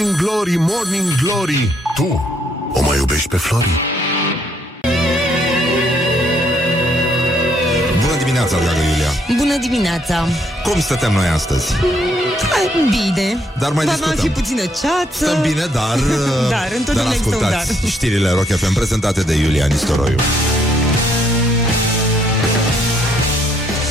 Morning Glory, Morning Glory Tu o mai iubești pe Flori? Bună dimineața, dragă Iulia Bună dimineața! Cum stăteam noi astăzi? Hai, Bine. Dar mai Dar discutăm. fi puțină ceață. Stăm bine, dar... Dar, întotdeauna dar există un ascultați dar. știrile Rock FM prezentate de Iulia Nistoroiu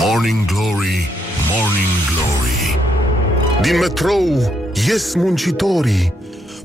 Morning Glory, Morning Glory Din metrou ies muncitorii.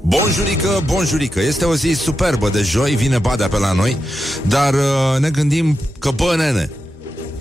Bonjurică, bonjurică. Este o zi superbă de joi Vine badea pe la noi Dar uh, ne gândim că bă, nene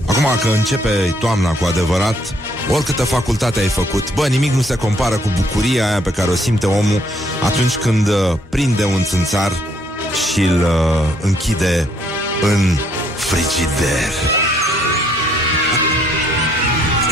Acum că începe toamna cu adevărat Oricâtă facultate ai făcut Bă, nimic nu se compară cu bucuria aia Pe care o simte omul Atunci când uh, prinde un țânțar Și îl uh, închide în frigider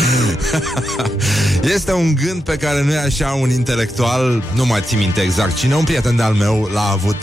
Este un gând pe care nu e așa un intelectual, nu mai țin minte exact cine, un prieten de-al meu l-a avut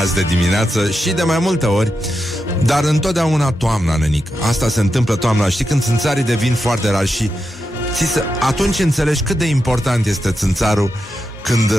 azi de dimineață și de mai multe ori, dar întotdeauna toamna, nenic. Asta se întâmplă toamna. Știi când țânțarii devin foarte rari și ți se, atunci înțelegi cât de important este țânțarul când uh,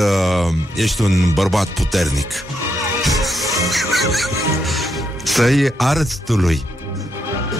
ești un bărbat puternic. Să-i arăți tu lui.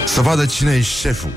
Să vadă cine e șeful.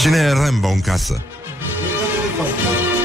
Cine e Rambo în casă?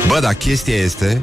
Bă, dar chestia este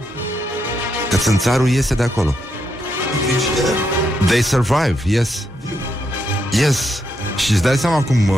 Că țânțarul iese de acolo. They survive, yes. Yes. Și îți dai seama cum uh,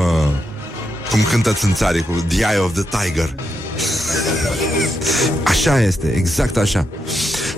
Cum cântă țânțarii cu The Eye of the Tiger. Așa este, exact așa.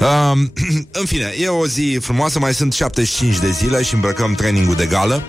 Um, În fine, e o zi frumoasă Mai sunt 75 de zile și îmbrăcăm trainingul de gală.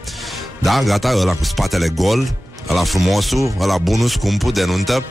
Da, gata, ăla cu spatele gol Ăla frumosul, ăla bunul, scumpul, de nuntă.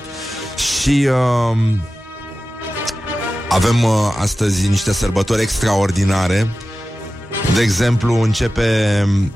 Și uh, avem uh, astăzi niște sărbători extraordinare. De exemplu, începe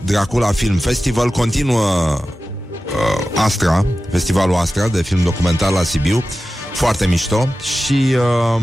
Dracula Film Festival Continuă uh, Astra, festivalul Astra De film documentar la Sibiu. Foarte mișto. Și uh,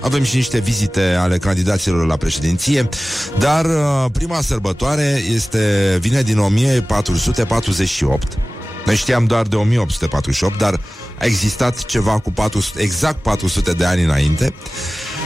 avem și niște vizite ale candidaților la președinție. Dar uh, prima sărbătoare este Vine din 1448 noi știam doar de 1848, dar a existat ceva cu 400, exact 400 de ani înainte.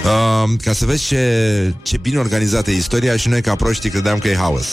Uh, ca să vezi ce, ce bine organizată e istoria și noi ca proștii credeam că e haos.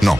No.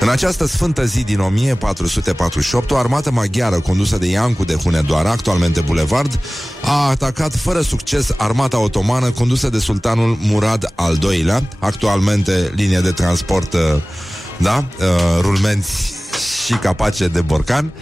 În această sfântă zi din 1448, o armată maghiară condusă de Iancu de Hunedoara, actualmente Bulevard, a atacat fără succes armata otomană condusă de sultanul Murad al II-lea, actualmente linie de transport, uh, da, uh, rulmenți și capace de borcan,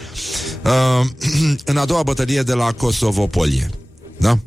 uh, în a doua bătălie de la Kosovopolie. Da?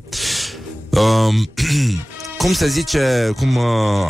Uh, cum se zice, cum uh,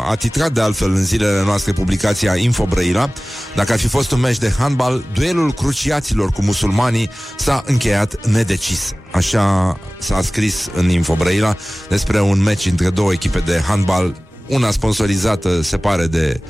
a titrat de altfel în zilele noastre publicația Info Brăila, dacă ar fi fost un meci de handbal, duelul cruciaților cu musulmanii s-a încheiat nedecis. Așa s-a scris în Info Brăila despre un meci între două echipe de handbal una sponsorizată, se pare, de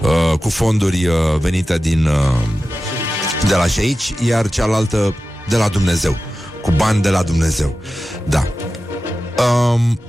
uh, cu fonduri uh, venite din uh, de la aici, iar cealaltă de la Dumnezeu, cu bani de la Dumnezeu. Da. Um,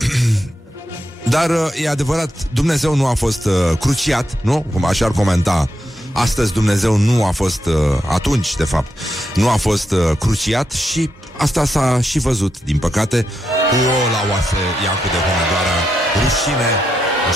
dar uh, e adevărat, Dumnezeu nu a fost uh, cruciat, nu? Cum așa ar comenta Astăzi Dumnezeu nu a fost, uh, atunci de fapt, nu a fost uh, cruciat și asta s-a și văzut, din păcate. O, la oase Iancu de Hunedoara, rușine,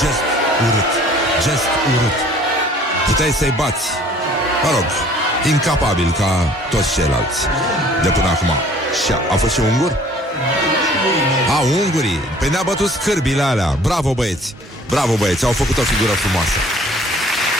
gest urât, gest urât. Puteai să-i bați. Mă rog, incapabil ca toți ceilalți de până acum. Și a, a fost și ungur? A, ungurii. Păi ne-a bătut scârbile alea. Bravo, băieți. Bravo, băieți. Au făcut o figură frumoasă.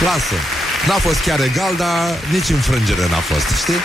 Lasă. N-a fost chiar egal, dar nici înfrângere n-a fost, știi?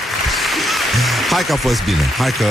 Hai că a fost bine. Hai că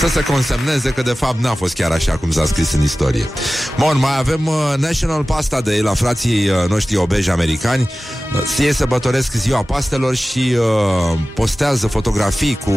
să se consemneze că de fapt n-a fost chiar așa cum s-a scris în istorie. Bun, mai avem uh, National Pasta Day la frații uh, noștri obeji americani. Uh, ei sărbătoresc ziua pastelor și uh, postează fotografii cu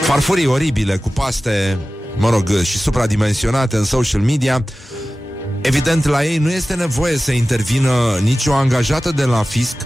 farfurii oribile, cu paste, mă rog, și supradimensionate în social media. Evident, la ei nu este nevoie să intervină nicio angajată de la fisc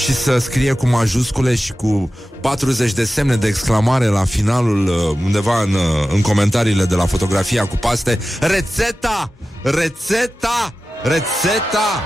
și să scrie cu majuscule și cu 40 de semne de exclamare la finalul, uh, undeva în, uh, în comentariile de la fotografia cu paste, rețeta! Rețeta! Rețeta!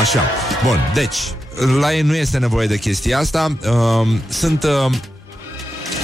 Așa. Bun, deci, la ei nu este nevoie de chestia asta. Uh, sunt, uh,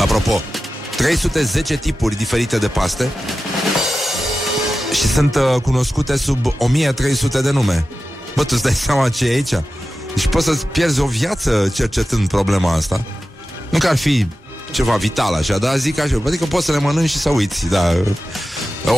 apropo, 310 tipuri diferite de paste și sunt uh, cunoscute sub 1300 de nume. Bă, tu îți dai seama ce e aici? Deci poți să-ți pierzi o viață cercetând problema asta. Nu că ar fi ceva vital așa, dar zic așa, adică poți să le mănânci și să uiți, da.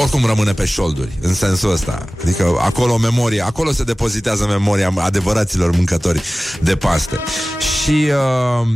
Oricum rămâne pe șolduri, în sensul ăsta. Adică acolo memoria, acolo se depozitează memoria adevăraților mâncători de paste. Și uh,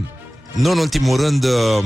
nu în ultimul rând, uh,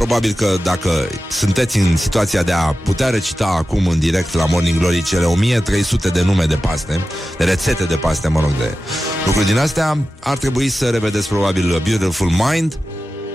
probabil că dacă sunteți în situația de a putea recita acum în direct la Morning Glory cele 1300 de nume de paste, de rețete de paste, mă rog, de lucruri din astea, ar trebui să revedeți probabil Beautiful Mind,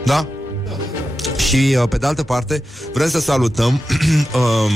da? Și, uh, pe de altă parte, vrem să salutăm um,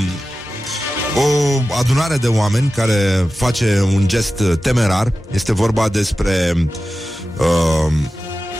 o adunare de oameni care face un gest temerar. Este vorba despre uh,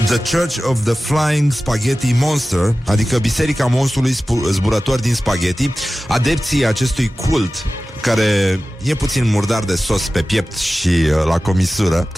The Church of the Flying Spaghetti Monster, adică Biserica Monstrului Zburător din Spaghetti, adepții acestui cult care e puțin murdar de sos pe piept și uh, la comisură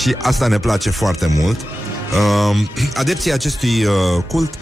și asta ne place foarte mult. Uh, adepții acestui uh, cult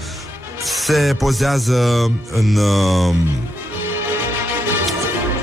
se pozează în uh,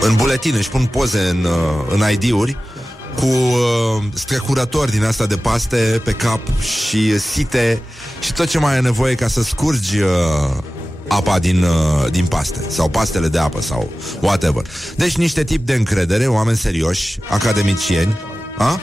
în buletin, își pun poze în, uh, în ID-uri cu uh, strecurători din asta de paste pe cap și site și tot ce mai e nevoie ca să scurgi uh, apa din, uh, din paste sau pastele de apă sau whatever. Deci niște tip de încredere, oameni serioși, academicieni. A?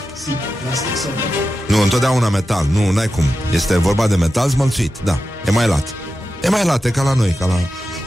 Nu, întotdeauna metal. Nu, n-ai cum. Este vorba de metal smălțuit, da. E mai lat. E mai late ca la noi, ca la...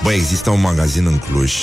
Băi, există un magazin în Cluj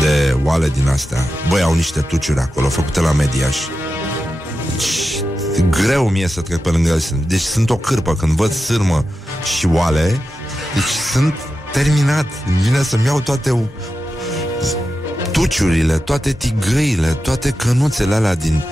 de oale din astea. Băi, au niște tuciuri acolo, făcute la Mediaș. Deci, greu mie să trec pe lângă ele. Deci sunt o cârpă când văd sârmă și oale. Deci sunt terminat. Vine să-mi iau toate tuciurile, toate tigăile, toate cănuțele alea din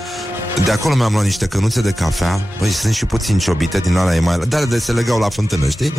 de acolo mi-am luat niște cănuțe de cafea Băi, sunt și puțin ciobite din alea e mai... Dar de se legau la fântână, știi?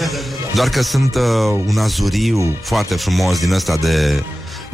Doar că sunt uh, un azuriu foarte frumos din ăsta de,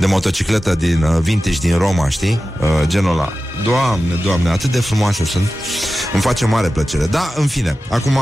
de motocicletă din uh, vintage din Roma, știi? Uh, genul ăla Doamne, doamne, atât de frumoase sunt Îmi face mare plăcere Da, în fine, acum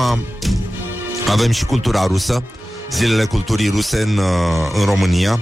avem și cultura rusă Zilele culturii ruse în, uh, în România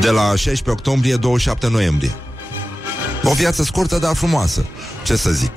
De la 16 octombrie 27 noiembrie O viață scurtă, dar frumoasă ce să zic?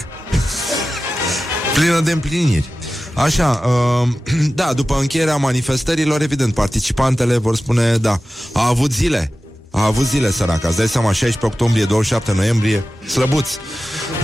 Plină de împliniri. Așa, uh, da, după încheierea manifestărilor, evident, participantele vor spune, da, a avut zile. A avut zile, săraca. Îți dai seama, 16 octombrie, 27 noiembrie, slăbuți.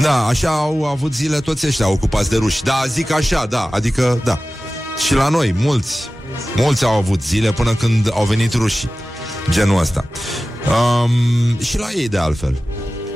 Da, așa au avut zile toți ăștia ocupați de ruși. Da, zic așa, da, adică, da. Și la noi, mulți, mulți au avut zile până când au venit rușii. Genul ăsta. Um, și la ei, de altfel.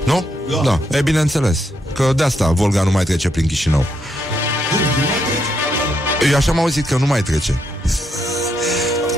Nu? Da. da. E bineînțeles. Că de asta Volga nu mai trece prin Chișinău. Eu așa am auzit că nu mai trece.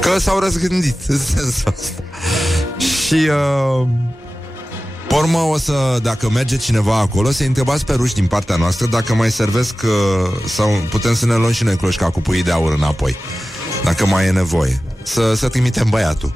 Că s-au răzgândit în sensul ăsta. Și uh, pe urmă o să, dacă merge cineva acolo, să întrebați pe ruși din partea noastră dacă mai servesc uh, sau putem să ne luăm și noi cloșca cu pui de aur înapoi. Dacă mai e nevoie. Să, să trimitem băiatul.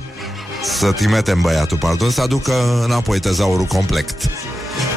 Să trimitem băiatul, pardon, să aducă înapoi tezaurul complet.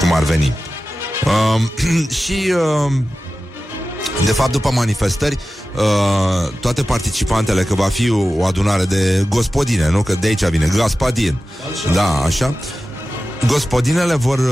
Cum ar veni. Uh, și uh, de fapt, după manifestări, uh, toate participantele, că va fi o adunare de gospodine, nu? Că de aici vine, gaspadin. Da, așa. Gospodinele vor, uh,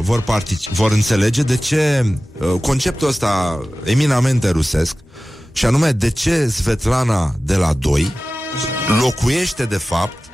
vor, partic- vor înțelege de ce uh, conceptul ăsta eminamente rusesc, și anume de ce Svetlana de la 2 locuiește de fapt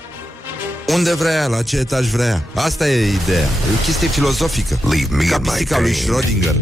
unde vrea, la ce etaj vrea. Asta e ideea. E o chestie filozofică. Leave me Ca pisica lui Schrödinger.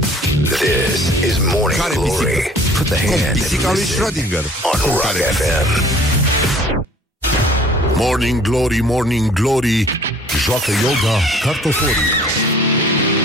This is Morning Care Glory. pisică? Put the Cum? hand Pisica and lui listen Schrödinger. on Cum Rock care? FM. Morning Glory, Morning Glory Joacă yoga cartoforii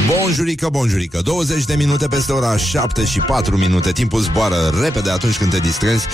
Bonjurică, bonjurică 20 de minute peste ora 7 și 4 minute Timpul zboară repede atunci când te distrezi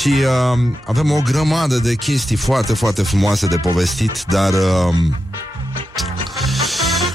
Și uh, avem o grămadă de chestii foarte, foarte frumoase de povestit Dar uh,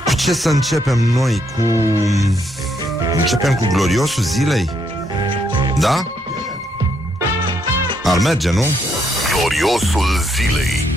Cu ce să începem noi? Cu... Începem cu gloriosul zilei? Da? Ar merge, nu? Gloriosul zilei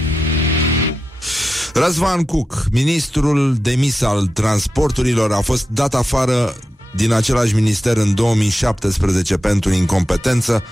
Răzvan Cuc, ministrul demis al transporturilor, a fost dat afară din același minister în 2017 pentru incompetență.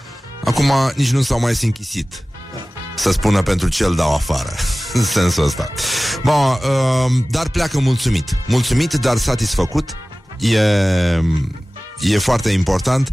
Acum nici nu s-au mai închisit. să spună pentru ce îl dau afară. În sensul ăsta. Bun, uh, dar pleacă mulțumit. Mulțumit, dar satisfăcut. E, e foarte important.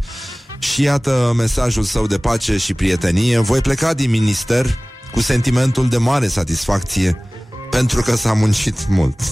Și iată mesajul său de pace și prietenie. Voi pleca din minister cu sentimentul de mare satisfacție pentru că s-a muncit mult.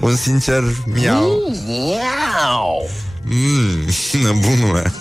Un sincer miau. Miau! Mm, bunule.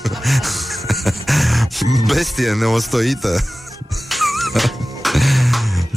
Bestie neostoită.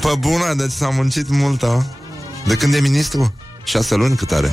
Pe bună, deci s-a muncit mult, a? De când e ministru? Șase luni cât are?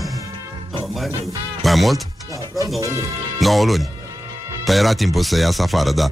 No, mai mult. Mai mult? Da, vreau 9 luni. 9 luni. Păi era timpul să iasă afară, da.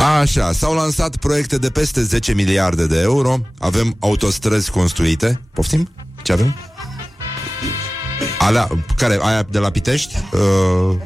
Așa, s-au lansat proiecte de peste 10 miliarde de euro, avem autostrăzi construite. Poftim? Ce avem? Alea, care, aia de la Pitești? Uh,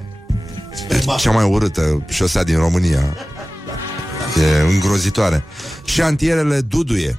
cea mai urâtă șosea din România. E îngrozitoare. Și antierele duduie.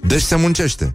Deci se muncește.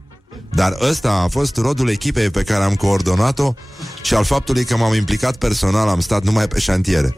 Dar ăsta a fost rodul echipei pe care am coordonat-o și al faptului că m-am implicat personal, am stat numai pe șantiere.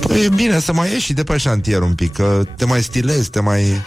Păi e bine să mai ieși și de pe șantier un pic, că te mai stilezi, te mai...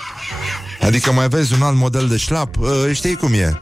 Adică mai vezi un alt model de șlap, uh, știi cum e.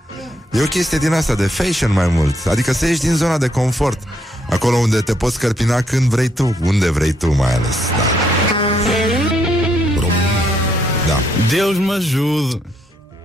E o chestie din asta de fashion mai mult, adică să ieși din zona de confort, acolo unde te poți cărpina când vrei tu, unde vrei tu mai ales, da. Da. Deus mă ajude.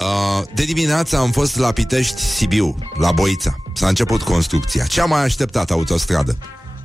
Uh, de dimineață am fost la Pitești, Sibiu, la Boița. S-a început construcția. Cea mai așteptată autostradă.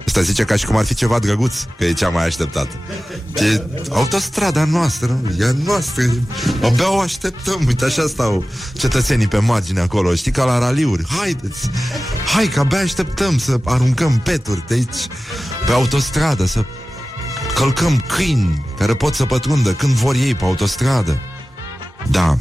Asta zice ca și cum ar fi ceva drăguț, că e cea mai așteptată. E autostrada noastră, e a noastră. Abia o așteptăm. Uite, așa stau cetățenii pe margine acolo. Știi, ca la raliuri. Haideți! Hai că abia așteptăm să aruncăm peturi de aici pe autostradă, să călcăm câini care pot să pătrundă când vor ei pe autostradă. Da.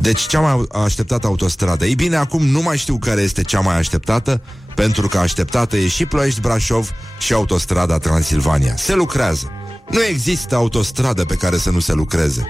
Deci cea mai așteptată autostradă. Ei bine, acum nu mai știu care este cea mai așteptată, pentru că așteptată e și Ploiești Brașov și autostrada Transilvania. Se lucrează. Nu există autostradă pe care să nu se lucreze.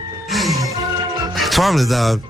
Doamne, dar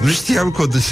nu știam că o de-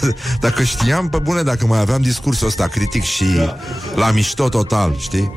Dacă știam, pe bune, dacă mai aveam discursul ăsta critic și la mișto total, știi?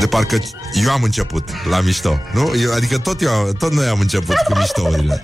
De parcă eu am început la mișto, nu? Eu, adică tot, eu, tot noi am început cu miștourile.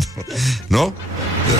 nu?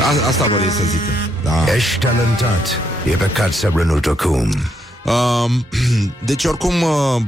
A, asta vor ei să zică. Da. Ești talentat. E păcat să renunți acum. Um, deci oricum uh,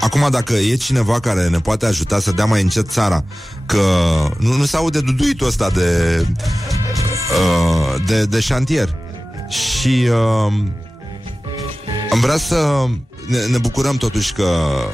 Acum dacă e cineva care ne poate ajuta să dea mai încet țara Că nu, nu se aude duduitul ăsta de, uh, de, de șantier Și uh, am vrea să ne, ne bucurăm totuși că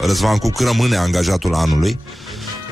Răzvan Cuc rămâne angajatul anului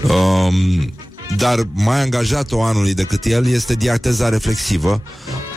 um, Dar mai angajatul anului decât el este diateza reflexivă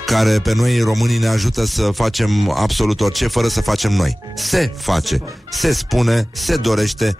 care pe noi românii ne ajută să facem absolut orice fără să facem noi. Se face, se spune, se dorește.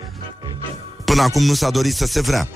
Până acum nu s-a dorit să se vrea.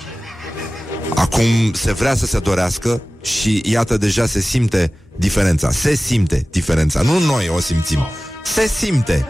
Acum se vrea să se dorească și iată deja se simte diferența. Se simte diferența. Nu noi o simțim. Se simte.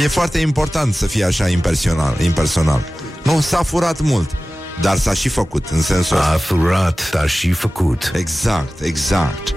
E foarte important să fie așa impersonal. impersonal. Nu, s-a furat mult. Dar s-a și făcut în sensul ăsta. A furat, dar și făcut. Exact, exact.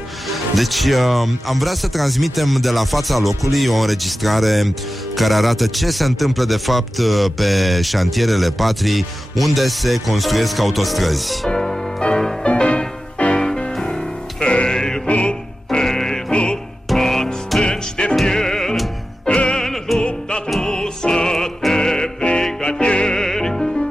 Deci uh, am vrea să transmitem de la fața locului o înregistrare care arată ce se întâmplă de fapt uh, pe șantierele patrii unde se construiesc autostrăzi.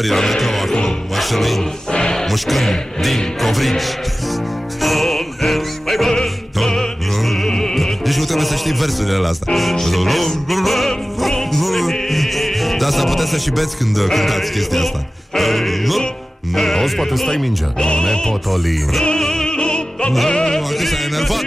Vezi muncitorii la metrou acolo, mărșăluind, mușcând din covrigi. Mers mai vânt, Nici nu trebuie să știi versurile alea astea. Da, să puteți să și beți când uh, cântați chestia asta. Auzi, poate stai mingea. Nepotolin. Nu, acum s-a enervat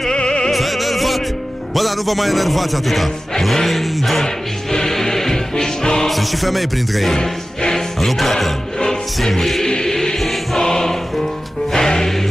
S-a enervat Bă, dar nu vă mai enervați atâta Nu, nu. Sunt și femei printre ei Dar nu pleacă. Singuri.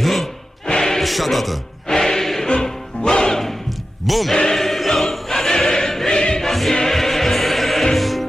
Nu. Așa, tată. Bum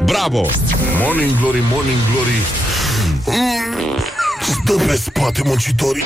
Bravo. Morning Glory, Morning Glory. Stă pe spate muncitorii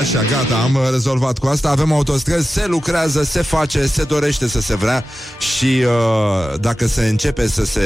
Așa, gata, am uh, rezolvat cu asta. Avem autostrăzi, se lucrează, se face Se dorește să se vrea Și uh, dacă se începe să se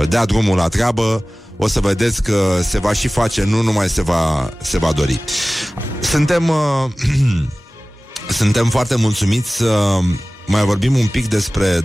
uh, dea drumul la treabă O să vedeți că se va și face Nu numai se va, se va dori. Suntem uh, Suntem foarte mulțumiți Să mai vorbim un pic despre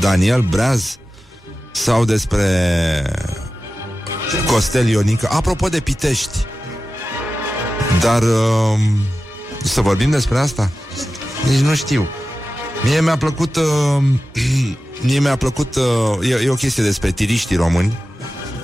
Daniel Breaz Sau despre Costel Ionică. Apropo de Pitești dar uh, Să vorbim despre asta? Nici nu știu Mie mi-a plăcut uh, Mie mi-a plăcut uh, e, e o chestie despre tiriștii români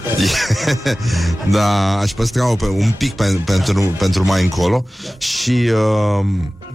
Da, aș păstra pe, un pic pe, pentru, pentru mai încolo Și uh,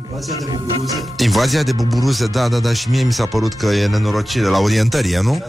Invazia de buburuze. Invazia de buburuze, da, da, da Și mie mi s-a părut că e nenorocire La orientărie, nu?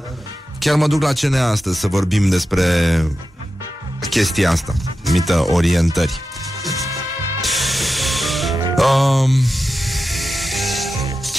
Chiar mă duc la CNA astăzi să vorbim despre chestia asta Numită orientări um,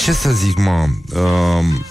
Ce să zic, mă um,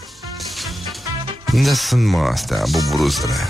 Unde sunt, mă, astea, buburuzele?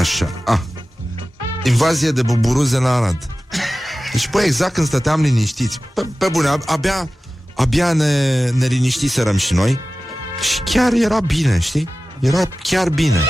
Așa, ah. Invazie de buburuze la Arad Deci, păi, exact când stăteam liniștiți Pe, pe bune, ab- abia Abia ne, ne liniștiserăm și noi Și chiar era bine, știi? Era chiar bine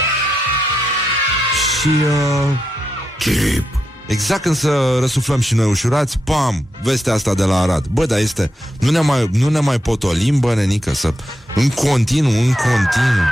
Și uh, Chip Exact când să răsuflăm și noi ușurați, pam, vestea asta de la Arad. Bă, dar este, nu ne mai, nu ne mai potolim, bă, nenică, să, în continuu, în continuu.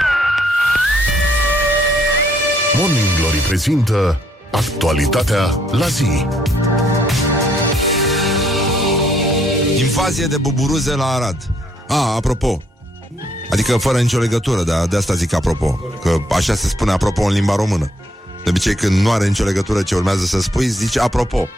Morning Glory prezintă Actualitatea la zi Invazie de buburuze la Arad. A, apropo. Adică fără nicio legătură, dar de asta zic apropo. Că așa se spune apropo în limba română. De obicei când nu are nicio legătură ce urmează să spui, zici apropo.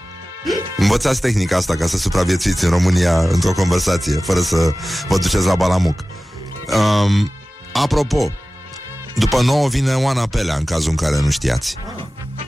Învățați tehnica asta ca să supraviețuiți în România într-o conversație, fără să vă duceți la balamuc. Um, apropo, după nouă vine Oana Pelea, în cazul în care nu știați.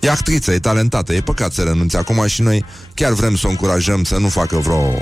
E actriță, e talentată, e păcat să renunțe acum și noi chiar vrem să o încurajăm să nu facă vreo...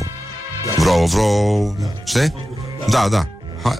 Vreo, vreo... Știi? Da, da. Hai.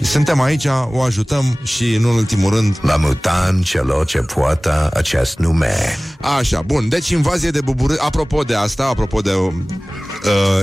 Suntem aici, o ajutăm și, în ultimul rând, La mutan celor ce poartă acest nume. Așa, bun. Deci invazie de buburuze... Apropo de asta, apropo de uh,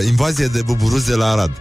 invazie de buburuze la Arad.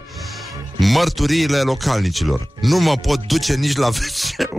Mărturiile localnicilor. Nu mă pot duce nici la wc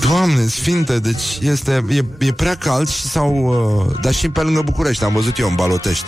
Doamne, sfinte, deci este, e, e prea cald și sau uh, dar și pe lângă București, am văzut eu în Balotești.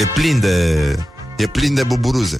E plin de e plin de buburuze.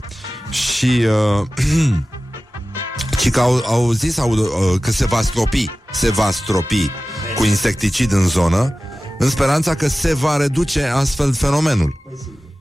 Și uh, Și că au, au zis au, uh, că se va stropi Se va stropi cu insecticid în zonă În speranța că se va reduce astfel fenomenul.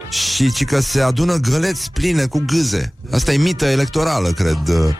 Și ci că se adună găleți pline cu gâze. Asta e mită electorală, cred uh,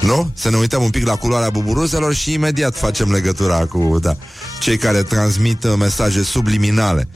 Nu? Să ne uităm un pic la culoarea buburuzelor Și imediat facem legătura cu da, Cei care transmit uh, mesaje subliminale.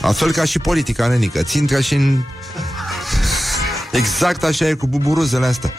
Altfel ca și politica nenică. Ți intră și în Exact așa e cu buburuzele astea.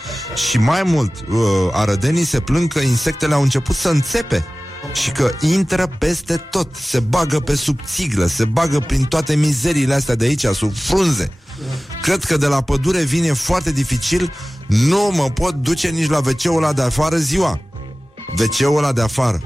Și mai mult, uh, arădenii se plâng că insectele au început să înțepe și că intră peste tot, se bagă pe sub țiglă, se bagă prin toate mizeriile astea de aici, sub frunze. Cred că de la pădure vine foarte dificil, nu mă pot duce nici la wc ăla de afară ziua. wc ăla de afară.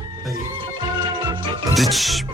Deci,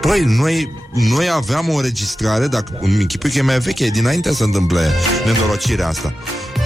Păi, noi, noi aveam o înregistrare, dacă îmi închipui că e mai veche, e dinainte să se întâmple nenorocirea asta.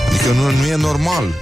Adică nu, nu e normal.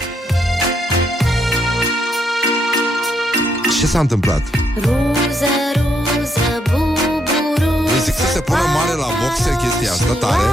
Ce s-a întâmplat? Ruză, ruză, buburuză Eu zic să se pună mare la boxe chestia asta tare.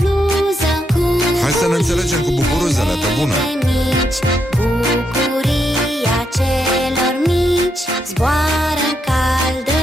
bluză, cu Hai să ne înțelegem cu buburuzele, pe bune. mici Bucuria celor mici Zboară în caldă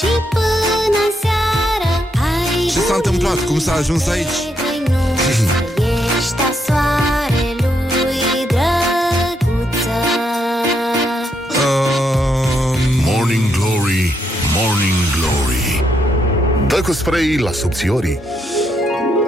și până seară Ai Ce s-a întâmplat? Cum s-a ajuns aici? Hăinuță, ești a soarelui drăguță Um, Morning Glory, Morning Glory Dă cu spray la subțiorii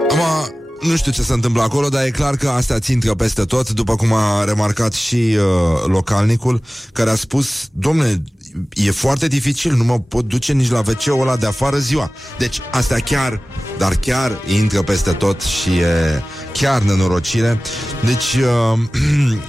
Acum, nu știu ce se întâmplă acolo, dar e clar că astea țintră peste tot, după cum a remarcat și uh, localnicul, care a spus, domne, e foarte dificil, nu mă pot duce nici la wc ăla de afară ziua. Deci, astea chiar, dar chiar intră peste tot și e chiar nenorocire. Deci, uh,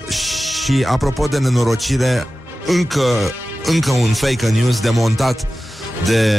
și apropo de nenorocire, încă, încă un fake news demontat de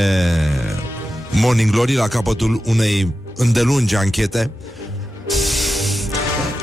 Morning Glory la capătul unei îndelungi anchete.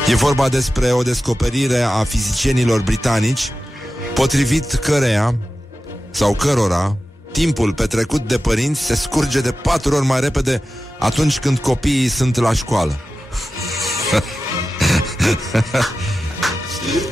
E vorba despre o descoperire a fizicienilor britanici, potrivit căreia sau cărora timpul petrecut de părinți se scurge de patru ori mai repede atunci când copiii sunt la școală.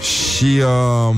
Și uh,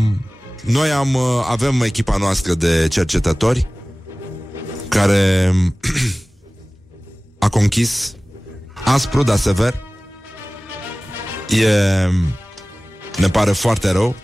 noi am uh, avem echipa noastră de cercetători care a conchis aspru, dar sever. E, ne pare foarte rău,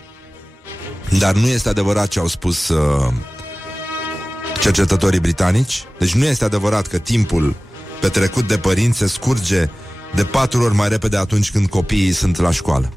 dar nu este adevărat ce au spus uh, cercetătorii britanici. Deci nu este adevărat că timpul petrecut de părinți se scurge de patru ori mai repede atunci când copiii sunt la școală.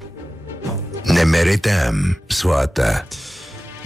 Ne merităm soata.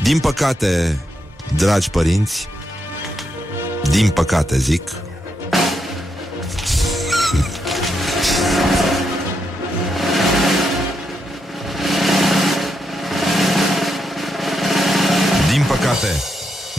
Din păcate, dragi părinți, din păcate zic,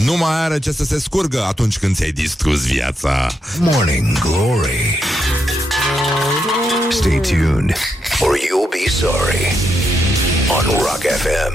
nu mai are ce să se scurgă atunci când ți-ai distrus viața. Morning Glory. Stay tuned or you'll be sorry. On Rock FM.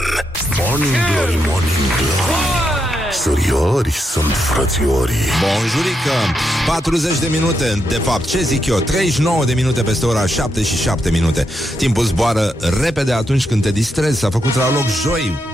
Morning Glory, Morning Glory. Săriori sunt frățiorii Bonjurică! 40 de minute, de fapt, ce zic eu? 39 de minute peste ora 7 și 7 minute. Timpul zboară repede atunci când te distrezi. S-a făcut la loc joi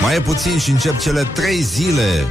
Mai e puțin și încep cele 3 zile.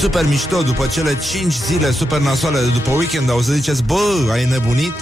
Super mișto după cele 5 zile super nasoale de după weekend. O să ziceți, bă, ai nebunit?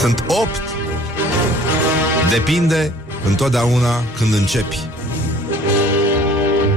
Sunt 8 Depinde întotdeauna când începi.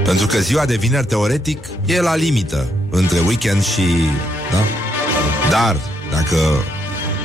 Pentru că ziua de vineri, teoretic, e la limită între weekend și... Da? Dar, dacă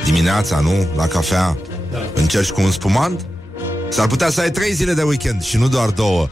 dimineața, nu, la cafea, încerci cu un spumant, s-ar putea să ai trei zile de weekend și nu doar două.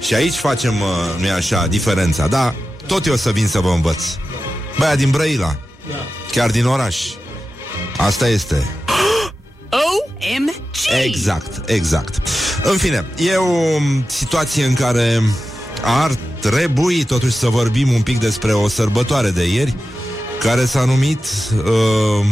Și aici facem, uh, nu-i așa, diferența. Da, tot eu o să vin să vă învăț. Băia din Brăila, chiar din oraș. Asta este. OMG! Exact, exact. În fine, e o situație în care ar trebui totuși să vorbim un pic despre o sărbătoare de ieri care s-a numit uh,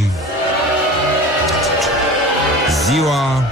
Ziua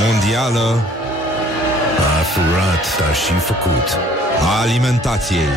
Mondială A furat, a și făcut. a Alimentației.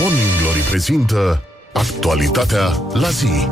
Morning Glory prezintă Actualitatea la zi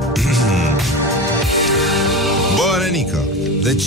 Bă, Renică, deci,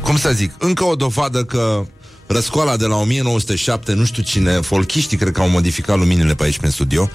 cum să zic, încă o dovadă că răscoala de la 1907, nu știu cine, folchiștii cred că au modificat luminile pe aici prin studio,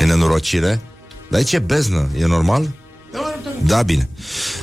e nenorocire. Dar aici e beznă, e normal? Da, bine.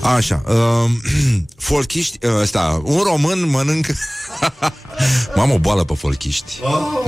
Așa, uh, folchiști, uh, ăsta, un român mănâncă... Mă am o boală pe folchiști.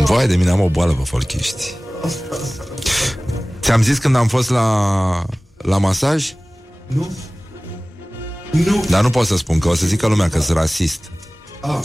Vai de mine, am o boală pe folchiști. Ți-am zis când am fost la, la masaj? Nu. Nu. Dar nu pot să spun că o să zică lumea că sunt rasist. Ah.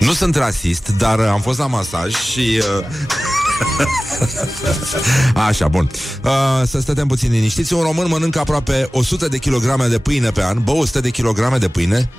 Nu sunt rasist, dar uh, am fost la masaj și... Uh... Așa, bun. Uh, să stătem puțin liniștiți. Un român mănâncă aproape 100 de kilograme de pâine pe an. Bă, 100 de kilograme de pâine?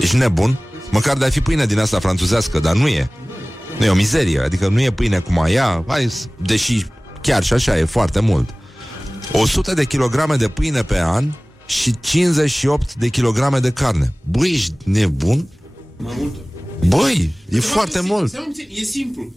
Ești nebun? Măcar de a fi pâine din asta franțuzească, dar nu e. Nu e o mizerie, adică nu e pâine cum mai ia, hai, s- deși chiar și așa e foarte mult. 100 de kilograme de pâine pe an și 58 de kilograme de carne. Băi, ești nebun? Mai multă. Băi, e foarte mult. Stai puțin, e simplu.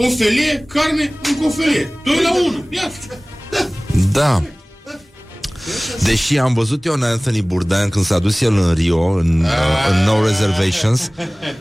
O felie, carne, încă o felie. Doi la unu. Ia. Da. Deși am văzut eu în Anthony Bourdain când s-a dus el în Rio, în, uh, în No Reservations,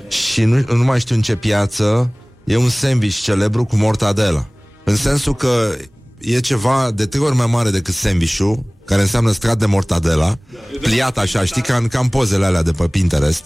și nu, nu mai știu în ce piață, e un sandwich celebru cu mortadela. În sensul că e ceva de trei ori mai mare decât sandwich-ul, care înseamnă strat de mortadela, pliat așa, știi, ca în, ca în pozele alea de pe Pinterest.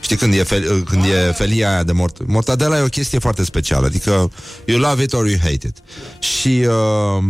Știi când e, fel, când e felia aia de mort... Mortadela e o chestie foarte specială, adică you love it or you hate it. Și... Uh,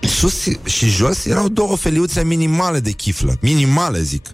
sus și jos erau două feliuțe minimale de chiflă. Minimale, zic.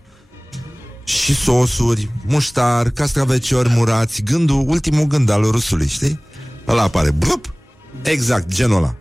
Și sosuri, muștar, castraveciori murați, gândul, ultimul gând al rusului, știi? Ăla apare, blup, exact, genul ăla.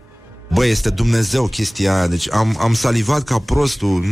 Băi, este Dumnezeu chestia aia Deci am, am salivat ca prostul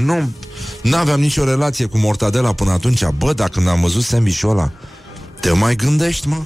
Nu aveam nicio relație cu mortadela până atunci Bă, dar când am văzut sandwich ăla Te mai gândești, mă?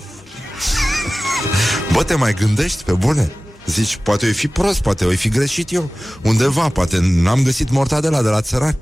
Bă, te mai gândești, pe bune? Zici, poate o fi prost, poate o fi greșit eu Undeva, poate n-am găsit mortadela de la țărani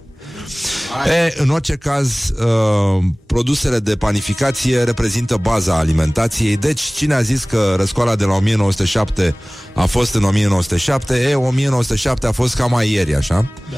E, în orice caz, uh, produsele de panificație reprezintă baza alimentației. Deci, cine a zis că răscoala de la 1907 a fost în 1907? E, 1907 a fost cam mai ieri, așa? Da.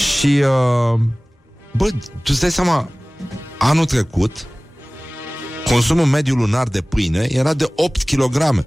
Și, uh, bă, tu îți dai seama, anul trecut, consumul mediu lunar de pâine era de 8 kg.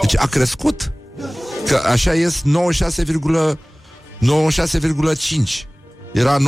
Deci a crescut. Că așa ies 96,5. 96,5. Era 96,1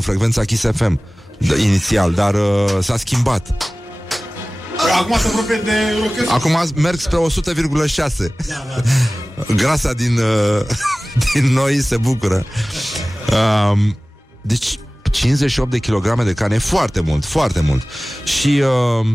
frecvența Kiss FM d- inițial, dar uh, s-a schimbat. Acum se apropie de rochesul. Acum merg spre 100,6. Grasa din, uh, din noi se bucură. Um, deci 58 de kilograme de carne e foarte mult, foarte mult. Și uh,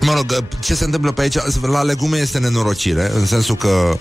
mă rog, ce se întâmplă pe aici? La legume este nenorocire, în sensul că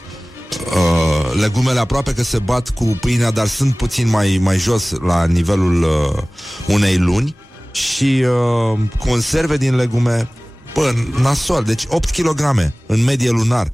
uh, legumele aproape că se bat cu pâinea, dar sunt puțin mai, mai jos la nivelul uh, unei luni și uh, conserve din legume, bă, nasol, deci 8 kg în medie lunar.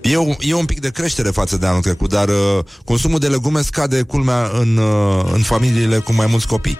E, o, e un pic de creștere față de anul trecut, dar uh, consumul de legume scade culmea în, uh, în familiile cu mai mulți copii.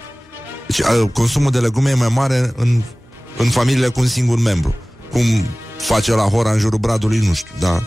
Deci uh, consumul de legume e mai mare în, în familiile cu un singur membru. Cum face la hora în jurul bradului, nu știu, dar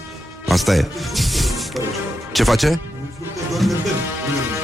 asta e. Ce face?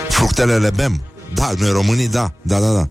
Fructele le bem. Da, noi românii, da, da, da, da.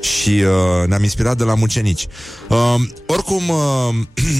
Și uh, ne-am inspirat de la mucenici. Uh, oricum, uh,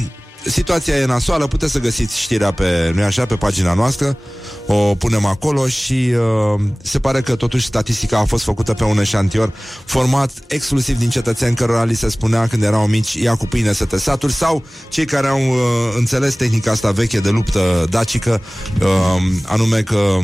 situația e nasoală, puteți să găsiți știrea pe, nu așa, pe pagina noastră, o punem acolo și uh, se pare că totuși statistica a fost făcută pe un eșantior format exclusiv din cetățeni cărora li se spunea când erau mici, ia cu pâine să te saturi, sau cei care au uh, înțeles tehnica asta veche de luptă dacică, uh, anume că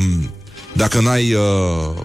dacă n-ai uh,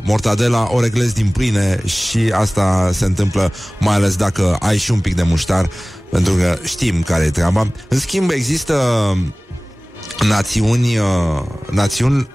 mortadela, o reglezi din pâine și asta se întâmplă mai ales dacă ai și un pic de muștar, pentru că știm care e treaba. În schimb, există națiuni, uh, națiuni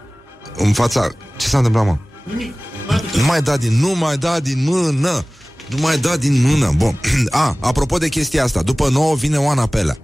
în fața... Ce s-a întâmplat, mă? Nu mai da din, nu mai da din mână. Nu mai da din mână. Bun. A, apropo de chestia asta, după nouă vine Oana Pelea.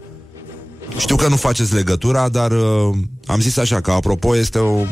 Știu că nu faceți legătura, dar uh, am zis așa că apropo este o,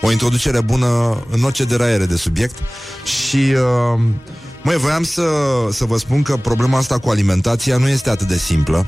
o introducere bună în orice deraiere de subiect și uh, măi, voiam să, să vă spun că problema asta cu alimentația nu este atât de simplă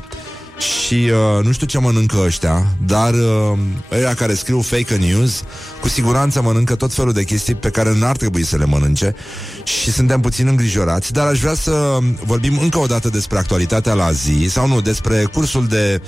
și uh, nu știu ce mănâncă ăștia, dar uh, ăia care scriu fake news, cu siguranță mănâncă tot felul de chestii pe care n-ar trebui să le mănânce și suntem puțin îngrijorați, dar aș vrea să vorbim încă o dată despre actualitatea la zi, sau nu, despre cursul de...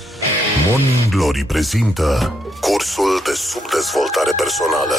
Morning Glory prezintă cursul de subdezvoltare personală.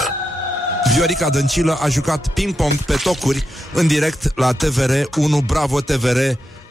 Viorica Dăncilă a jucat ping-pong pe tocuri în direct la TVR 1, Bravo TVR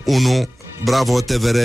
1, Bravo TVR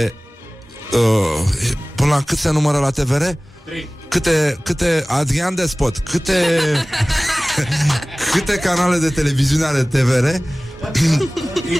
uh, Până la cât se numără la TVR? Câte, câte, Adrian Despot, câte câte canale de televiziune are TVR?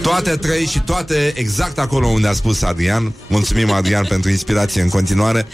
toate trei și toate exact acolo unde a spus Adrian. Mulțumim, Adrian, pentru inspirație în continuare.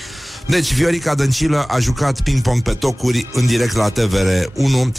Deci, Viorica Dăncilă a jucat ping-pong pe tocuri în direct la TVR 1 um,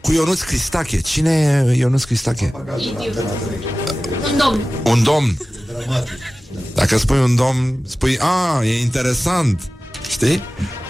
cu Ionuț Cristache. Cine e Ionuț Cristache? Un domn. Un domn. Dacă spui un domn, spui, a, e interesant. Știi?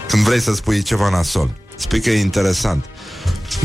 Când vrei să spui ceva nasol. Spui că e interesant.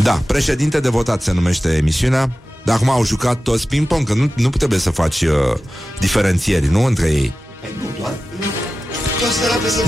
Da, președinte de votat se numește emisiunea. Dar acum au jucat toți ping-pong, că nu, nu trebuie să faci uh, diferențieri, nu? Între ei.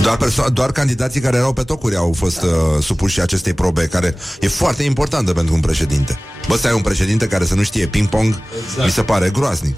Doar, perso- doar candidații care erau pe tocuri au fost uh, supuși acestei probe, care e foarte importantă pentru un președinte. Bă, să ai un președinte care să nu știe ping-pong, exact. mi se pare groaznic.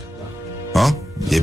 Ha? E...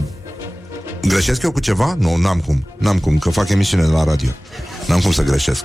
Greșesc eu cu ceva? Nu, n-am cum. N-am cum, că fac emisiune de la radio. N-am cum să greșesc.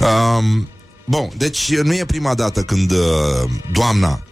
Um, bun, deci nu e prima dată când uh, doamna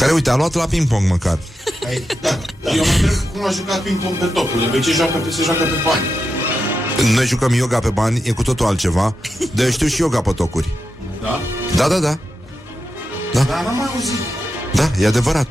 care, uite, a luat la ping-pong măcar. Ai, da, Eu mă întreb cum a jucat ping-pong pe topul. De obicei joacă pe, se joacă pe bani. Noi jucăm yoga pe bani, e cu totul altceva. De știu și yoga pe tocuri. Da? Da, da, da. Da, n-am mai auzit. Da, e adevărat.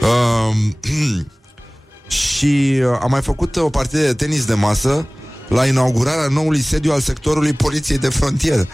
Um, și uh, am mai făcut o partidă de tenis de masă la inaugurarea noului sediu al sectorului Poliției de Frontieră,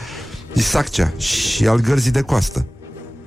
Isaccea și al Gărzii de Coastă.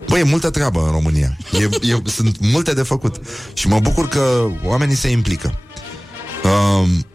Băi, e multă treabă în România. E, e, sunt multe de făcut. Și mă bucur că oamenii se implică. Um,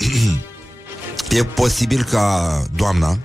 e posibil ca doamna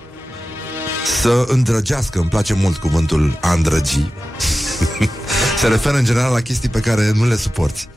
să îndrăgească, îmi place mult cuvântul a îndrăgi. se referă în general la chestii pe care nu le suporți.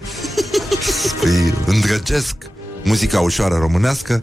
Păi, îndrăgesc muzica ușoară românească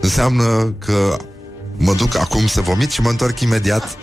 înseamnă că mă duc acum să vomit și mă întorc imediat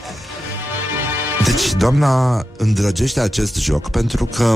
deci doamna îndrăgește acest joc pentru că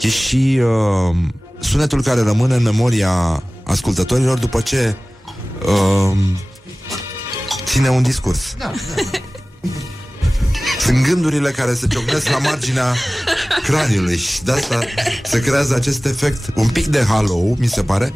e și uh, sunetul care rămâne în memoria ascultătorilor după ce uh, ține un discurs. Da, da. Sunt gândurile care se ciocnesc la marginea craniului și de asta se creează acest efect un pic de halo, mi se pare,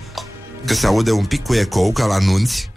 că se aude un pic cu ecou, ca la nunți,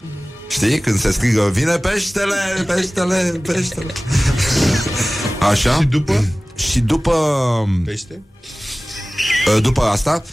Știi? Când se strigă Vine peștele, peștele, peștele Așa Și după? Și după Pește? După asta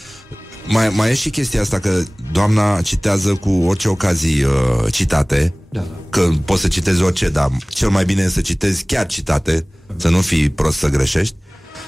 mai, mai e și chestia asta că doamna citează cu orice ocazii uh, citate da. Că poți să citezi orice, dar cel mai bine e să citezi chiar citate Să nu fii prost să greșești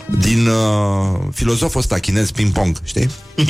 din uh, filozoful ăsta chinez ping-pong, știi?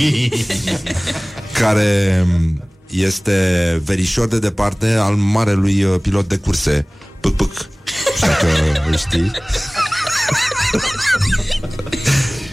Care este verișor de departe al marelui uh, pilot de curse, Pâc Pâc. Dacă îl știi.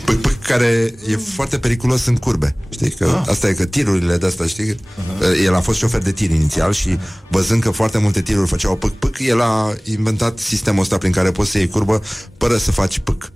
Pâc Pâc, care e foarte periculos în curbe. Știi? Că ah. Asta e că tirurile de asta, știi? Uh-huh. El a fost șofer de tir inițial și văzând că foarte multe tiruri făceau pâc pâc, el a inventat sistemul ăsta prin care poți să iei curbă fără să faci pâc.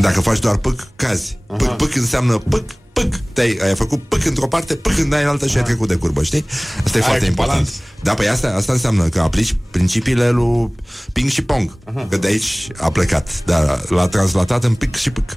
Dacă faci doar pâc, cazi. Pâc, pâc înseamnă pâc, pâc. Te-ai ai făcut pâc într-o parte, pâc în altă și ai trecut de curbă, știi? Asta e Ai foarte un important. balans. Da, păi asta, asta înseamnă că aplici principiile lui ping și pong. Că de aici a plecat. Dar l-a translatat în pic și pâc.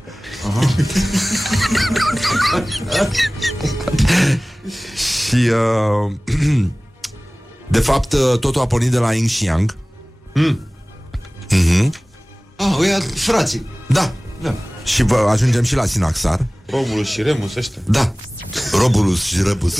și uh, de fapt uh, totul a pornit de la Yin și Yang. Mhm. Ah, ăia frații. Da. Da. Și vă ajungem și la Sinaxar. Romulus și Remus ăștia. Da. Robulus și Rebus.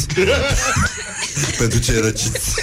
Pentru cei răciți.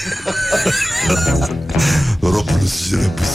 Robulus și Rebus.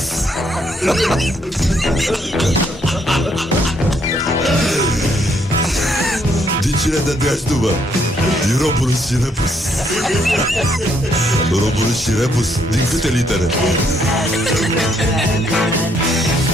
Din cine te dragi tu, bă? Din Robulus și Rebus. Robulus și Rebus. Din câte litere?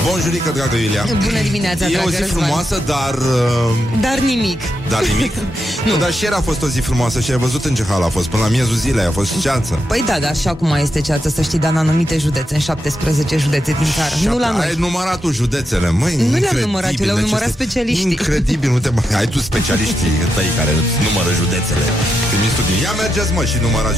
Bonjurică, dragă Iulia. Bună dimineața, E dragă o zi Răzvan. frumoasă, dar... Uh, Dar nimic. dar nimic? nu. Dar și ieri a fost o zi frumoasă și ai văzut în ce hal a fost. Până la miezul zilei a fost ceață. Păi da, dar și acum este ceață, să știi, dar în anumite județe, în 17 județe din țară. Nu la noi. Ai numărat tu județele, măi, Nu le-am incredibil. numărat, eu le-au Deci numărat este specialiștii. Incredibil, nu te mai... Ai tu specialiștii tăi care numără județele. Când mi studii. Ia mergeți, mă, și numărați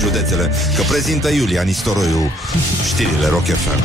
județele. Că prezintă Iulia Nistoroiu știrile Rock FM.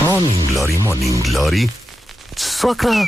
Morning Glory, Morning Glory. Soacra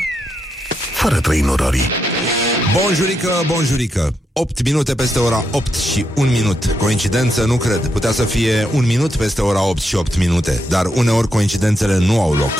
Fără trăinurorii Bonjurică, bonjurică 8 minute peste ora 8 și 1 minut Coincidență nu cred Putea să fie un minut peste ora 8 și 8 minute Dar uneori coincidențele nu au loc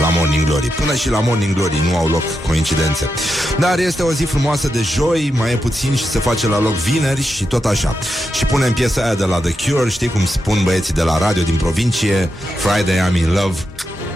la Morning Glory. Până și la Morning Glory nu au loc coincidențe. Dar este o zi frumoasă de joi, mai e puțin și se face la loc vineri și tot așa. Și punem piesa aia de la The Cure, știi cum spun băieții de la radio din provincie, Friday I'm in love.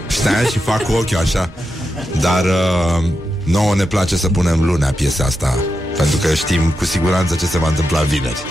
Știi? și fac cu ochiul așa. Dar uh, nouă ne place să punem lunea piesa asta pentru că știm cu siguranță ce se va întâmpla vineri.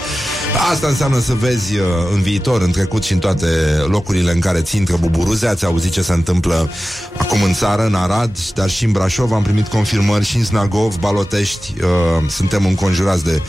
Asta înseamnă să vezi uh, în viitor, în trecut și în toate locurile în care ți intră buburuze. Ați auzit ce se întâmplă acum în țară, în Arad, dar și în Brașov. Am primit confirmări și în Snagov, Balotești. Uh, suntem înconjurați de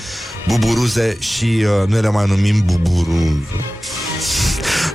buburuze și uh, noi le mai numim buburuze.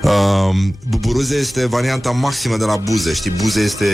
Uh, buburuze este varianta maximă de la buze, știi? Buze este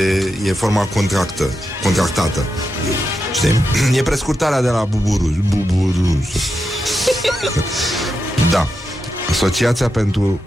e forma contractă, contractată. Știi? E prescurtarea de la buburuz. Buburuz. da. Asociația pentru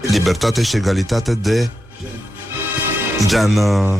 Libertate și Egalitate de Gen... Uh...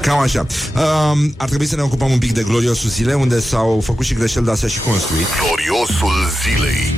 Cam așa. Um, ar trebui să ne ocupăm un pic de gloriosul zile, unde s-au făcut și greșeli, dar s-a și construit. Gloriosul zilei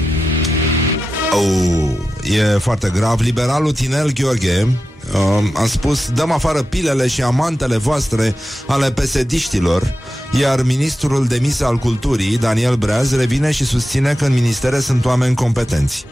Oh, e foarte grav. Liberalul Tinel Gheorghe, uh, am spus dăm afară pilele și amantele voastre ale pesediștilor, iar ministrul demis al culturii, Daniel Breaz, revine și susține că în ministere sunt oameni competenți.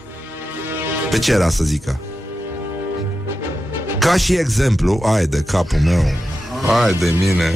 Pe ce era să zică? Ca și exemplu, ai de capul meu, ai de mine.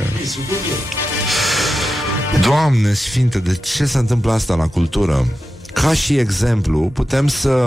Doamne sfinte, de ce se întâmplă asta la cultură? Ca și exemplu, putem să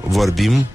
vorbim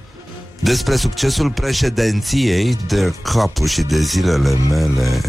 despre succesul președinției de capul și de zilele mele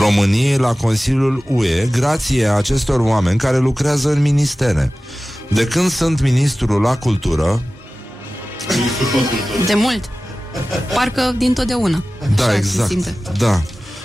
României la Consiliul UE, grație acestor oameni care lucrează în ministere. De când sunt ministrul la cultură, De mult. Parcă din totdeauna. Da, Așa se exact. simte. Da.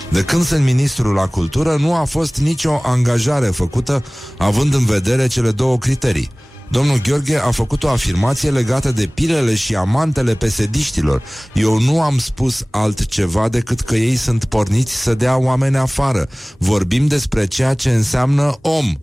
De când sunt ministrul la cultură, nu a fost nicio angajare făcută având în vedere cele două criterii. Domnul Gheorghe a făcut o afirmație legată de pilele și amantele pesediștilor. Eu nu am spus altceva decât că ei sunt porniți să dea oameni afară. Vorbim despre ceea ce înseamnă om.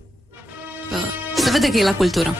Se vede că e la cultură.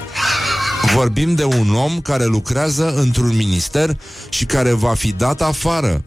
Vorbim de un om care lucrează într-un minister și care va fi dat afară.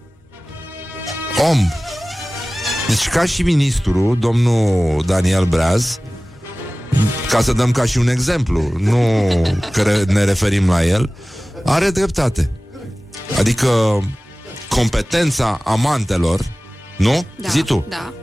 Om. Deci ca și ministru, domnul Daniel Breaz, ca să dăm ca și un exemplu, nu că re- ne referim la el, are dreptate. Adică competența amantelor, nu? Da, Zi tu. Da.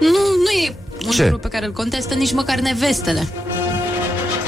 Nu, nu e un Ce? lucru pe care îl contestă nici măcar nevestele.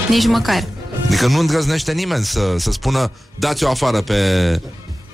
Nici măcar. Adică nu îndrăznește nimeni să, să spună dați-o afară pe,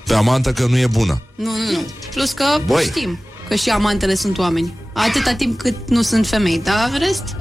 pe amantă că nu e bună. Nu, nu, nu. Plus că Băi. știm că și amantele sunt oameni. Atâta timp cât nu sunt femei, dar în rest...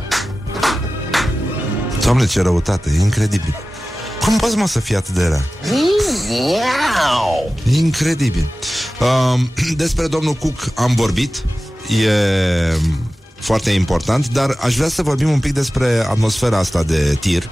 Doamne, ce răutate, e incredibil. Cum poți, mă, să fii atât de rea? Incredibil. Uh, despre domnul Cook am vorbit. E foarte important, dar aș vrea să vorbim un pic despre atmosfera asta de tir.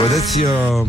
Vedeți, uh,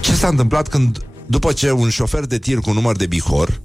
ce s-a întâmplat când, după ce un șofer de tir cu număr de Bihor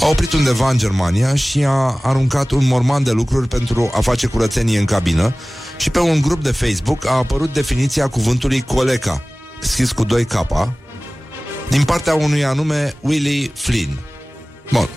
a oprit undeva în Germania și a aruncat un morman de lucruri pentru a face curățenie în cabină și pe un grup de Facebook a apărut definiția cuvântului coleca, scris cu doi K, din partea unui anume Willie Flynn. Bun.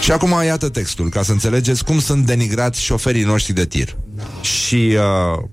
Și acum iată textul, ca să înțelegeți cum sunt denigrați șoferii noștri de tir. Și uh,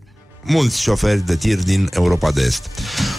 mulți șoferi de tir din Europa de Est.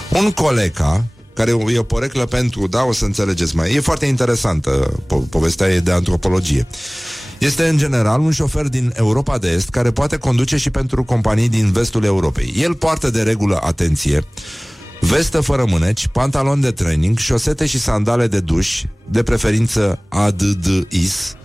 Un coleca, care e o poreclă pentru, da, o să înțelegeți mai. E foarte interesantă, po- povestea e de antropologie. Este în general un șofer din Europa de Est care poate conduce și pentru companii din vestul Europei. El poartă de regulă atenție, vestă fără mâneci, pantalon de training, șosete și sandale de duș, de preferință ADDIS,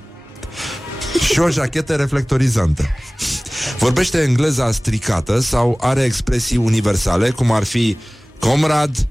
și o jachetă reflectorizantă. Vorbește engleza stricată sau are expresii universale, cum ar fi comrad,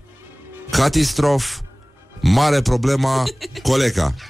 catistrof, mare problema, colega.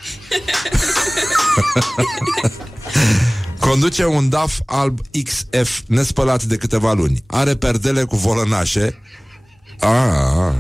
Conduce un DAF alb XF nespălat de câteva luni. Are perdele cu volănașe. Ah.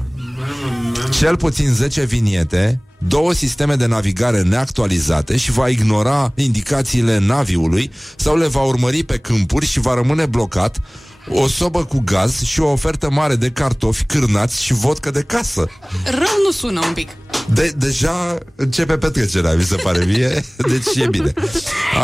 Cel puțin 10 viniete, două sisteme de navigare neactualizate și va ignora indicațiile naviului sau le va urmări pe câmpuri și va rămâne blocat o sobă cu gaz și o ofertă mare de cartofi cârnați și vodcă de casă. Rău nu sună un pic. De- deja începe petrecerea, mi se pare mie, deci e bine.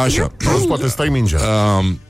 Așa. Nu poate stai mingea. Um,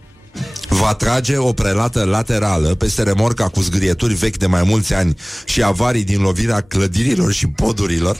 va trage o prelată laterală peste remorca cu zgârieturi vechi de mai mulți ani și avarii din lovirea clădirilor și podurilor.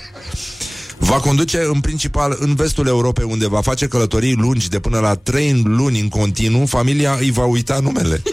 Va conduce în principal în vestul Europei, unde va face călătorii lungi de până la 3 luni în continuu, familia îi va uita numele.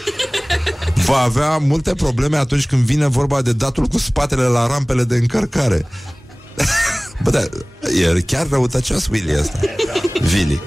Va avea multe probleme atunci când vine vorba de datul cu spatele la rampele de încărcare. Bă, da, e chiar răutăcios Willy ăsta. Willy.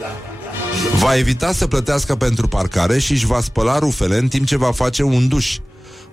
Va evita să plătească pentru parcare și își va spăla rufele în timp ce va face un duș.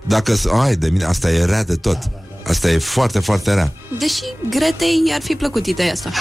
Dacă... s- Ai, de mine, asta e rea de tot. Asta e foarte, foarte rea. Deși Gretei i-ar fi plăcut ideea asta.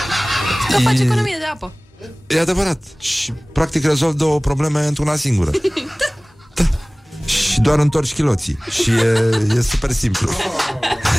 Că face E- economie de apă. E adevărat. Și practic rezolv două probleme într-una singură. da. Și doar întorci chiloții. Și e, e super simplu.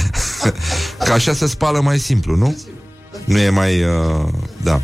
Ca așa se spală mai simplu, nu? Nu e mai... Uh, da.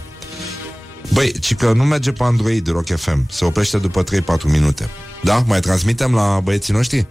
Băi, ci că nu merge pe Android Rock FM. Se oprește după 3-4 minute. Da? Mai transmitem la băieții noștri?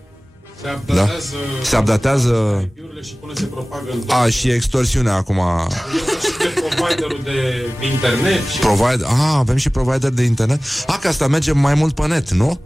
Se Da? updatează Se updatează IP-urile și până se propagă în A, și extorsiunea acum și de providerul de internet și Provide... A, avem și provider de internet A, că asta merge mai mult pe net, nu?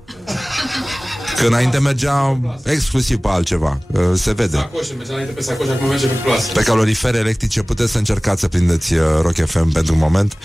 Că înainte mergea exclusiv pe altceva uh, Se vede sacoșe, mergea înainte pe sacoșe, acum merge pe plasă. Pe calorifere electrice puteți să încercați să prindeți uh, Rock FM pentru un moment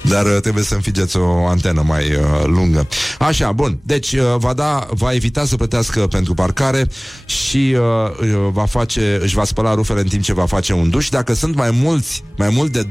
dar uh, trebuie să înfigeți o antenă mai uh, lungă. Așa, bun. Deci uh, va da, va evita să plătească pentru parcare și uh, uh, va face, își va spăla rufele în timp ce va face un duș. Dacă sunt mai mulți, mai mult de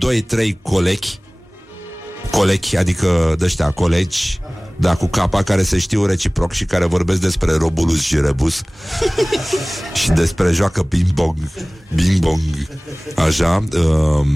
2-3 colegi, colegi, adică de colegi, da, cu capa care se știu reciproc și care vorbesc despre robulus și rebus și despre joacă ping-pong, bing-bong, așa, uh,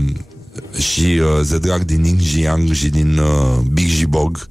și uh, Zedrag din Ning Jiang și din uh, Big Jibog.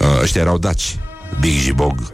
Uh, ăștia erau daci. Big Jibog.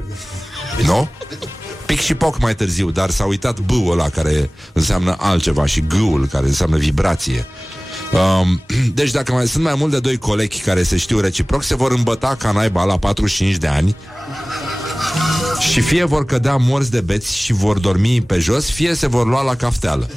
Nu? Pic și poc mai târziu, dar s-a uitat B-ul ăla care înseamnă altceva și G-ul care înseamnă vibrație. Um, deci dacă mai sunt mai mult de doi colegi care se știu reciproc, se vor îmbăta ca naiba la 45 de ani și fie vor cădea morți de beți și vor dormi pe jos, fie se vor lua la cafteală.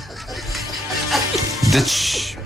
Deci,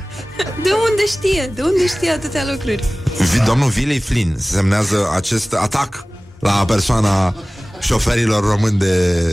De unde știe? De unde știe atâtea lucruri? Vi- Domnul Willy Flynn semnează acest atac la persoana șoferilor români de,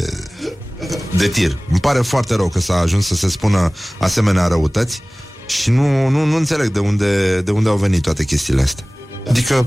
de tir. Îmi pare foarte rău că s-a ajuns să se spună asemenea răutăți și nu, nu, nu înțeleg de unde, de unde au venit toate chestiile astea. Adică,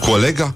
colega?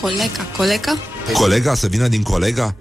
Colega, colega? Colega? Să vină din colega?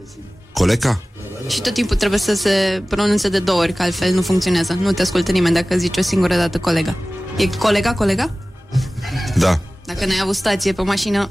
Colega? Și tot timpul trebuie să se pronunțe de două ori, că altfel nu funcționează. Nu te ascultă nimeni dacă zici o singură dată colega. E colega, colega? Da, Dacă n-ai avut stație pe mașină,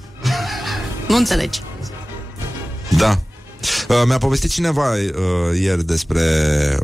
nu înțelegi. da. Uh, mi-a povestit cineva uh, ieri despre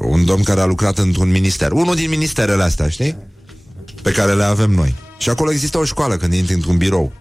un domn care a lucrat într-un minister. Unul din ministerele astea, știi? Pe care le avem noi. Și acolo există o școală când intri într-un birou.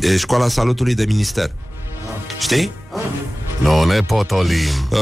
E școala salutului de minister. Știi? Nu ne potolim. Uh,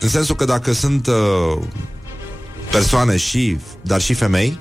în sensul că dacă sunt uh, persoane și, dar și femei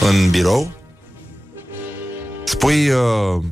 în birou, spui uh,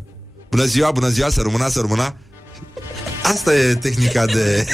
bună ziua, bună ziua, să rămâna, să rămâna. Asta e tehnica de...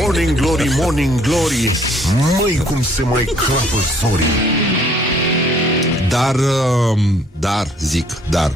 Morning Glory, Morning Glory. Măi cum se mai crapă zorii. Dar, uh, dar, zic, dar.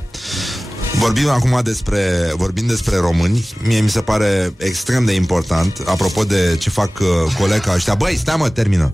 Vorbim acum despre, vorbim despre români. Mie mi se pare extrem de important. Apropo de ce fac uh, colega ăștia. Băi, stai mă, termină.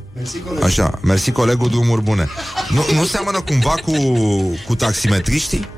Așa, mersi colegul, drumuri bune. Nu, nu seamănă cumva cu, cu taximetriștii?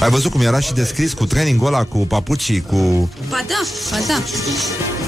Ai văzut cum era și descris cu trainingul ăla, cu papucii, cu... Ba da, ba da.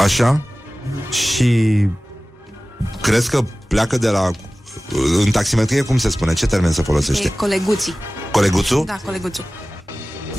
Așa? Și crezi că pleacă de la... În taximetrie, cum se spune? Ce termen se E folosește? coleguții. Coleguțul? Da, coleguțul.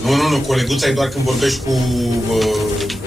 Nu, nu, nu, coleguța e doar când vorbești cu uh,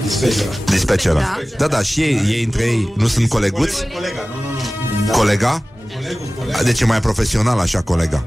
dispecera. Dispecera. Da. Da, da, și ei, ei între ei nu sunt coleguți? Colega, nu, nu, nu. Colega? Colegul, colega. Deci e mai profesional așa, colega.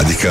Adică...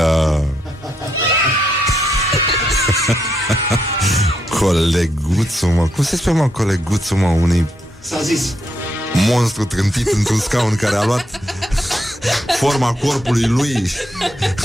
Coleguțul, mă. Cum se spune, mă, coleguțul, mă, unui S-a zis. monstru trântit într-un scaun care a luat forma corpului lui.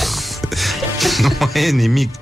nu mai e nimic.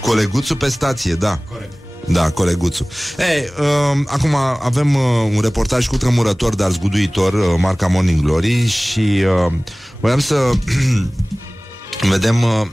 Coleguțul pe stație, da. Corect. Da, coleguțul. Ei, uh, acum avem uh, un reportaj cu tremurător, dar zguduitor, uh, marca Morning Glory și uh, voiam să vedem uh,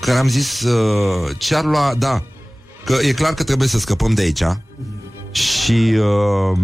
că am zis uh, ce ar lua, da, că e clar că trebuie să scăpăm de aici și uh,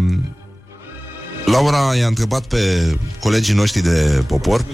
Laura i-a întrebat pe colegii noștri de popor,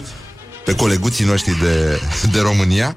pe coleguții noștri de, de România,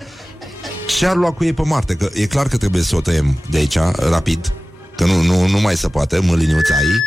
ce ar lua cu ei pe Marte? Că e clar că trebuie să o tăiem de aici, rapid, că nu, nu, nu mai se poate, mă liniuța ei.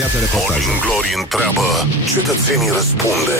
Iată reportajul. Morning Glory întreabă Cetățenii răspunde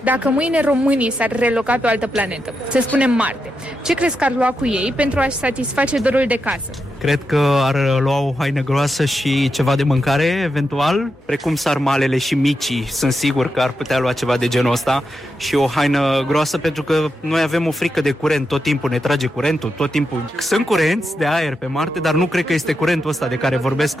Dacă mâine românii s-ar reloca pe o altă planetă, să spunem Marte, ce crezi că ar lua cu ei pentru a-și satisface dorul de casă? Cred că ar lua o haină groasă și ceva de mâncare, eventual, precum sarmalele și micii. Sunt sigur că ar putea lua ceva de genul ăsta și o haină groasă pentru că noi avem o frică de curent, tot timpul ne trage curentul, tot timpul. Sunt curenți de aer pe Marte, dar nu cred că este curentul ăsta de care vorbesc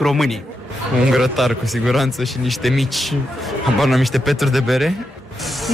românii. Un grătar cu siguranță și niște mici, habar n-am, niște peturi de bere.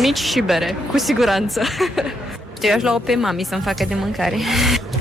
Mici și bere, cu siguranță. știu, eu aș lua-o pe mami să-mi facă de mâncare.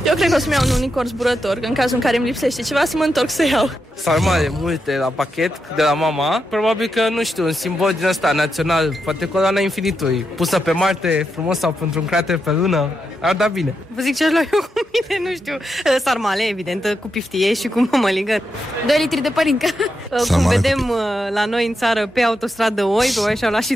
Eu cred că o să-mi iau un unicorn zburător, că în cazul în care îmi lipsește ceva, să mă întorc să iau. Sarmale multe la pachet de la mama. Probabil că, nu știu, un simbol din ăsta național, poate coloana infinitului, pusă pe Marte, frumos sau pentru un crater pe lună, ar da bine. Vă zic ce aș lua eu cu mine, nu știu, uh, sarmale, evident, cu piftie și cu mămăligă. 2 litri de părincă. Uh, Cum Sarmale cu vedem uh, la noi în țară, pe autostradă oi, pe oi și-au luat și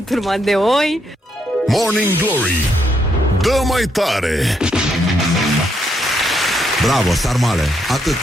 turma de oi. Morning Glory Dă mai tare Bravo, sarmale, atât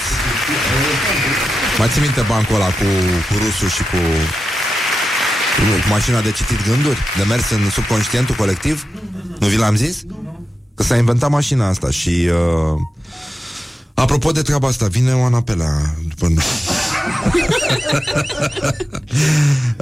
Mai ții minte bancul ăla cu, cu rusul și cu, cu mașina de citit gânduri? De mers în subconștientul colectiv? Nu vi l-am zis? Că s-a inventat mașina asta și... Uh, apropo de treaba asta, vine Oana Pelea după...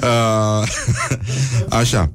uh, așa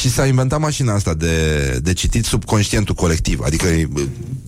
și s-a inventat mașina asta de, de citit subconștientul colectiv. Adică îi,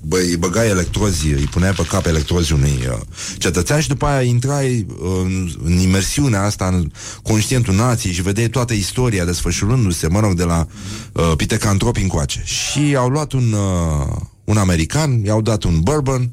bă, îi băgai electrozi, îi puneai pe cap electrozi unui uh, cetățean și după aia intrai uh, în, în imersiunea asta în conștientul nației și vedeai toată istoria desfășurându-se, mă rog, de la uh, Pitecantropi încoace. Și au luat un, uh, un american, i-au dat un bourbon,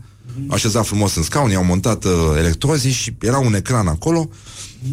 așezat frumos în scaun, i-au montat uh, electrozii și era un ecran acolo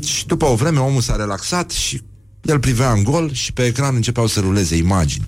și după o vreme omul s-a relaxat și el privea în gol și pe ecran începeau să ruleze imagini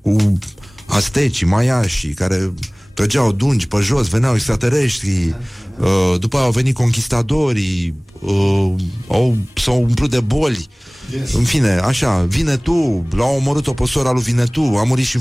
cu astecii, maiașii, care trăgeau dungi pe jos, veneau extraterestri, uh, după aia au venit conquistadorii, uh, au, s-au umplut de boli. Yes. În fine, așa, vine tu, l-au omorât-o pe sora lui Vinetu, a murit și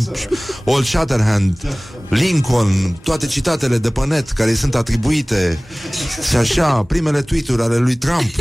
Old Shatterhand, Lincoln, toate citatele de pe net care îi sunt atribuite și așa, primele tweet-uri ale lui Trump.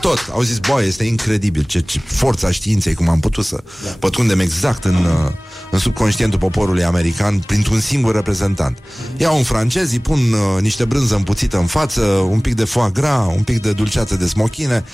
Tot. Au zis, băi, este incredibil ce, ce forța științei, cum am putut să pătrundem exact în, uh, în subconștientul poporului american printr-un singur reprezentant. Iau un francez, îi pun uh, niște brânză împuțită în față, un pic de foie gras, un pic de dulceață de smochine,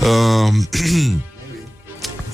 uh,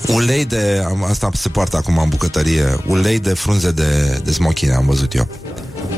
ulei de... am- Asta se poartă acum în bucătărie. Ulei de frunze de, de smochine, am văzut eu.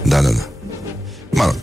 Da, da, da. Mă rog.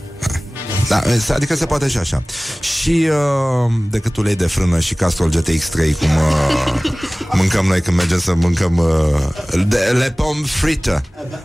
Da, adică se poate și așa. Și uh, decât ulei de frână și Castrol GTX3 cum uh, mâncăm noi când mergem să mâncăm uh, de, le pommes frites.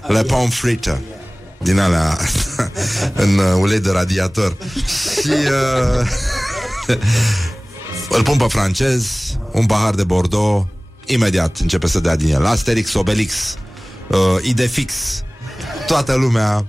Le pommes frites. Din alea în uh, ulei de radiator. Și uh, îl pun pe francez, un pahar de Bordeaux, imediat începe să dea din el. Asterix, Obelix, uh, Idefix, toată lumea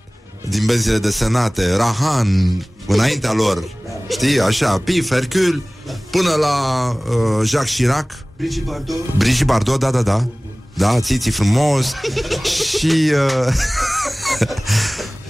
din benzile de senate, Rahan, înaintea lor, știi, așa, Pif, Hercule, până la uh, Jacques Chirac, Brigitte Bardot. Brigitte Bardot, da, da, da, da, țiții frumos și uh,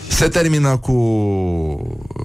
se termină cu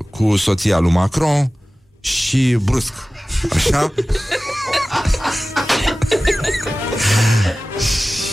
cu soția lui Macron și brusc, așa.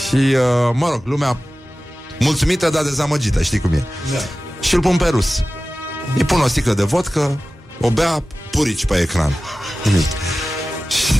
și, uh, mă rog, lumea mulțumită, dar dezamăgită, știi cum e. Da. Și îl pun pe rus. Îi pun o sticlă de vodcă, o bea, purici pe ecran. Nimic. Și,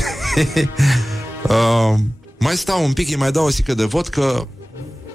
uh, mai stau un pic, îi mai dau o sticlă de vodcă,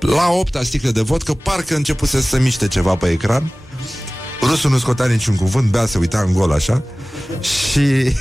la opta sticlă de vodcă, parcă începuse să se miște ceva pe ecran. Rusul nu scotea niciun cuvânt, bea, se uita în gol așa. Și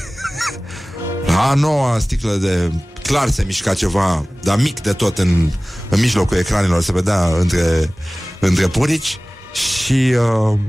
la a noua sticlă de... Clar se mișca ceva, dar mic de tot în, în mijlocul ecranelor, se vedea între, între purici. Și uh,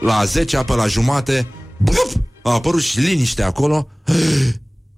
la 10 pe la jumate, blup, a apărut și liniște acolo.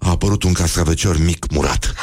A apărut un cascavecior mic murat.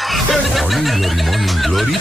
Morning Glory, Morning Glory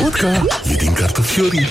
Vodka e din cartofiori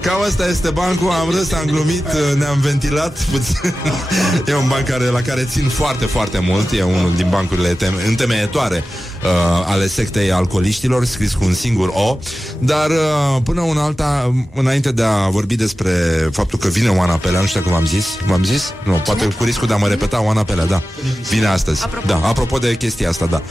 Cam asta este bancul, am râs, am glumit, ne-am ventilat puțin. E un banc care, la care țin foarte, foarte mult. E unul din bancurile tem- întemeietoare uh, ale sectei alcooliștilor, scris cu un singur O. Dar uh, până una alta, înainte de a vorbi despre faptul că vine Oana Pelea, nu știu cum am zis, m-am zis? Nu, poate cu riscul de a mă repeta, Oana Pelea, da. Vine astăzi. Apropo. Da, apropo de chestia asta, da.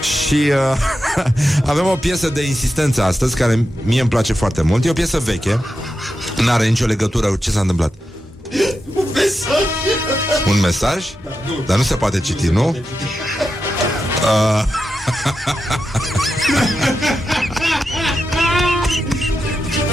Și uh, avem o piesă de insistență astăzi, care mie îmi place foarte mult. E o piesă veche, n-are nicio legătură cu ce s-a întâmplat. Un mesaj. Un mesaj? Dar nu se poate citi, nu? Uh,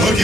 Ok.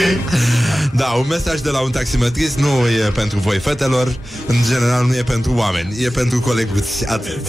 Da, un mesaj de la un taximetrist nu e pentru voi, fetelor. În general nu e pentru oameni, e pentru coleguți. Atât.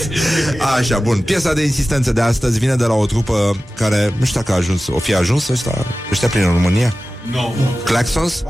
Așa, bun. Piesa de insistență de astăzi vine de la o trupă care, nu știu dacă a ajuns, o fi ajuns ăștia, ăștia prin România? No. Claxons?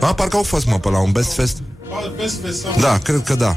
A, parcă au fost, mă, pe la un Best Fest. Best Fest sau- Da, cred că da.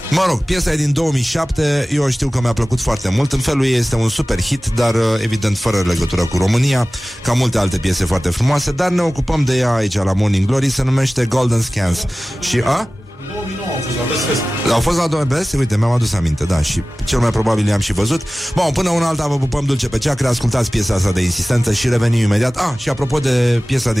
Mă rog, piesa e din 2007, eu știu că mi-a plăcut foarte mult, în felul ei este un super hit, dar uh, evident fără legătură cu România, ca multe alte piese foarte frumoase, dar ne ocupăm de ea aici la Morning Glory, se numește Golden Scans. Și a? 2009 au fost la Best Fest. Au fost la 2 best? Uite, mi-am adus aminte, da, și cel mai probabil i-am și văzut. Bun, până una alta vă pupăm dulce pe ceacră, ascultați piesa asta de insistență și revenim imediat. Ah, și apropo de piesa de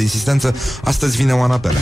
insistență, astăzi vine Oana Pele.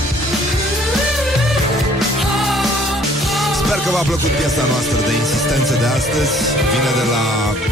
Sper că v-a plăcut piesa noastră de insistență de astăzi. Vine de la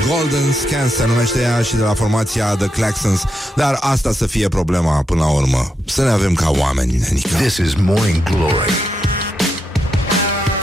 Golden Scans, se numește ea, și de la formația The Claxons. Dar asta să fie problema până la urmă. Să ne avem ca oameni, nenică. This is Morning Glory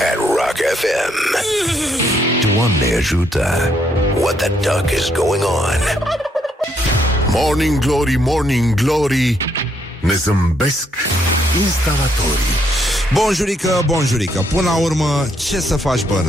at Rock FM. Doamne ajută! What the duck is going on? Morning Glory, Morning Glory Ne zâmbesc instalatorii Bonjurică, bonjurică Până la urmă, ce să faci, bă?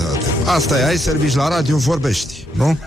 Asta e, ai servici la radio, vorbești, nu?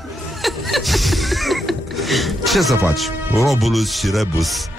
ce să faci? Robulus și rebus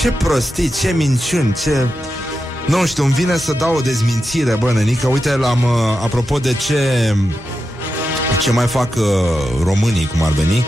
Ce prostii, ce minciuni, ce... Nu știu, îmi vine să dau o dezmințire, bă, nenică Uite, l-am, uh, apropo de ce Ce mai fac uh, românii, cum ar veni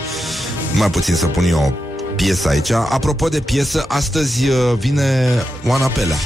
Mai puțin să pun eu o piesă aici. Apropo de piesă, astăzi uh, vine Oana Pelea.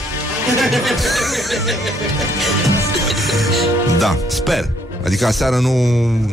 Da, sper. Adică aseară nu,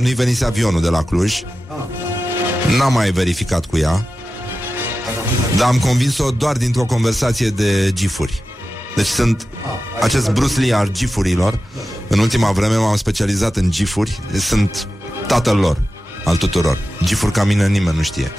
nu-i venise avionul de la Cluj. N-am mai verificat cu ea. Dar am convins-o doar dintr-o conversație de gifuri. Deci sunt acest Bruce Lee al gifurilor. În ultima vreme m-am specializat în gifuri. Sunt tatăl lor Al tuturor. Gifuri ca mine nimeni nu știe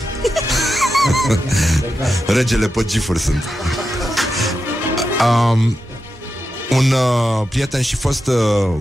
Regele pe gifuri sunt um, un uh, prieten și fost uh,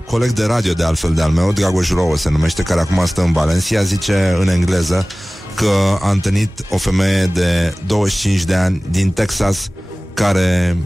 coleg de radio de altfel de al meu, Dragoș Rouă se numește, care acum stă în Valencia, zice în engleză că a întâlnit o femeie de 25 de ani din Texas care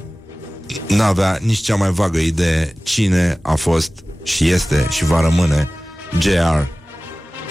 n-avea nici cea mai vagă idee cine a fost și este și va rămâne J.R.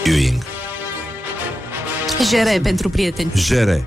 Ewing. Jere pentru prieteni. Jere.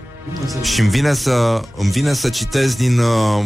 Și îmi vine să, îmi vine să citez din, uh,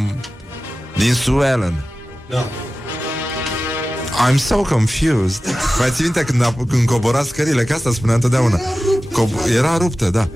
din Sue Ellen. Da. I'm so confused. Mai ții minte când, a, când cobora scările, că asta spunea întotdeauna. Co- era ruptă, da.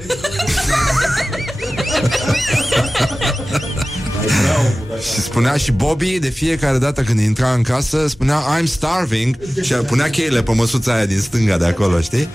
și spunea și Bobby de fiecare dată când intra în casă spunea I'm starving și punea cheile pe măsuța aia din stânga de acolo, știi?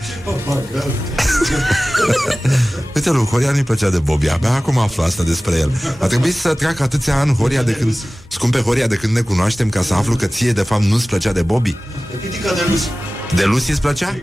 Uite, lui Horia nu-i plăcea de Bobby Abia acum aflu asta despre el A trebuit să treacă atâția ani Horia de când Scumpe Horia de când ne cunoaștem Ca să aflu că ție de fapt nu-ți plăcea de Bobby Critica de Lucy. De Lucy îți plăcea?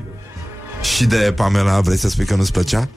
Și de Pamela vrei să spui că nu-ți plăcea?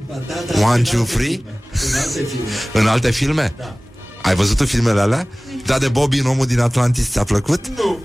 One, two, three? În alte filme. În alte filme? Da. Ai văzut tu filmele alea? Da, de Bobby în omul din Atlantis ți-a plăcut? Nu.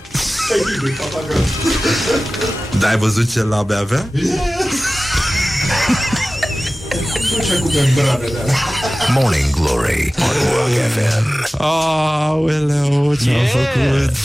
Stai bine, papagal. Da, ai văzut ce la abia avea? Duce cu membranele alea. Morning Glory on Rock FM. Aoleu, ce-am Yeah. făcut?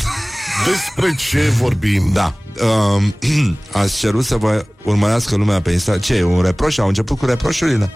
Despre ce vorbim? Da. Um, ați cerut să vă urmărească lumea pe Instagram. Ce, e un reproș? Au început cu reproșurile?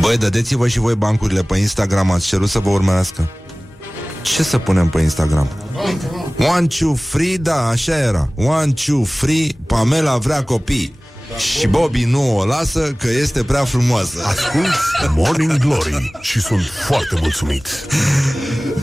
Băi, dădeți-vă și voi bancurile pe Instagram Ați cerut să vă urmărească Ce să punem pe Instagram? One, two, free, da, așa era One, two, free, Pamela vrea copii Și Bobby nu o lasă Că este prea frumoasă. Ascult Morning Glory și sunt foarte mulțumit.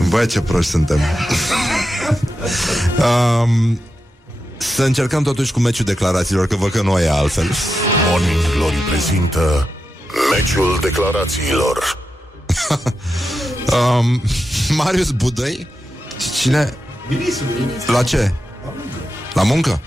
Băi, ce proști suntem. Um, Să încercăm totuși cu meciul declarațiilor Că văd că nu e altfel. Morning Glory prezintă Meciul declarațiilor. Um, Marius Budăi? Cine? La ce? La muncă?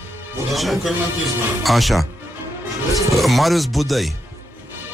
Așa Marius Budăi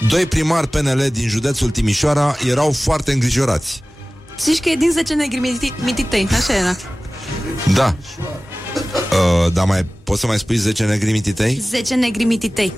Doi primari PNL din județul Timișoara erau foarte îngrijorați Zici că e din 10 negri miti- mititei, așa era. Da uh, Dar mai poți să mai spui 10 negri mititei? 10 negri mititei.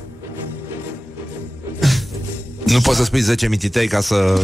Nu poți să spui 10 mititei ca să...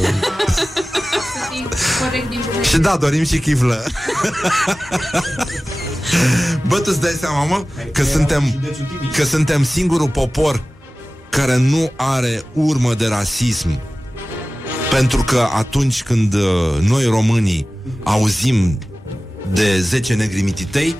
și da, dorim și chiflă. Bă, tu îți dai seama, mă, că suntem, că suntem singurul popor care nu are urmă de rasism. Pentru că atunci când uh, noi românii auzim de 10 negri mititei,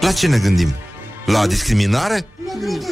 la ce ne gândim? La discriminare?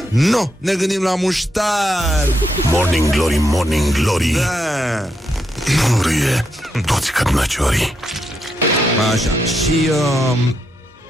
Nu, ne gândim la muștar. Morning glory, morning glory. Da. Murie toți cărnăciorii. Așa. Și uh,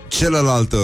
celălalt uh,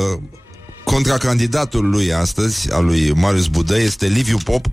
contracandidatul lui astăzi, al lui Marius Budă, este Liviu Pop,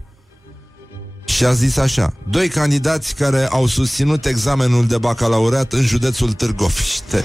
și a zis așa Doi candidați care au susținut examenul de bacalaureat în județul Târgoviște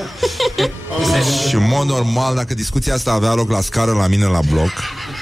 Și în mod normal, dacă discuția asta avea loc la scară la mine la bloc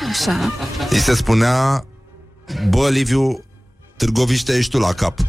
Așa. Îi se spunea Bă, Liviu, Târgoviște ești tu la cap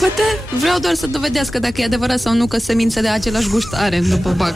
Poate vreau doar să dovedească dacă e adevărat sau nu că semințe de același gust are după bac.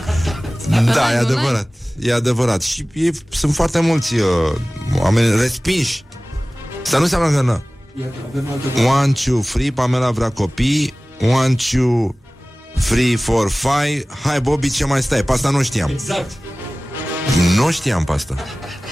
Da, e adevărat E? adevărat. Și e, sunt foarte mulți uh, oameni respinși. Să nu înseamnă că nu. One, two, free, Pamela vrea copii. One, two, free, four, five. Hai, Bobby, ce mai stai? Pe asta nu știam. Exact. Nu știam pe asta.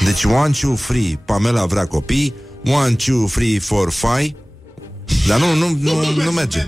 Deci one, two, free, Pamela vrea copii. One, two, free, four, five Dar nu, nu, nu, nu merge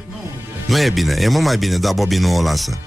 Nu e bine, e mult mai bine Dar Bobby nu o lasă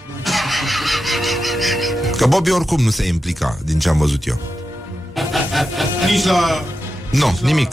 Că Bobby oricum nu se implica Din ce am văzut eu Nici la... Nu, no, nimic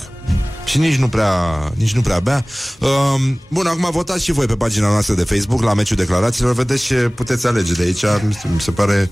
și nici nu prea, nici nu prea bea. Um, bun, acum votați și voi pe pagina noastră de Facebook la meciul declarațiilor. Vedeți ce puteți alege de aici. Nu știu, mi se pare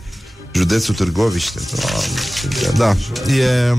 județul Târgoviște. Da, e...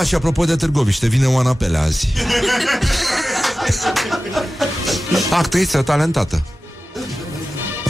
A, și apropo de Târgoviște, vine Oana Pele azi. Actriță talentată.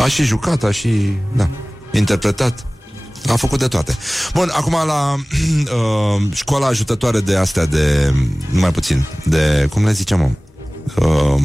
A și jucat, a și... Da, interpretat. A făcut de toate. Bun, acum la uh, școala ajutătoare de astea de... Mai puțin, de... Cum le zicem, mă? Uh,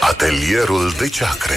Atelierul de ceacre.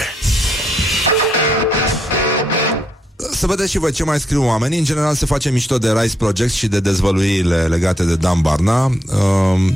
Să vedeți și voi ce mai scriu oamenii. În general se face mișto de Rice Project și de dezvăluirile legate de Dan Barna. Uh,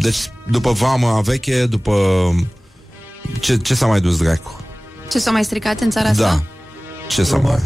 deci, după vama veche, după... Ce, ce s-a mai dus, dracu? Ce s-a mai stricat în țara asta? Da. Ce să mai...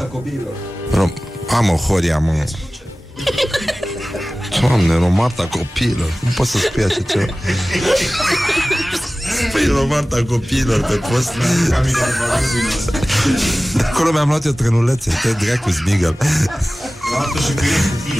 Rom... Am o horia, mă. Doamne, romarta copiilor. Nu pot să spui așa ceva. Spui romarta copiilor pe post. De acolo mi-am luat eu trenulețe. Te dracu, Smigel.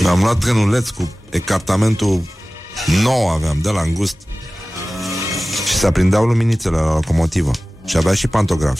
Mi-am luat trenuleț cu ecartamentul nou aveam, de la îngust. Și se aprindeau luminițele la locomotivă. Și avea și pantograf.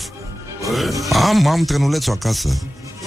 Am, am trenulețul acasă.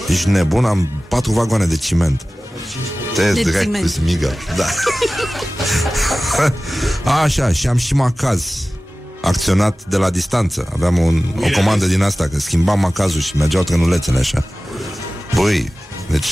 Ești nebun? Am patru vagoane de ciment. Te De dracu, ciment. smigă. Da. Așa, și am și macaz acționat de la distanță. Aveam un, o comandă din asta, că schimbam macazul și mergeau trenulețele așa. Băi, deci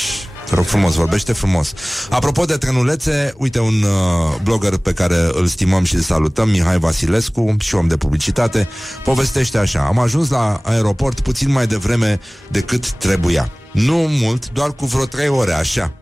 te rog frumos, vorbește frumos. Apropo de trenulețe, uite un uh, blogger pe care îl stimăm și îl salutăm, Mihai Vasilescu, și om de publicitate, povestește așa. Am ajuns la aeroport puțin mai devreme decât trebuia. Nu mult, doar cu vreo trei ore, așa.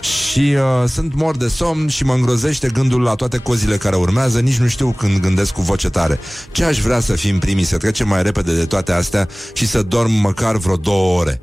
Și uh, sunt mor de somn și mă îngrozește gândul la toate cozile care urmează, nici nu știu când gândesc cu voce tare. Ce aș vrea să fim primii, să trecem mai repede de toate astea și să dorm măcar vreo două ore.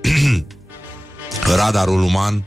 Radarul uman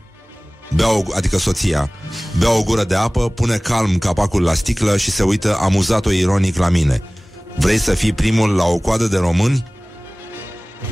bea o, adică soția, bea o gură de apă, pune calm capacul la sticlă și se uită amuzat-o ironic la mine. Vrei să fii primul la o coadă de români?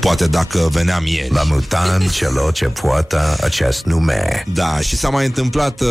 Poate dacă veneam ieri. La mutan celor ce poartă acest nume. Da, și s-a mai întâmplat uh,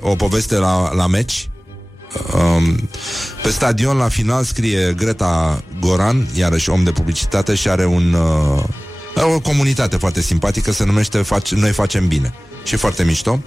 o poveste la, la meci. Um, pe stadion, la final, scrie Greta Goran, iarăși om de publicitate, și are un, uh, o comunitate foarte simpatică, se numește Face, Noi facem bine. Și foarte mișto.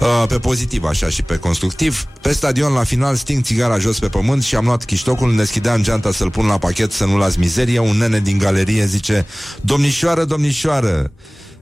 Uh, pe pozitiv, așa, și pe constructiv. Pe stadion, la final, sting țigara jos pe pământ și am luat chiștocul, deschideam geanta să-l pun la pachet, să nu las mizerie. Un nene din galerie zice, domnișoară, domnișoară,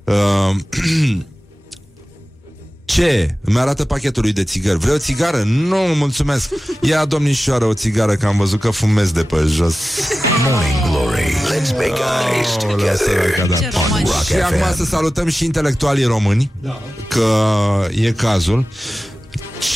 uh, Ce? Îmi arată pachetul lui de țigări. Vrei o țigară? Nu, mulțumesc. Ia, domnișoară, o țigară, că am văzut că fumez de pe jos. Morning Glory. Let's make eyes together on Rock Și acum să FM. salutăm și intelectualii români, că e cazul.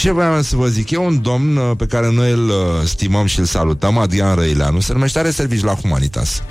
Ce vreau să vă zic? E un domn uh, pe care noi îl uh, stimăm și îl salutăm, Adrian Răileanu, se numește Are Servici la Humanitas.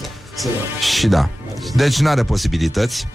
Și da. Deci nu are posibilități.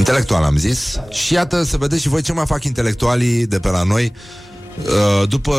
Intelectual am zis. Și iată să vedeți și voi ce mai fac intelectualii de pe la noi uh, după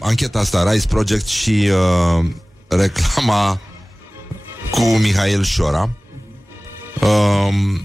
ancheta asta Rise Project și uh, reclama cu Mihail Șora. Um,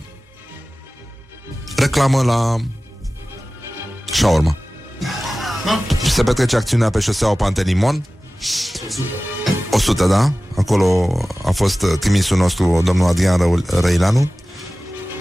reclamă la shawarma. Se petrece acțiunea pe șoseaua Pantelimon 100, da? Acolo a fost uh, trimisul nostru, domnul Adrian Rău- Răileanu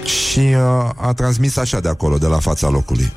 și uh, a transmis așa de acolo, de la fața locului.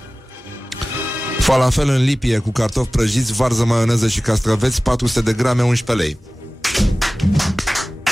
Falafel în lipie cu cartofi prăjiți, varză, maioneză și castraveți, 400 de grame, 11 lei.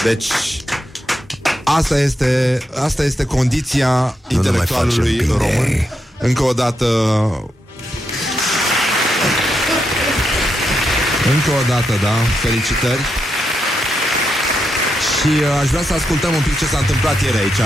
Deci, asta este, asta este condiția intelectualului facem bine. român. Încă o dată Încă o dată, da, felicitări Și uh, aș vrea să ascultăm un pic ce s-a întâmplat ieri aici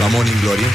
La Morning Glory.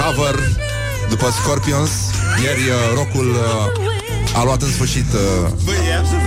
Cover după Scorpions. Ieri uh, rocul uh, a luat în sfârșit uh,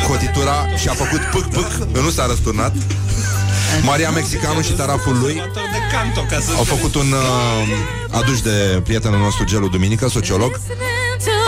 cotitura și a făcut pâc-pâc Nu s-a răsturnat. Maria Mexicanu și taraful lui au făcut un uh, aduș de prietenul nostru Gelu Duminică, sociolog.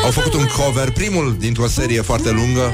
Au făcut un cover, primul dintr-o serie foarte lungă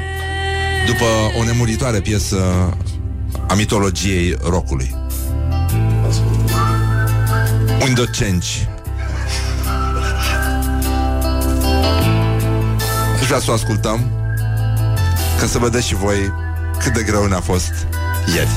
După o nemuritoare piesă a mitologiei rockului Window Change Aș vrea să o ascultăm Ca să vedeți și voi cât de greu ne-a fost ieri.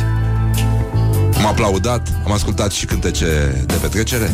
Am aplaudat, am ascultat și cântece de petrecere.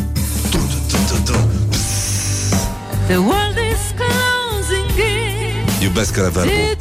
The world is closing in. Iubesc reverbul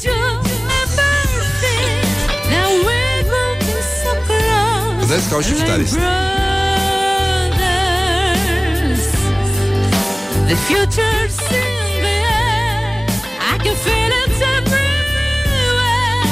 Vedeți că au și chitarist. The future's in the air. I can feel it everywhere.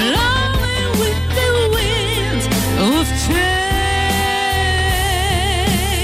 Blowing with the wind of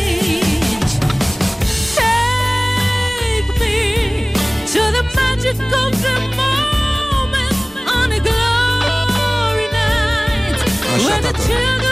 change. Take me to the magic of the moment on a glory night. Așa, When the children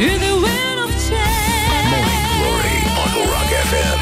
away in the wind of change. Morning Glory on Rock FM.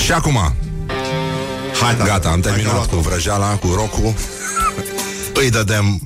Și acum Hai, gata, am terminat cu vrăjeala, cu rocul Îi dădem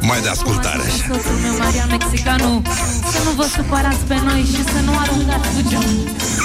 mai de ascultare Soțul meu, Maria Mexicanu Să nu vă supărați pe noi și să nu aruncați cu geam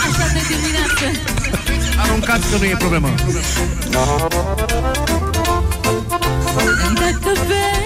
Așa de dimineață Aruncați că nu e problemă. Dacă vei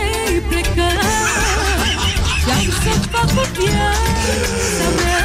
pleca Și-am să fac o viața mea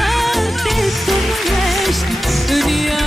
De tu nu ești în ea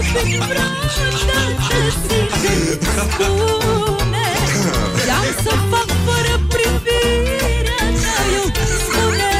mai iubi vreodată sincer Spune Ce-am să fac fără privirea ta Eu spune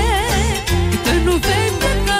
Că nu vei pleca.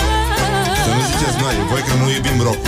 Să nu ziceți noi, voi că nu iubim rock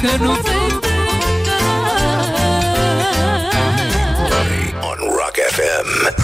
Că nu vei pleca On Rock FM.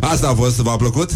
Asta a fost, v-a plăcut?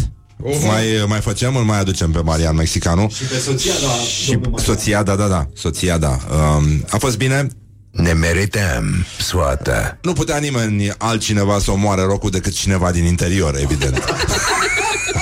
Mai, mai facem, îl mai aducem pe Marian Mexicanu Și pe soția, da, Și soția, da, da, da, soția, da um, A fost bine? Ne merităm soată. Nu putea nimeni altcineva să omoare rocul decât cineva din interior, evident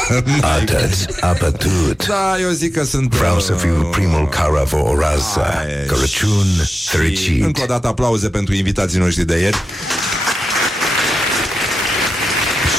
Atât, apătut. Da, eu zic că sunt... Vreau să fiu primul care vă urează Crăciun fericit. Încă o dată aplauze pentru invitații noștri de ieri.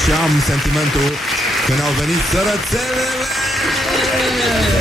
Și am sentimentul că ne-au venit sărățelele!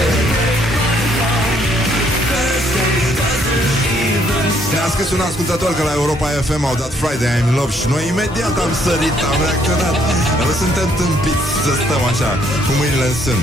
Ne-a scris un ascultător că la Europa FM au dat Friday I'm in Love și noi imediat am sărit, am reacționat. Dar nu suntem tâmpiți să stăm așa, cu mâinile în sân.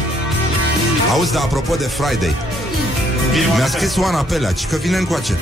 Auzi, dar apropo de Friday, mi-a scris Oana Pelea, ci că vine încoace.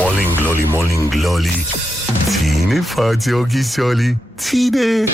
Morning Glory, Morning Glory Ține față ochișolii Ține.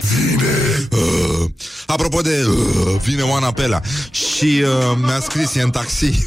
Ține uh, Apropo de uh, Vine Oana Pelea. Și uh, mi-a scris E în taxi.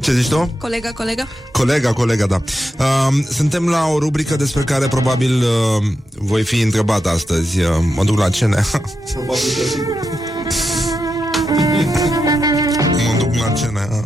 Ce zici tu? Colega, colega? Colega, colega, da. Uh, Suntem la o rubrică despre care Probabil uh, voi fi întrebat astăzi. Uh, Mă duc la cene Probabil că sigur. Mă duc la cene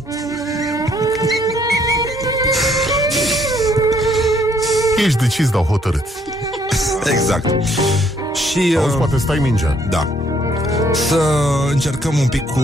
Ești decis, dar hotărât Exact. Și Auzi, poate stai mingea. Da. Să încercăm un pic cu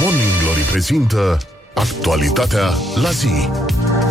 Morning Glory prezintă Actualitatea la zi.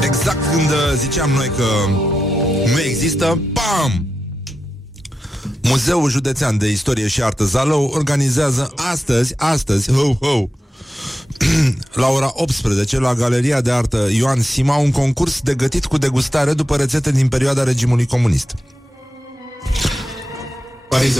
Exact când uh, ziceam noi că nu există, pam! Muzeul Județean de Istorie și Artă Zalău organizează astăzi, astăzi, ho, ho, la ora 18 la Galeria de Artă Ioan Sima un concurs de gătit cu degustare după rețete din perioada regimului comunist.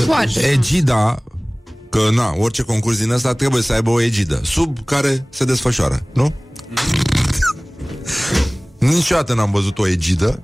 Foarte. Egida Că, na, orice concurs din ăsta trebuie să aibă o egidă Sub care se desfășoară, nu? Niciodată n-am văzut o egidă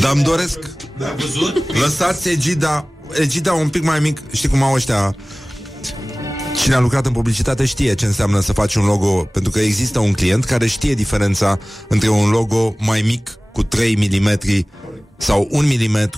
Dar îmi doresc Ai văzut? Lăsați egida Egida un pic mai mic Știi cum au ăștia Cine a lucrat în publicitate știe ce înseamnă să faci un logo Pentru că există un client care știe diferența Între un logo mai mic Cu 3 mm Sau 1 mm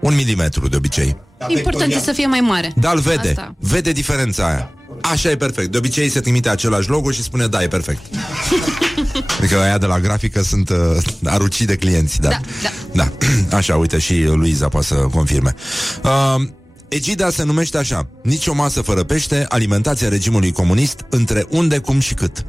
1 mm de obicei Important e să fie mai mare. Da, îl vede. Asta. Vede diferența aia. Așa e perfect. De obicei se trimite același logo și spune da, e perfect. adică aia de la grafică sunt uh, arucii de clienți. Da. Da, da. da. Așa, uite, și Luiza poate să confirme. Uh, Egida se numește așa. Nici o masă fără pește, alimentația regimului comunist Între unde, cum și cât.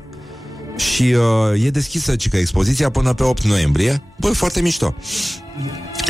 Și uh, e deschisă cică expoziția până pe 8 noiembrie. Băi, foarte mișto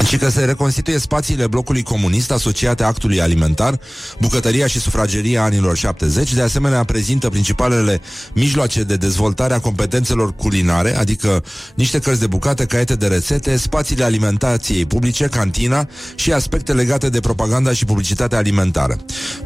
și că se reconstituie spațiile blocului comunist asociate actului alimentar, bucătăria și sufrageria anilor 70, de asemenea prezintă principalele mijloace de dezvoltare a competențelor culinare, adică niște cărți de bucate, caiete de rețete, spațiile alimentației publice, cantina și aspecte legate de propaganda și publicitatea alimentară.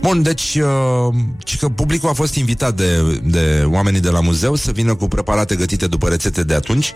Bun, deci uh, și că publicul a fost invitat de, de oamenii de la muzeu să vină cu preparate gătite după rețete de atunci.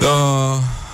Uh,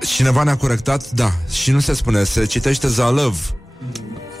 Cineva ne-a corectat, da, și nu se spune, se citește Zalăv,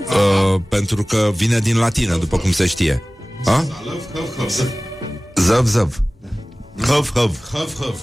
uh, pentru că vine din latină, după cum se știe. A? Zăv, zăv. Hăv, hăv. Hăv, hăv.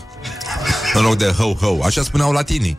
În loc de hău, hău. Așa spuneau latinii.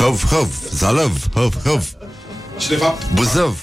Hăv, hăv. Zalăv, hăv, hăv. Și de fapt... Buzăv.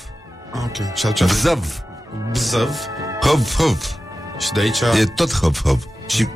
Ah, ok. Și atunci... Bzăv. Bzăv. Hăv, hăv. Și de aici... E tot hăv, hăv. Și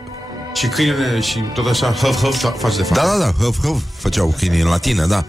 Și câinele și tot așa, hăv, hăv, fa- faci de fapt. Da, da, da, hăv, hăv Făceau câinii în latină, da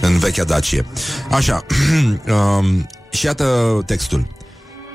În vechea Dacie Așa um, Și iată textul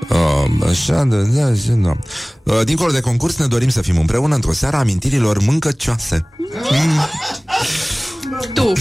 Uh, așa, da, da, așa, da. Uh, dincolo de concurs ne dorim să fim împreună într-o seară a amintirilor mâncăcioase. Tu.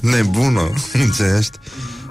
Nebună, înțelești?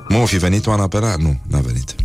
Mă, o fi venit Oana Pera? Nu, n-a venit.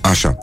Așa.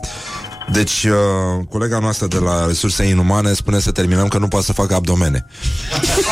Deci, uh, colega noastră de la Resurse Inumane spune să terminăm că nu poate să facă abdomene.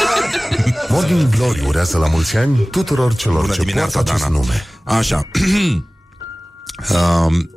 Morning Glory urează la mulți ani tuturor celor Bună ce dimineața, poartă acest Dana. nume. Așa. um,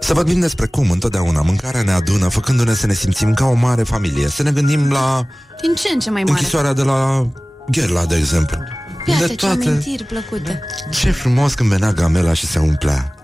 să vorbim despre cum întotdeauna mâncarea ne adună, făcându-ne să ne simțim ca o mare familie. Să ne gândim la Din ce în ce mai mare. închisoarea de la Gherla, de exemplu. Iată de ce amintiri plăcute. Ce frumos când venea gamela și se umplea.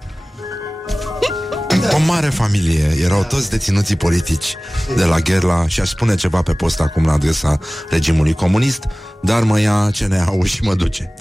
O mare familie, erau toți deținuții politici de la Gherla și aș spune ceva pe post acum la adresa regimului comunist, dar mă ia ce ne au și mă duce.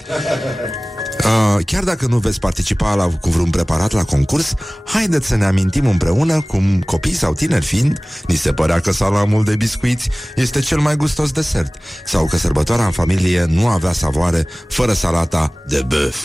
Uh, chiar dacă nu veți participa la, cu vreun preparat la concurs, haideți să ne amintim împreună cum copii sau tineri fiind, ni se părea că salamul de biscuiți este cel mai gustos desert sau că sărbătoarea în familie nu avea savoare fără salata de băf.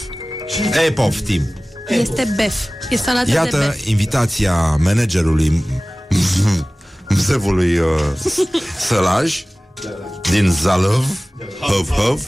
Ei, poftim! Este bef. E salată de Iată bef. invitația managerului Mzevului uh, Sălaj din Zalăv, Hăv, Hăv,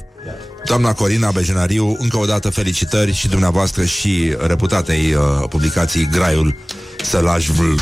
Doamna Corina Bejenariu, încă o dată felicitări și dumneavoastră și reputatei uh, publicații Graiul Sălaj Vl.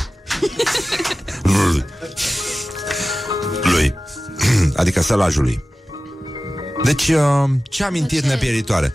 Vl. Lui. adică Sălajului. Deci, uh, ce amintiri nepieritoare.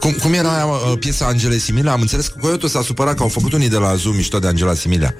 Cum, cum era aia, uh, piesa Angele Similea? Am înțeles că Coyotul s-a supărat că au făcut unii de la Zoom mișto de Angela Similea.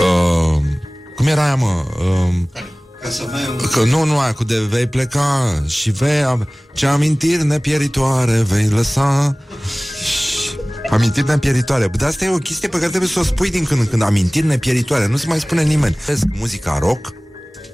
Uh, cum era aia, mă? Uh, Ca să mai am... Că nu, nu, aia cu de vei pleca și vei ave- Ce amintiri nepieritoare vei lăsa Și- Amintiri nepieritoare Bă, Dar asta e o chestie pe care trebuie să o spui din când în când Amintiri nepieritoare, nu se mai spune nimeni Vezi, Muzica rock,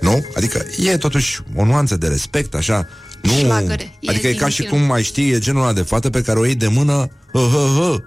nu? Adică e totuși o nuanță de respect, așa nu, Șlagăre, e adică e din ca și film. cum mai știi, e genul ăla de fată pe care o iei de mână hă, hă, hă,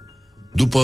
după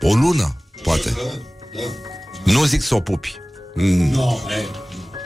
o lună, poate. Nu zic să o pupi. Mm, No, e.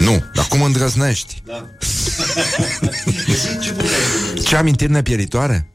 nu, dar cum îndrăznești? Da. Ce amintiri nepieritoare?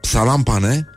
Salam pane?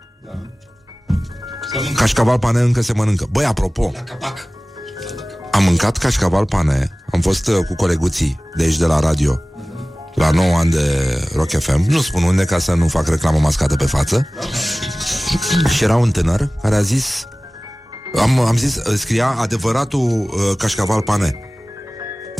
Cașcaval pane încă se mănâncă. Băi, apropo, Capac. am mâncat cașcaval pane, am fost uh, cu coleguții de aici de la radio, la 9 ani de Rock FM, nu spun unde ca să nu fac reclamă mascată pe față, și era un tânăr care a zis, am, am zis, uh, scria adevăratul uh, cașcaval pane.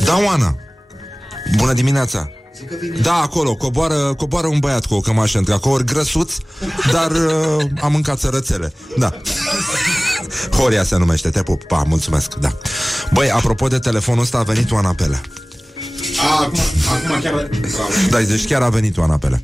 Da, Oana, bună dimineața! Da, acolo, coboară, coboară un băiat cu o cămașă între acolo, grăsuț, dar uh, am mâncat sărățele. Da. Horia se numește, te pup, pa, mulțumesc, da. Băi, apropo de telefonul ăsta, a venit Oana Pelea. A, acum, acum chiar... Bravo. Da, deci chiar a venit Oana Pelea.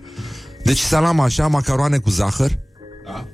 Deci salam așa, macaroane cu zahăr, Da.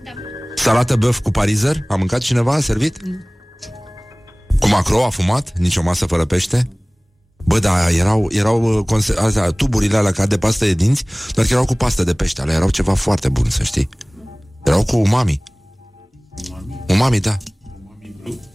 salată băf cu parizer, a mâncat cineva, a servit? Cu macro, a fumat, nici o masă fără pește. Bă, da, erau, erau uh, conse- astea, tuburile alea ca de pastă de dinți, dar erau cu pastă de pește, alea erau ceva foarte bun, să știi. Erau cu umami. Umami, da.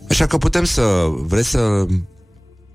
Așa că putem să, vreți să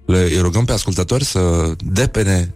le îi rugăm pe ascultători să depene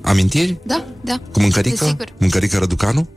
amintiri Da, da. cu mâncărică? Desigur. Mâncărică răducanu?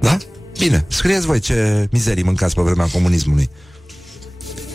Da? Bine, scrieți voi ce mizerii mâncați pe vremea comunismului.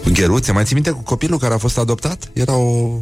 Cu gheruțe, mai ții minte cu copilul care a fost adoptat? Era o...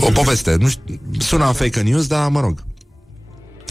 O poveste, nu știu, suna fake news, dar mă rog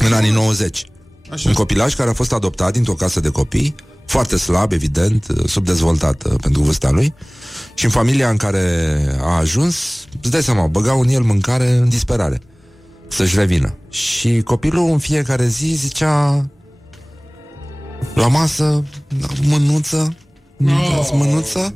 În anii 90 Așa. Un copilaj care a fost adoptat dintr-o casă de copii Foarte slab, evident, subdezvoltat uh, pentru vârsta lui Și în familia în care a ajuns Îți dai seama, băgau în el mâncare în disperare Să-și revină. Și copilul în fiecare zi zicea La masă, mânuță Dați mânuță.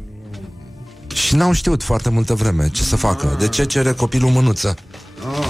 Și n-au știut foarte multă vreme ce să facă. De ce cere copilul mânuță?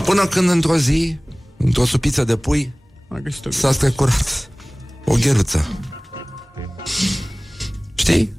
Până când într-o zi Într-o supiță de pui S-a strecurat O gheruță. Știi?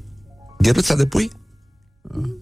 Gheruța de pui?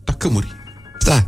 Tacămuri. Da,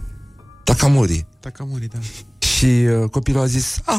tacamuri Tacamuri, da. Și uh, copilul a zis ah,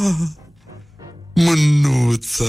Mânuță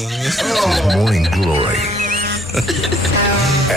Morning Glory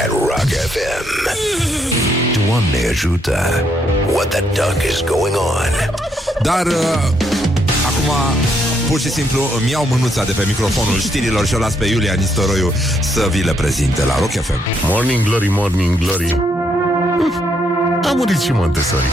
at Rock FM. Doamne ajută! What the duck is going on? Dar uh, Acum Pur și simplu îmi iau mânuța de pe microfonul știrilor și o las pe Iulia Nistoroiu să vi le prezinte la Rock FM. Morning Glory, Morning Glory A murit și Montessori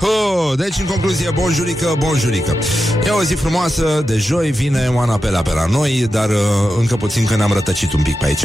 Oh, deci, în concluzie, bonjurică, bonjurică E o zi frumoasă, de joi vine Oana Pelea pe la noi Dar uh, încă puțin că ne-am rătăcit un pic pe aici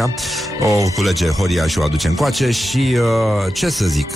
O culege Horia și o aduce încoace Și uh, ce să zic?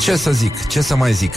Ce să zic? Ce să mai zic?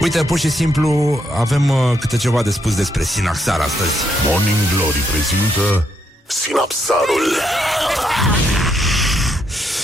Uite, pur și simplu avem uh, câte ceva de spus despre Sinaxar astăzi Morning Glory prezintă Sinapsarul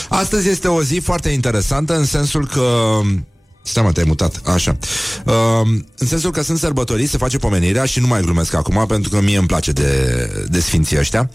Astăzi este o zi foarte interesantă în sensul că... Stai mă, te-ai mutat, așa. Uh, În sensul că sunt sărbătorii, se face pomenirea Și nu mai glumesc acum Pentru că mie îmi place de, de sfinții ăștia.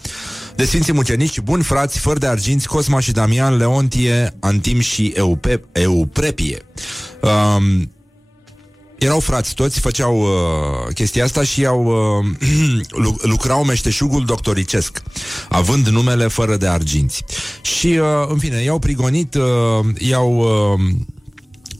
De sfinții mucenici, buni frați Fără de arginți, Cosma și Damian Leontie, Antim și Eupe, Euprepie. Uh, erau frați toți, făceau uh, chestia asta și au uh, lu- lucrau meșteșugul doctoricesc, având numele fără de arginți. Și, uh, în fine, i-au prigonit, uh, i-au... Uh,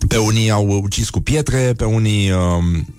pe unii au ucis cu pietre, pe unii, uh,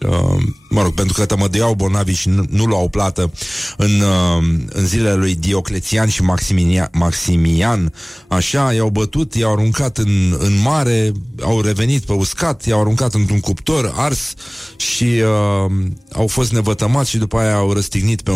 uh, mă rog, pentru că tămăduiau bolnavi și nu, nu luau plată. În, uh, în zilele lui Dioclețian și Maximian, Maximian, așa, i-au bătut, i-au aruncat în, în mare, au revenit pe uscat, i-au aruncat într-un cuptor ars și uh, au fost nevătămați și după aia au răstignit pe,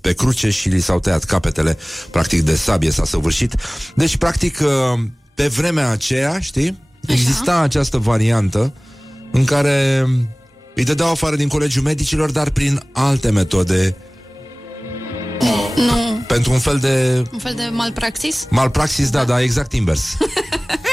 pe cruce și li s-au tăiat capetele, practic de sabie s-a săvârșit. Deci, practic, uh, pe vremea aceea, știi, exista această variantă în care îi dădeau afară din colegiul medicilor, dar prin alte metode, Nu, pentru un fel de un fel de malpraxis? malpraxis, da, da, exact invers.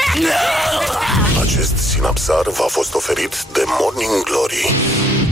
Acest sinapsar v-a fost oferit de Morning Glory.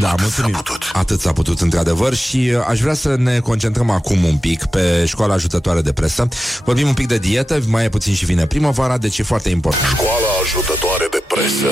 Da, mulțumim. Atât s-a putut, într-adevăr, și uh, aș vrea să ne concentrăm acum un pic pe școala ajutătoare de presă. Vorbim un pic de dietă, mai e puțin și vine primăvara, deci e foarte important. Școala ajutătoare de presă.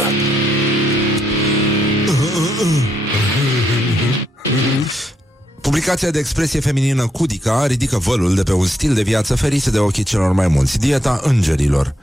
Publicația de expresie feminină Cudica ridică vălul de pe un stil de viață ferit de ochii celor mai mulți. Dieta îngerilor.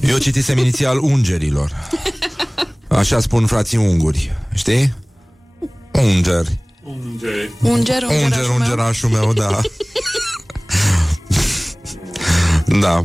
Eu citisem inițial ungerilor. Așa spun frații unguri. Știi? Ungeri. Unger, Unger, ungerașul meu. ungerașul meu, da. da.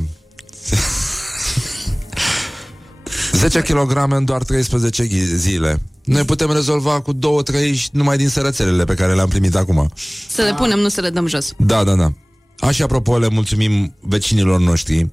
10 kg în doar 13 ghi- zile. Noi putem rezolva cu două, trei numai din sărățelele pe care le-am primit acum. Să le punem, nu să le dăm jos. Da, da, da. Așa, apropo, le mulțumim vecinilor noștri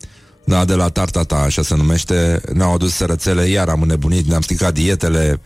da, de la Tartata, așa se numește, ne-au adus sărățele, iar am înnebunit, ne-am stricat dietele,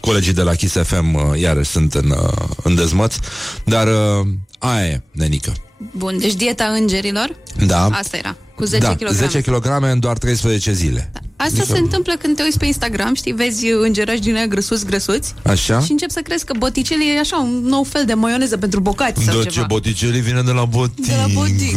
colegii de la Kiss FM uh, iarăși sunt în, uh, în dezmăț, dar uh, aia e, nenică. Bun, deci dieta îngerilor, Da. asta era, cu 10 da, kg. 10 kg în doar 13 zile. Asta se întâmplă când te uiți pe Instagram, știi, vezi îngerași din aia grăsuți, grăsuți Așa? și încep să crezi că boticelli e așa un nou fel de maioneză pentru bocați sau Da, ce ceva. boticelli vine de la botic. De la botic.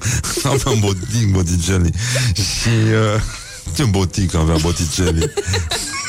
aveam botic, boticelli. Și... Uh, ce botic avea boticelli.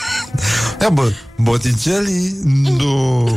Ia bă, boticelli, nu...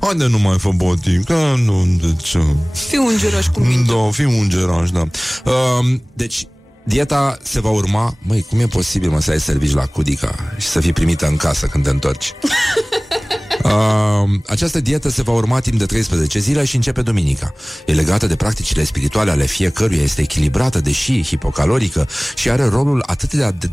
Haide nu mai fă botic, că nu, de ce? Fii ungeraș cu mine. Da, fii ungeraș, da. Uh, deci, dieta se va urma... Măi, cum e posibil, mă, să ai servici la Cudica și să fii primită în casă când te întorci? Uh, această dietă se va urma timp de 13 zile și începe duminica. E legată de practicile spirituale ale fiecăruia, este echilibrată, deși hipocalorică și are rolul atât de a de-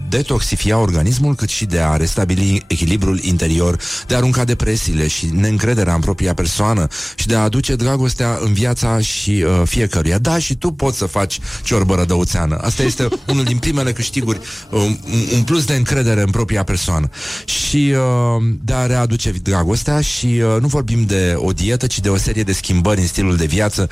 detoxifia organismul, cât și de a restabili echilibrul interior, de a arunca depresiile și neîncrederea în propria persoană și de a aduce dragostea în viața și uh, fiecăruia. Da, și tu poți să faci ciorbă rădăuțeană. Asta este unul din primele câștiguri, uh, un, un plus de încredere în propria persoană. Și uh, de a readuce dragostea și uh, nu vorbim de o dietă, ci de o serie de schimbări în stilul de viață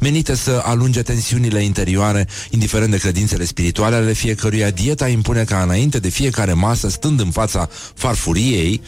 menite să alunge tensiunile interioare, indiferent de credințele spirituale ale fiecăruia. Dieta impune ca înainte de fiecare masă, stând în fața farfuriei,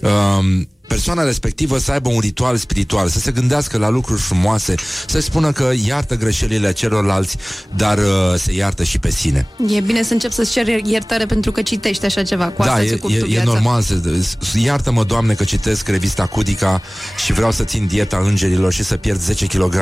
uh, persoana respectivă să aibă un ritual spiritual, să se gândească la lucruri frumoase, să spună că iartă greșelile celorlalți, dar uh, se iartă și pe sine. E bine să încep să-ți ceri iertare pentru că citești așa ceva. Cu asta da, ți e, ocupi e, tu e viața. normal să, să- Iartă-mă, Doamne, că citesc revista Cudica Și vreau să țin dieta îngerilor Și să pierd 10 kg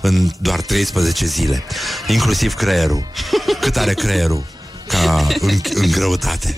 în doar 13 zile Inclusiv creierul Cât are creierul ca în, în greutate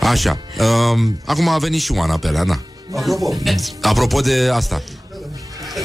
Așa um, Acum a venit și Oana pe alea, na. Apropo, Apropo de asta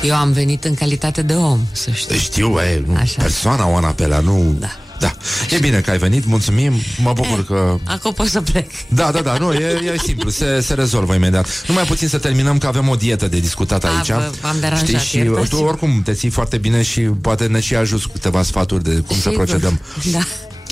Eu am venit în calitate de om, să știi. Știu, e, nu, Așa. persoana Oana pe alea, nu... Da. Da. E bine că ai venit, mulțumim, mă bucur că... Acum pot să plec. Da, da, da, nu, e, e simplu, se, se rezolvă imediat. Numai puțin să terminăm că avem o dietă de discutat A, aici. vă- v-am deranjat, Știi, și iertați-mă. tu oricum te ții foarte bine și poate ne și ajuți cu câteva sfaturi de cum să Sigur. procedăm. Da.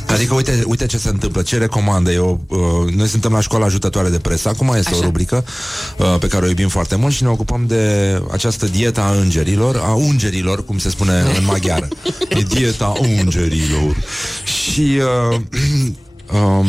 Adică uite, uite ce se întâmplă, ce recomandă eu. Uh, noi suntem la școala ajutătoare de presă. Acum este Așa. o rubrică uh, pe care o iubim foarte mult și ne ocupăm de această dieta a îngerilor, a ungerilor, cum se spune în maghiară. E dieta ungerilor. Și uh, um,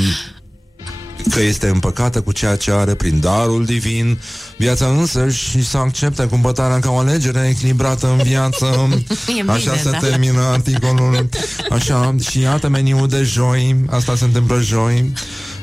că este împăcată cu ceea ce are prin darul divin, viața însă și să accepte cumpătarea ca o alegere echilibrată în viață. E bine, Așa se da. termină articolul. Așa, și iată meniul de joi, asta se întâmplă joi.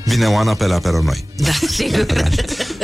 Vine Oana pe la pe noi. Da, sigur.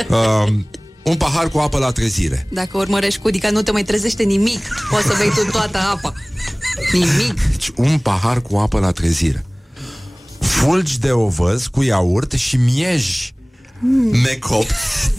Uh, un pahar cu apă la trezire. Dacă urmărești cudica, nu te mai trezește nimic. Poți să bei tu toată apa. Nimic. Deci un pahar cu apă la trezire. Fulgi de ovăz cu iaurt și mieji Mm. necopți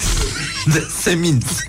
de semințe.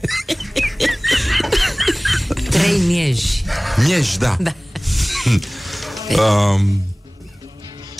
Trei mieji. Mieji, da. Da. um,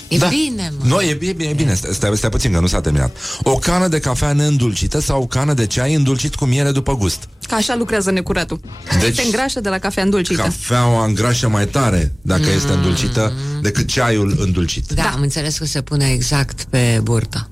E Da. bine, mă. nu, e, e, e bine, stai, stai, stai puțin că nu s-a terminat. O cană de cafea neîndulcită sau o cană de ceai îndulcit cu miere după gust. Ca așa lucrează necuratul. Deci- Se îngrașă de la cafea îndulcită. Cafeaua îngrașă mai tare dacă Mm. este îndulcită decât ceaiul îndulcit. Da, am înțeles că se pune exact pe burtă.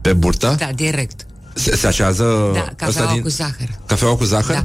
Pe burtă? Da, direct. Se, se așează Da, ăsta cafeaua cu zahăr. Cafeaua cu zahăr? Da.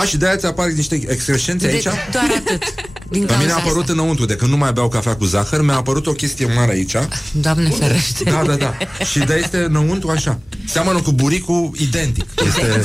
A, și de-aia ți apar niște excrescențe aici? De, doar atât. Din La mine a cauza apărut înăuntru, de când nu mai beau cafea cu zahăr, mi-a apărut o chestie mare aici. asta. Doamne ferește. Da, da, da. Și de este înăuntru așa. Seamănă cu buricul identic. Este...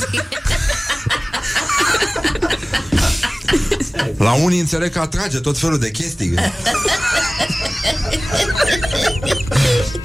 La unii înțeleg că atrage tot felul de chestii.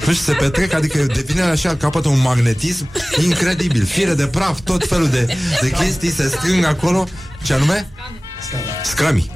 Nu știu, se petrec, adică devine așa, capătă un magnetism incredibil. Fire de praf, tot felul de, de chestii se strâng acolo. Ce anume? Scami.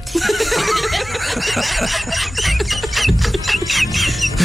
Ce,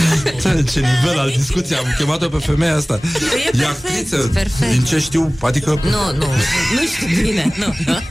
ce nivel al discuției Am chemat-o pe femeia asta E E actriță perfect. Din ce știu, adică Nu, nu, nu știu bine, nu, nu.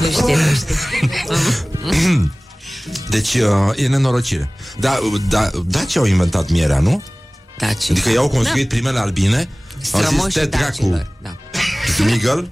Nu știu, nu știu. Deci uh, e nenorocire Da, da, Daci au inventat mierea, nu? Daci. Adică ei au construit primele albine Au zis, Strămoșii te dracu dacilor, da. Smigel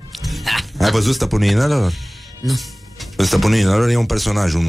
Ai văzut stăpânul inelelor? Nu. Stăpânul inelelor e un personaj un,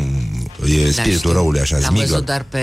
E spiritul Da, știu. răului, așa, L-am Smigel văzut doar pe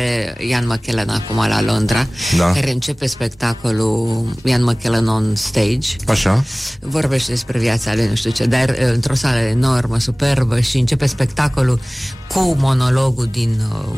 Ian McKellen acum la Londra, Da. care începe spectacolul Ian McKellen on stage. Așa Vorbește despre viața lui, nu știu ce, dar uh, într-o sală enormă, superbă și începe spectacolul cu monologul din uh,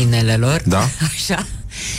inelelor. Da. Așa.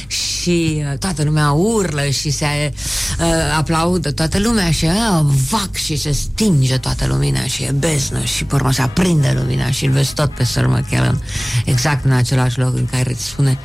Și uh, toată lumea urlă și se uh, aplaudă toată lumea și uh, vac și se stinge toată lumina și e beznă și pe urmă se aprinde lumina și îl vezi tot pe Sir McKellen exact în același loc în care îți spune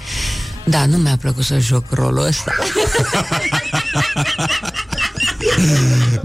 da, nu mi-a plăcut să joc rolul ăsta.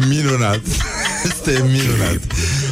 Minunat Este minunat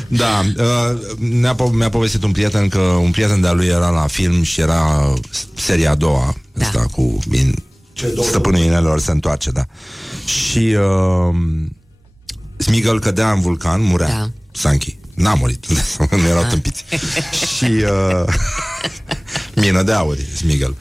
Da, uh, ne-a, po- mi-a povestit un prieten Că un prieten de-a lui era la film Și era seria a doua da. Asta cu in, Stăpânul inelor se întoarce, da. Și uh, Smigel cădea în vulcan, murea. Da. Sanchi. N-a murit, nu erau tâmpiți. Și uh, Mină de aur, Smigel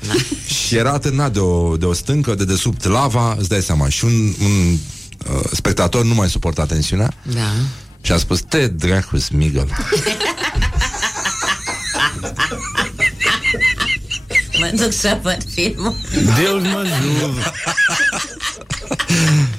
Și era atârnat de o, de o stâncă De desubt lava, îți dai seama. Și un, un uh, spectator nu mai suporta tensiunea. Da. Și a spus, te dracu, Smigel Mă duc să văd filmul. Deus mă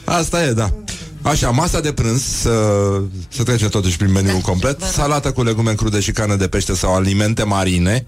Asta e, da. Așa, masa de prânz să, să trecem totuși prin meniul complet. Salată cu legume crude și carne de pește Sau alimente marine.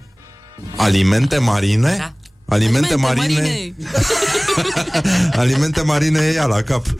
Alimente marine? Da. Alimente, marine, Alimente marine e ea la cap.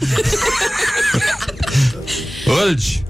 Îlgi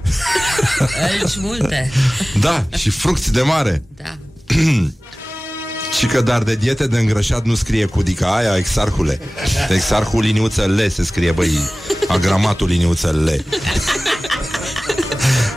Aici multe. Da, și frucți de mare. Da. Și că dar de diete de îngrășat nu scrie cudica aia Exarhule. Exarhul liniuță le se scrie băi Agramatul liniuță le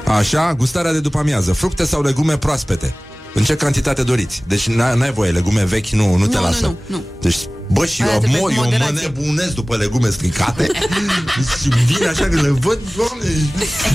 Așa, gustarea de după amiază. Fructe sau legume proaspete. În ce cantitate doriți? Deci n- n-ai voie, legume vechi nu, nu te Nu, lasă. nu, nu, nu. Deci, bă, și Aia eu trebuie mor, cu eu mă moderație. nebunesc după legume stricate Și vin așa că le văd, doamne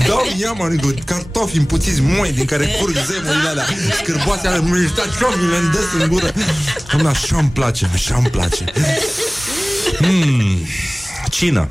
Dau iama, adică, cartofi împuțiți moi Din care curg zemurile alea Scârboase alea, mi așa mi le îndesc în gură Doamne, așa îmi place, așa îmi place mm, Cină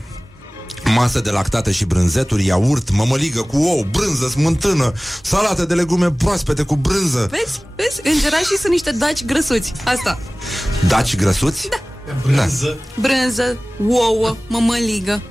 Masă de lactate și brânzeturi, iaurt, mămăligă cu ou, brânză, smântână, salată de legume proaspete cu brânză. Vezi? Vezi? Îngerașii sunt niște daci grăsuți. Asta. Daci grăsuți? Da. Brânză. Brânză, ouă, mămăligă.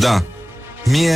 Da. Mie,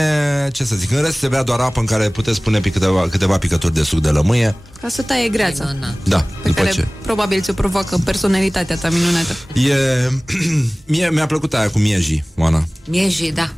ce să zic, în rest se bea doar apă în care puteți pune pe câteva, câteva picături de suc de lămâie. Ca să taie greața. Da, Pe după care ce. probabil ți-o provoacă personalitatea ta minunată. E... Mie mi-a plăcut aia cu miejii, Oana. Mieji, da.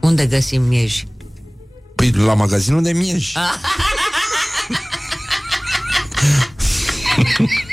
Unde găsim mieji? Păi la magazinul de mieji.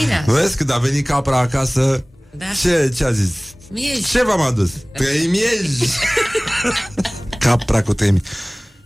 Bine. Vezi, când a venit capra acasă, Da. Ce, ce a zis? Mieși. Ce v-am adus? Trei mieji Capra cu trei mieji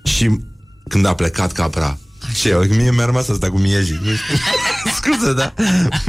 Și când a plecat capra Ce, mie mi-a rămas asta cu miejii Nu știu. Scuze, da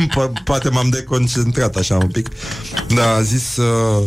po- Poate m-am deconcentrat așa un pic Da, a zis uh,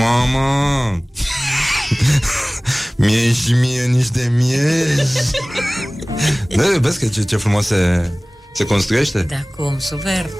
Mama Mie și mie niște mieji Da, vezi că ce, ce frumos se, se construiește? Da, cum, super.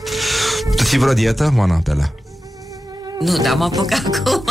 Tu ții vreo dietă, Moana Pelea? Nu, dar mă apuc acum.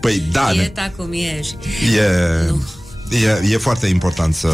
Păi da, ne- Dieta cum ești. E, e, e foarte important să,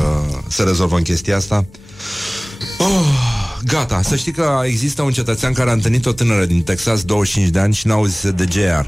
să rezolvăm chestia asta. Oh, gata, să știi că există un cetățean care a întâlnit o tânără din Texas, 25 de ani, și n-a auzit de GR.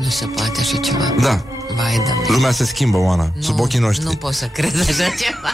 Nu se poate așa ceva. Da, Vai de lumea se schimbă, Oana, nu, sub ochii noștri. Nu pot să cred așa ceva.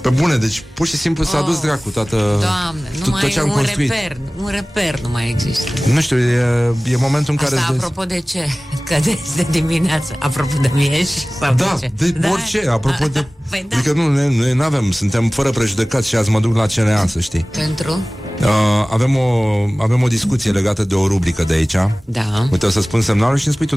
Pe bune, deci pur și simplu s-a dus dracu toată, Doamne, nu tot, mai tot e ce am un construit. reper. Un reper nu mai există. Nu știu, e, e momentul în care... Asta îți dai- apropo de ce? Că de, de dimineață. Apropo de mieși? Sau Da, de ce? de orice, apropo de... Păi da. Adică nu, noi nu avem, suntem fără prejudecăți și azi mă duc la CNA, să știi. Pentru? Uh, avem, o, avem o discuție legată de o rubrică de aici. Da. Uite, o să spun semnalul și îmi spui tu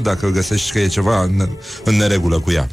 dacă găsești că e ceva în, în neregulă cu ea.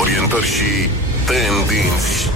Orientări și tendinți.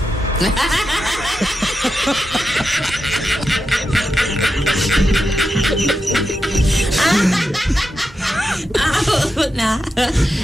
Da.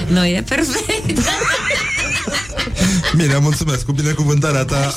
Nu e perfect. Bine, mulțumesc cu binecuvântarea ta.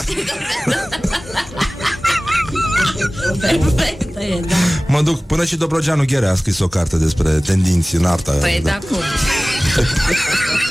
Perfect e, da. Mă duc până și Dobrogeanu Ghere a scris o carte despre tendinți în artă. Păi da, cum?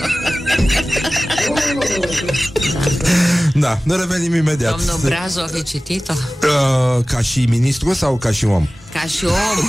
Da, ne revenim imediat. Domnul Brazu a fi citit-o? Uh, ca și ministru sau ca și om? Ca și om.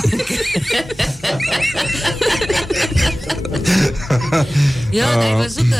Eu, Ah. ai văzut că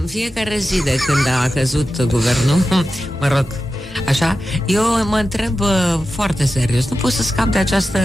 în fiecare zi de când a căzut guvernul, mă rog, așa, eu mă întreb uh, foarte serios, nu pot să scap de această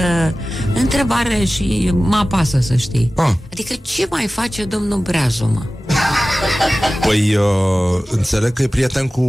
întrebare și mă apasă să știi. Ah. Adică ce mai face domnul Breazu, mă? Păi, uh, înțeleg că e prieten cu...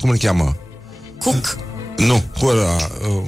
Cum îl cheamă? Cuc. Nu, cu ăla... Uh,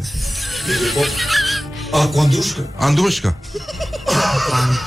A, cu Andrușcă. Andrușcă.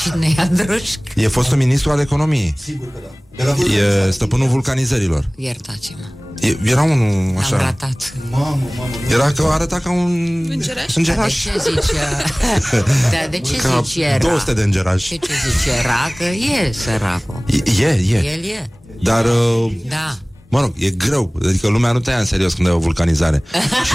Cine e Andrușc? E fostul ministru al economiei. Sigur că da. De la E stăpânul vulcanizărilor. Iertați-mă. E, era unul Am așa. ratat. Mamă, mamă. Era că arăta ca un Îngeraș? îngeraș. De ce zici? uh, da, de ce Ca zici era? 200 de îngerași. De ce zici era? Că e săracul. E, e, e. El e. Dar, uh, Da. mă rog, e greu. Adică lumea nu te ia în serios când ai o vulcanizare. și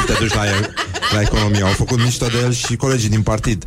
te duci la, la economie. Au făcut mișto de el și colegii din partid.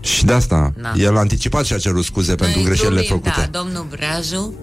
Și de asta, Na. el a anticipat și a cerut scuze pentru Noi greșelile glumim, făcute. Da, domnul Breazu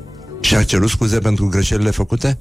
Și a cerut scuze pentru greșelile făcute?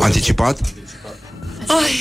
Anticipat? Oi,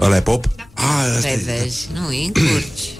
Ăla e pop? Ah, ăsta Păi e- vezi, nu, încurci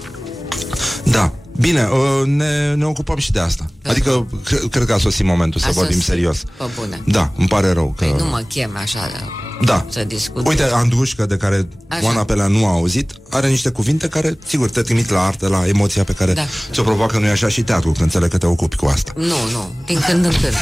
Da. Bine, uh, ne, ne ocupăm și de asta. Adică, cre- cred că a sosit momentul să A vorbim sosit. serios. Pe bune Da, îmi pare rău că... Păi nu mă chem așa da, Da. Să discut Uite, Andrușcă, de care Așa. Oana Pelea nu a auzit, are niște cuvinte care, sigur, te trimit la artă, la emoția pe care Da. ți-o provoacă, nu-i așa, și teatru, când înțeleg că te ocupi cu asta. Nu, nu, din când în când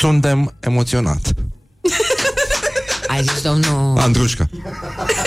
Suntem emoționat. Ai zis domnul Andrușcă.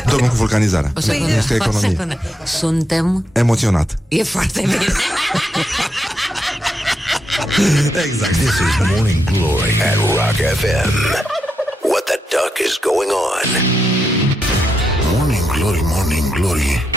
Domnul cu vulcanizarea. O secundă, Ministrul o economiei. secundă Suntem Emoționat. E foarte bine Exact. This is Morning Glory at Rock FM. What the duck is going on? Morning Glory, Morning Glory.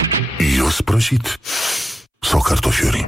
Eu sprășit sau cartofiuri?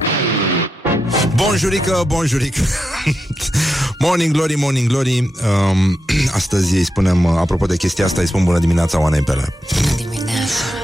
Bonjurică, bonjurică Morning Glory, Morning Glory um, Astăzi îi spunem, uh, apropo de chestia asta Îi spun bună dimineața Oanei Pele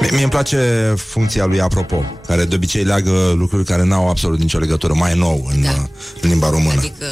Mie mie îmi place funcția lui apropo Care de obicei leagă lucruri care n-au absolut nicio legătură Mai nou în, da. în limba română Adică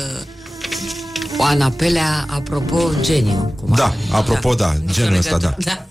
Oana Pelea, apropo, geniu cum Da, apropo, da, genul ăsta, da da.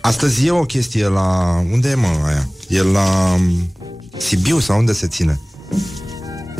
Astăzi e o chestie la... Unde e mă aia? E la um, Sibiu sau unde se ține?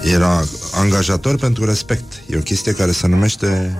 Era angajator pentru respect E o chestie care se numește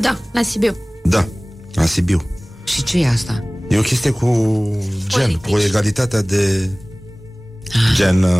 Da, la Sibiu. Da, la Sibiu Și ce e asta? E o chestie cu gen, cu egalitatea de gen, uh,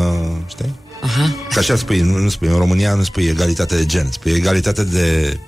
știi? Aha. Că așa spui, nu, nu spui, în România nu spui egalitate de gen, spui egalitate de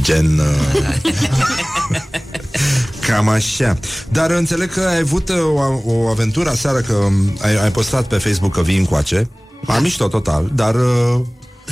gen... Uh, Cam așa. Dar înțeleg că ai avut uh, o, o aventură aseară, că um, ai, ai postat pe Facebook că vii încoace. Am mișto total, dar... Uh,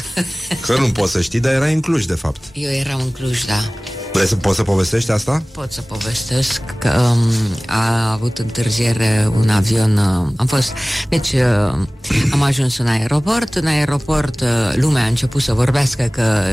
că nu poți să știi, dar era în Cluj, de fapt. Eu eram în Cluj, da. Vrei să poți să povestești asta? Pot să povestesc că um, a avut întârziere un avion. Uh, am fost. Deci uh, am ajuns în aeroport. În aeroport uh, lumea a început să vorbească că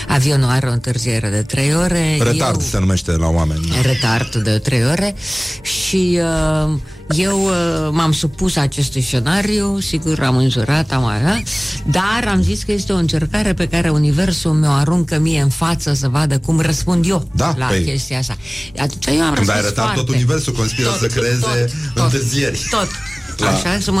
avionul are o întârziere de trei ore. Retard Eu, se numește la oameni. retard de trei ore și uh, eu uh, m-am supus acestui scenariu, sigur am înjurat, am avea, dar am zis că este o încercare pe care Universul mi-o aruncă mie în față să vadă cum răspund eu Da, la păi. chestia asta. Atunci eu am Când ai răspuns arătat foarte. tot universul conspiră să creeze întârzieri. Tot. La Așa, să mă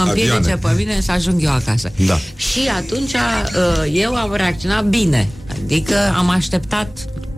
împiedice avioane. pe mine să ajung eu acasă. Da. Și atunci uh, eu am reacționat bine. Adică am așteptat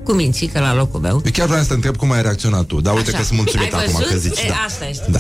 cu mințică la locul meu. Eu chiar vreau să te întreb cum ai reacționat tu, dar uite Așa. că sunt mulțumit Ai acum văzut? că zici. E, Da. Asta este. Da.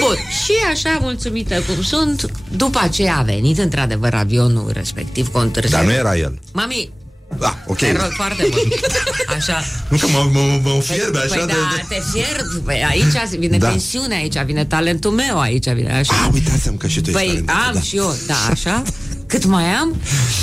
Bun, și așa mulțumită cum sunt, după aceea a venit într-adevăr avionul respectiv cu o întârziere. Dar nu era el. Mami, Da, ok. te rog foarte mult. Așa. Nu că mă, mă, mă fierbe așa păi de... da, te fierb. Păi aici vine Da. tensiunea, aici vine talentul meu, aici vine așa. Ah, uitați-mi că și tu ești Păi talentat, am da. și eu, da, așa cât mai am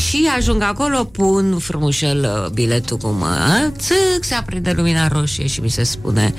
și ajung acolo, pun frumușel uh, biletul cu măț, țâc, se aprinde lumina roșie și mi se spune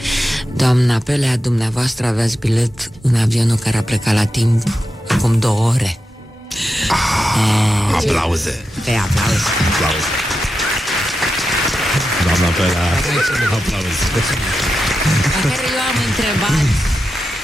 Doamna Pelea, dumneavoastră aveați bilet în avionul care a plecat la timp acum două ore. Ah, aplauze. Pe aplauze. Aplauze. Doamna Pelea. Aplauze. La care eu am întrebat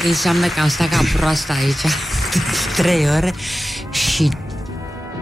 Înseamnă că am stat ca proastă aici Trei ore Și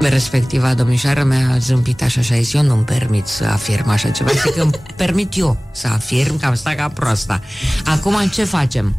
respectiva domnișoară mi-a zâmbit așa și a zis Eu nu-mi permit să afirm așa ceva Zic că îmi permit eu să afirm că am stat ca proasta. Acum ce facem?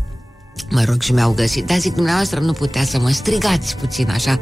Mă rog și mi-au găsit. Dar zic, dumneavoastră nu putea să mă strigați puțin așa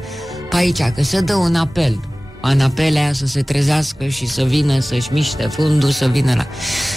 Pe aici, că să dă un apel. Anapelea să se trezească și să vină să-și miște fundul, să vină la...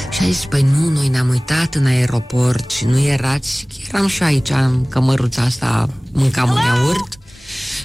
Și a zis, păi nu, noi ne-am uitat în aeroport și nu erați, eram și aici în cămăruța asta, mâncam un iaurt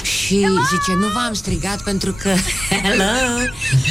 și zice, nu v-am strigat pentru că Hello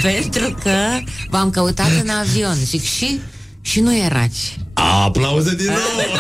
Pentru că v-am căutat în avion Zic, și? Și nu erați Aplauze din nou!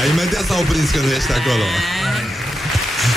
Ai imediat s-au prins că nu ești acolo.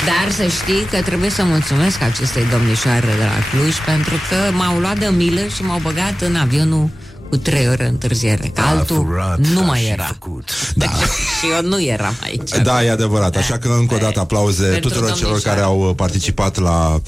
Dar să știi că trebuie să mulțumesc acestei domnișoare de la Cluj Pentru că m-au luat de milă și m-au băgat în avionul cu trei ore întârziere Că altul nu mai era Da. Și eu nu eram aici Da, e adevărat. Așa că încă o dată aplauze Pentru tuturor celor domnișoară. care au uh, participat la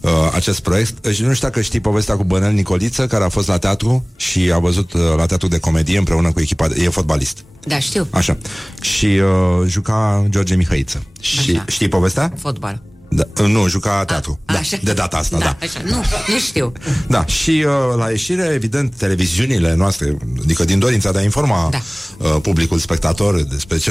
uh, acest proiect. Și nu știu dacă știi povestea cu Bănel Nicoliță, care a fost la teatru și a văzut uh, la teatru de comedie împreună cu echipa, de, e fotbalist. Da, știu, Așa. Și uh, juca George Mihăiță. Și Așa. știi povestea? fotbal Da, uh, nu, juca teatru. Da, așa. de data asta, da. da. Așa, nu, nu știu Da, și uh, la ieșire, evident, televiziunile noastre, adică din dorința de a informa Da. uh, publicul spectator despre ce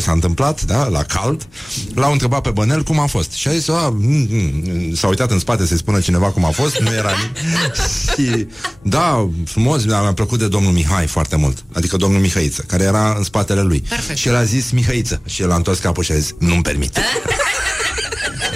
s-a întâmplat, da, la cald, l-au întrebat pe Bănel cum a fost. Și a zis, a, mm, mm, s-a uitat în spate să-i spună cineva cum a fost, nu era nimic. și, da, frumos, mi-a mi-a plăcut de domnul Mihai foarte mult, adică domnul Mihăiță, care era în spatele lui. Perfect. Și el a zis Mihăiță și el a întors capul și a zis, nu-mi permit.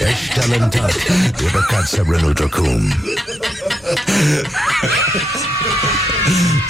Ești talentat, e păcat să renunți acum.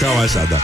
Cam așa, da.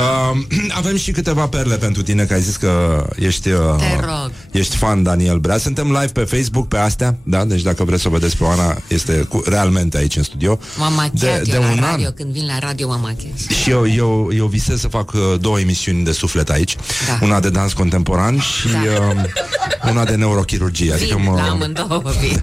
Uh, avem și câteva perle pentru tine, că ai zis că ești, uh, Te rog. ești fan Daniel Brea. Suntem live pe Facebook pe astea, da? Deci dacă vreți să o vedeți pe Oana, este cu, realmente aici în studio. M-am machiat De- eu de la un radio an. Când vin la radio mă machiez Și eu, eu, eu visez să fac uh, două emisiuni de suflet aici Da. Una de dans contemporan și uh, una de neurochirurgie Adică Vin mă, la amândouă vin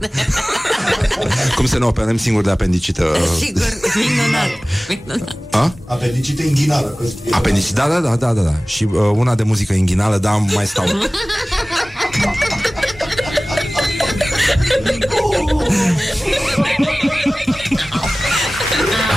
cum să ne operăm singur de apendicită Sigur, minunat, minunat A? Apendicită inghinală. că e- Apendicită, da, da, da, da, da, da. Și uh, una de muzică inghinală, dar mai stau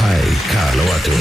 Hai, ca luatul.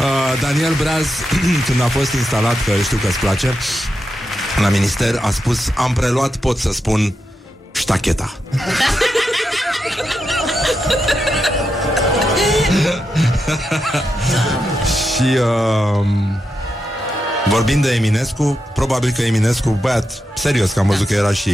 Uh, Daniel Braz, când a fost instalat, că știu că îți place, la minister, a spus, am preluat, pot să spun, ștacheta. Și uh, vorbind de Eminescu, probabil că Eminescu, băiat, serios, că am văzut că era și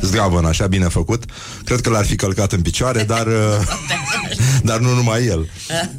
zdravăn, așa bine făcut, cred că l-ar fi călcat în picioare, dar, uh, dar nu numai el.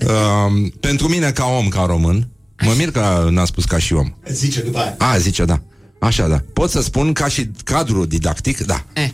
Uh, pentru mine, ca om, ca român, Mă mir că n-a spus ca și om. Zice după aia. A, zice, da. Așa, da. Pot să spun ca și cadru didactic, da. Eh.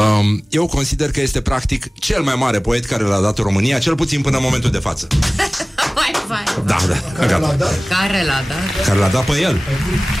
Așa. Um, eu consider că este practic cel mai mare poet care l-a dat România, cel puțin până în momentul de față. Vai, vai, Da, da, gata. Care l-a dat? Care l-a dat pe el.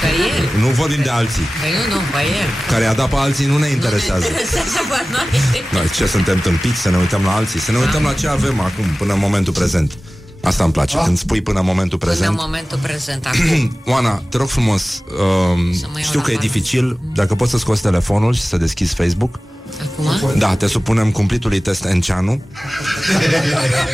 Pe el. Nu vorbim de alții. Păi nu, nu, pe el. Care a dat pe alții nu ne interesează. Interesează pe noi. Noi ce suntem tâmpiți să ne uităm la alții? Să ne uităm la ce avem acum, până în momentul prezent. Asta îmi place, când spui până în momentul Până în prezent. momentul prezent, acum. Oana, te rog frumos, um, Să mă iau știu la că e bani. dificil, dacă poți să scoți telefonul și să deschizi Facebook. Acum? Da, te supunem cumplitului test Enceanu.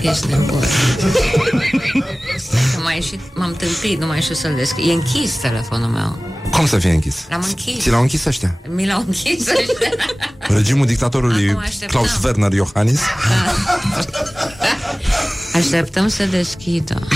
Ești nebun. Că m-a ieșit, m-am tâmpit, nu mai știu să-l deschid. E închis telefonul meu. Cum să fie închis? L-am închis. Ți l-au închis ăștia? Mi l-au închis ăștia. Regimul dictatorului Acum așteptăm. Klaus Werner Iohannis. Așteptăm să deschidă.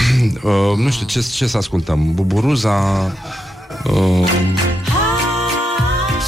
uh, nu știu, ce, ce să ascultăm? Buburuza... Uh,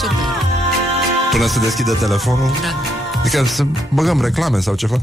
Super. Până să deschidă telefonul? Da. Adică să băgăm reclame sau ceva?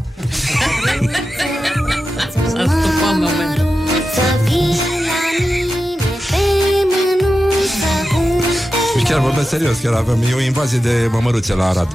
S-a stupat momentul. Să vii la mine pe mânuță unde Și chiar vorbesc serios, chiar avem e o invazie de mămăruțe la Arad.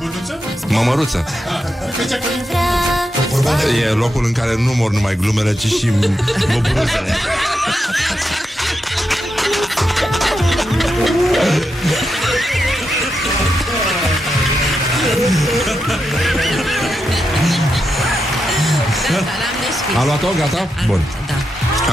Mămăruță. E locul în care nu mor numai glumele, ci și buburuzele. A luat-o? Gata? Bun. Da.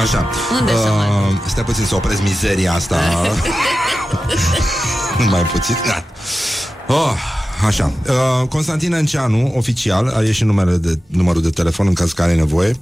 Așa. Unde să uh, Stai puțin să opresc mizeria asta. Mai puțin. Gata. Oh, așa. Uh, Constantin Enceanu, oficial, are și numele de, numărul de telefon în caz că are nevoie.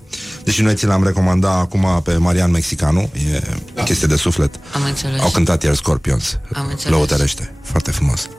Deși noi ți l-am recomandat acum pe Marian Mexicanu. E da. chestie de suflet. Am înțeles. Au cântat ieri Scorpions. Am înțeles. Lăutărește. Foarte frumos.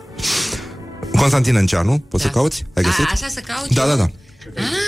Constantin Enceanu, poți să cauți? Ai găsit? A, asta să cauți? Da, da, da. Ah,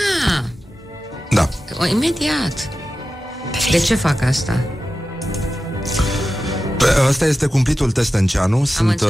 Da. o, imediat. De ce fac asta? Pe- Ăsta este cumplitul test Enceanu. Sunt, uh,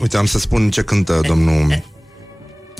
uite, am să spun ce cântă domnul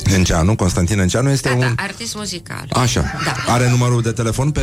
Enceanu, Constantin Enceanu. Este Da, da, un... artist muzical. Așa. Da. Are numărul de telefon pe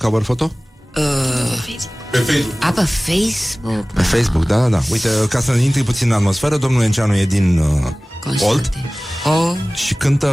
cover photo? Uh, Pe Facebook. a, pe Facebook. Pe Facebook, da, da, da. Uite, ca să intri puțin în atmosferă, domnul Enceanu e din uh, Olt oh. și cântă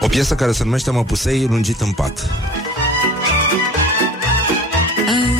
o piesă care se numește Măpusei lungit în pat.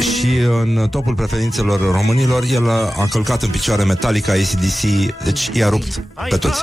Și în topul preferințelor românilor El a călcat în picioare Metallica, ACDC Deci i-a rupt pe toți.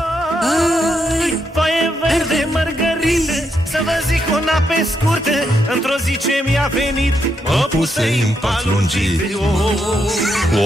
Foaie verde, mărgărite Să vă zic una pe scurte Într-o zi ce mi-a venit Mă puse în pat lungit.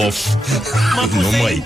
Of Nu măi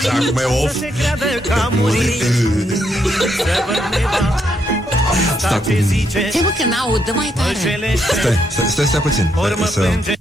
Și acum e of. Să se creadă că a murit. Să văd neva Asta ce zice. Stai mă că n-aud, dă mai tare. Stai, stai, stai, stai puțin. Ori mă să... plânge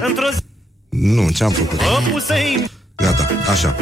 Într-o zi. Nu, ce-am făcut? Mă puse în Gata, așa.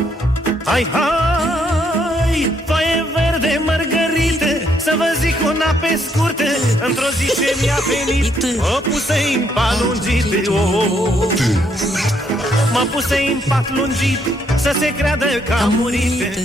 Hai, hai, foaie verde, mărgărite Să vă zic una pe scurte. Într-o zi ce mi-a venit Mă puse în pat lungit oh. Mă puse în pat lungit Să se creadă că am murit.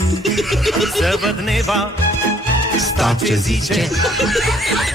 Să văd neva Sta ce zice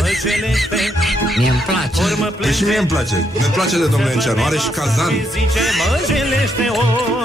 Mă jelește Mie îmi place. Ori mă Păi și mie îmi place. Mi-mi place de domnul Enceanu. Are și cazan. Zice Mă jelește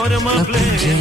ori mă plânge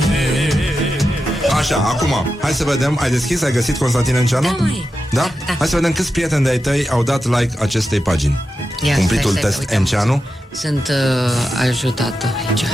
Așa, acum, hai să vedem. Ai deschis, ai găsit Constantin Enceanu? Da, măi. Da? Hai să vedem câți prieteni de-ai tăi Au dat like acestei pagini. Ia, Cumplitul stai, stai, test uite, Enceanu. Sunt uh, ajutată aici.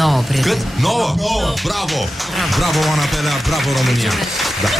9, prieteni. Cât? 9? 9. Bravo. Bravo! Bravo, Oana Pelea, bravo România! Da.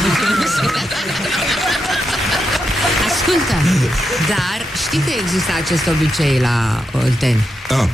Ascultă, dar știi că există acest obicei la Olteni. Da.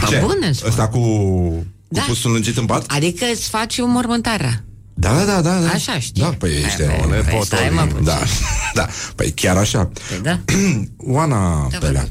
Pă Ce? bune, Ăsta cu, cu da. pusul lungit în pat? Adică îți faci o mormântare. Da, da, da, da. Așa știi. Da, păi ești o nepotă. Păi, da, da. Păi chiar așa. Păi, da. Oana Pelea.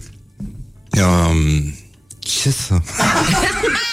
Um, ce să...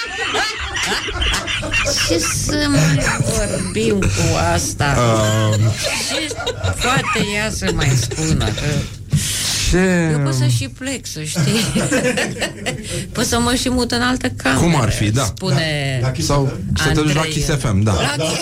Ce să mai vorbim cu asta? Um, Ce poate ea să mai spună? Că ce... eu pot să și plec, să știi. pot să mă și mut în altă cameră. Cum ar fi, da. Spune Sau să te duci la Andrei. Kiss FM, da. La Kiss-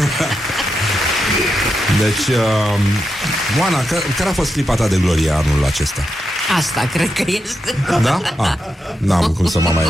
Deci, uh, Moana, care, care a fost clipa ta de glorie anul acesta? Asta cred că este. Da? Ah, n-am cum să mă mai...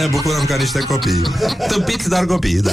ne bucurăm ca niște copii. Tâmpiți, dar copii, da.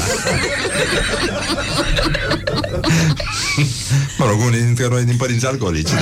mă rog, unii dintre noi din părinți alcoolici. Da.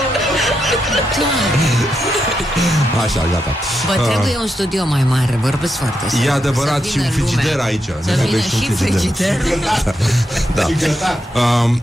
Așa, gata. Bă, trebuie un studio mai mare, vorbesc foarte E serios. adevărat Să și un vină frigider lumea. aici. Să Ne vină aveți un și frigider. Da. Um,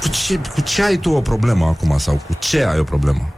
cu, ce, cu ce ai tu o problemă acum sau cu ce ai o problemă?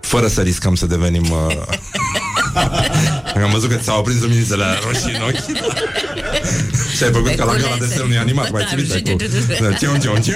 Fără să riscăm să devenim... Uh... Am văzut că ți-au aprins luminițele roșii în ochi. Și ai făcut ca la gala desenului animat, mai ții minte cu... Țiu, țiu, țiu.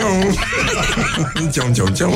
Țiu, țiu, țiu.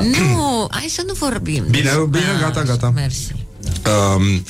Nu, hai să nu vorbim. Bine, bine, gata, gata. Mersi. Um,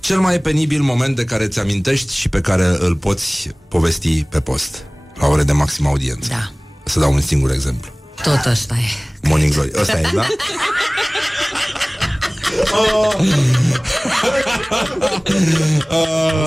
cel mai penibil moment de care ți amintești și pe care îl poți povesti pe post, la ore de maximă audiență. Da. Să dau un singur exemplu. Tot ăsta e. Morning Glory. Ăsta e, da?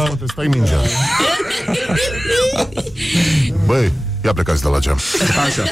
Poate stai mingea. Băi, ia plecați de la geam. Așa.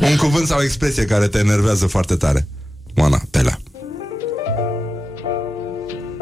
Un cuvânt sau o expresie care te enervează foarte tare. Moana, Pelea.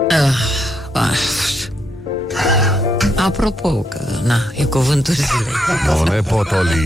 Ah, ah. Apropo, că, na, e cuvântul zilei. Nu ne potolim.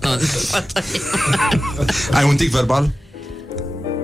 Nu, nu pot. Ai un tic verbal?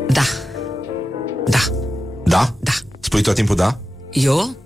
Da. Da. Da? Da. Spui tot timpul da? Eu?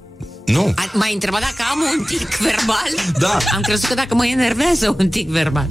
Nu. A- M-ai întrebat dacă am un tic verbal? Da. Am crezut că dacă mă enervează un tic verbal.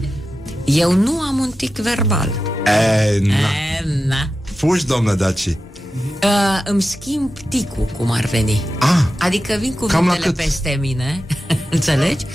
Eu nu am un tic verbal. E, na. E, na. Fugi, domnă Daci. Uh, îmi schimb ticul, cum ar veni. Ah, Adică vin Cam la cuvintele cât? peste mine, înțelegi?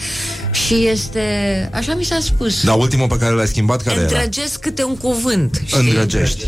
Și este, așa mi s-a spus, Dar ultimul pe care l-ai schimbat, care era? îndrăgesc câte un cuvânt. știi? Îndrăgești.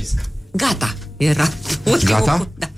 Gata, era ultimul Gata? cu- Da.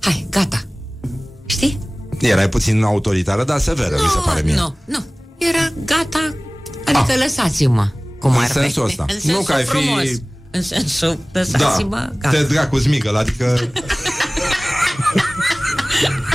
Hai, gata. Știi? Erai puțin autoritară, dar severă, mi se pare mie. Nu, nu. Era gata, adică lăsați-mă. Cum În ar veni. sensul ăsta. În Nu sensul că ai fi- frumos. În sensul, Da, lăsați-mă, gata. te dracu zmigă, adică...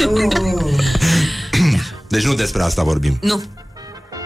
deci nu despre asta vorbim. Nu.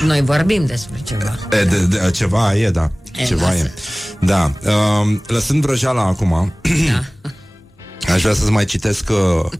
Noi vorbim despre ceva. E, de, de, ceva e, da. E, ceva lasă. e. Da. Uh, lăsând vrăjeala acum, Da. aș vrea să-ți mai citesc uh,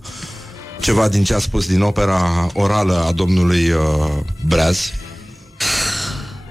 ceva din ce a spus din opera orală a domnului uh, Braz.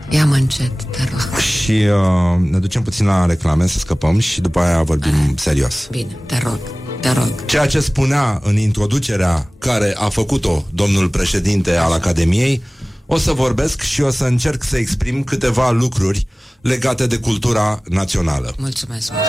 Ia-mă încet, te rog. Și uh, ne ducem puțin la reclame să scăpăm și după aia vorbim serios. Bine, te rog, te rog. Ceea ce spunea în introducerea care a făcut-o domnul președinte al Academiei, o să vorbesc și o să încerc să exprim câteva lucruri legate de cultura națională. Mulțumesc mult.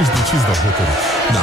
Ești decis, dar hotărât. Da.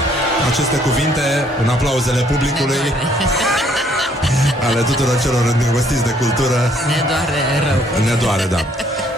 Aceste cuvinte, în aplauzele publicului, ale tuturor celor îndrăgostiți de cultură, Ne doare rău. ne doare, da.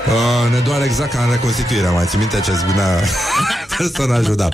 Uh, ne doare exact ca în reconstituirea, mai ții minte ce spunea personajul, da.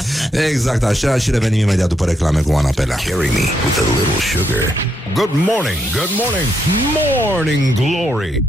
Exact așa și revenim imediat după reclame cu Ana Pelea. Carry me with a little sugar. Good morning, good morning, morning glory.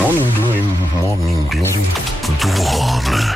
Morning glory, morning glory. Doamne!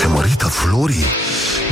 Se mărită florii.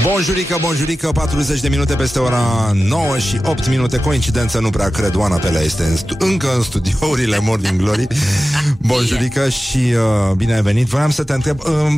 Bonjurică, bonjurică, 40 de minute peste ora 9 și 8 minute. Coincidență, nu prea cred Oana Pelea este în stu- încă în studiourile Morning Glory. Bonjurică și uh, bine ai venit. Voiam să te întreb uh,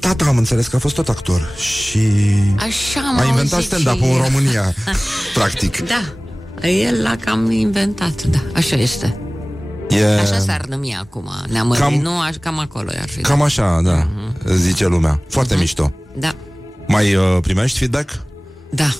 Tata am înțeles că a fost tot actor Și Așa am a inventat auzit stand-up și în eu. România Practic. Da, el l-a cam inventat, da, așa este. e, Așa s-ar numi acum, neamărit, Cam- nu, aș, cam acolo ar fi. Cam așa, da, zice lumea. Foarte mișto. Da, Mai uh, primești feedback? da,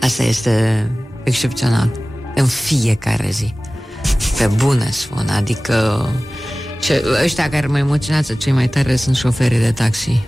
asta este excepțional. În fiecare zi. Pe bune spun, adică ce, ăștia care mă emoționează cei mai tare sunt șoferii de taxi.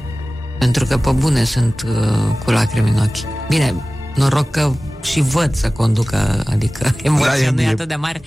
Pentru că pe bune sunt uh, cu lacrimi în ochi. Bine, noroc că și văd să conducă, adică emoția Da, e- nu e e- atât de mare,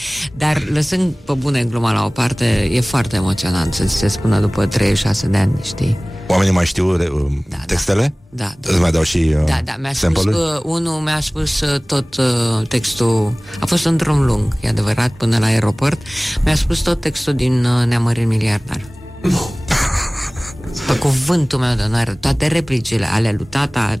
dar lăsând pe bune gluma la o parte, e foarte emoționant să ți se spună după 36 de ani, știi? Oamenii mai știu uh, textele? Da, Îți mai dau și uh, Da, da, mi-a spus, sample-uri? uh, unul mi-a spus uh, tot uh, textul, a fost un drum lung, e adevărat, până la aeroport, mi-a spus tot textul din uh, Neamărin Miliardar. Pe cuvântul meu de onoare, toate replicile ale lui tata,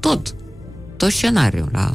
tot. Tot scenariul la...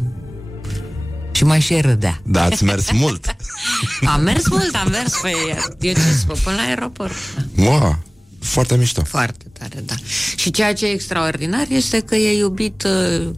Și mai și râdea. Da, ați mers mult. Am mers mult, am mers pe... Eu ce spun, până la aeroport. Wow, foarte mișto. Foarte tare, da. Și ceea ce e extraordinar este că e iubit uh,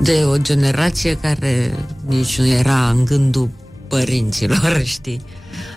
de o generație care nici nu era în gândul părinților, știi?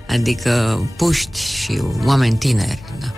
Adică puști și oameni tineri, da.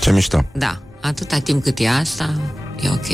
Ce mișto. Da, atâta timp cât e asta, e ok.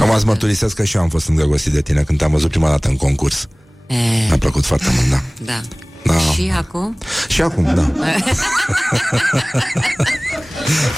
Am azi mărturisesc că și eu am fost îndrăgostit de tine când te-am văzut prima dată în concurs. E, Mi-a plăcut foarte mult, da. da. Da. Și acum? Și acum, da.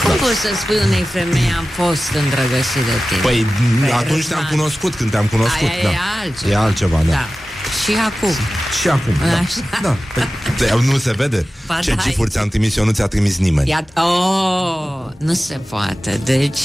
Cum poți să spui unei femei am fost îndrăgostit de tine? Păi, atunci te-am cunoscut, când te-am cunoscut, Aia da. e altceva. E altceva, da. Da. Și acum. Și acum, da. Așa. da. Păi, nu se vede? Ba Ce da. gifuri ți-am trimis eu, nu ți-a trimis nimeni. Ia, oh, nu se poate, deci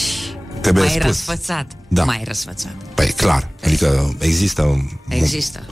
Trebuie mai spus. răsfățat. Da. Mai răsfățat. Păi, clar. Adică există Există.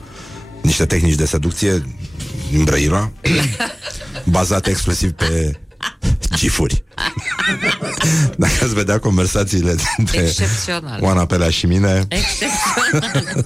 niște tehnici de seducție din Brăila, bazate exclusiv pe gifuri. Dacă ați vedea conversațiile dintre Excepțional. Oana Pelea și mine, Excepțional.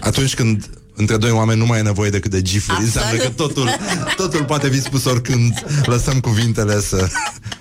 atunci când între doi oameni nu mai e nevoie decât de gifuri, înseamnă că totul, totul poate fi spus oricând. Lăsăm cuvintele să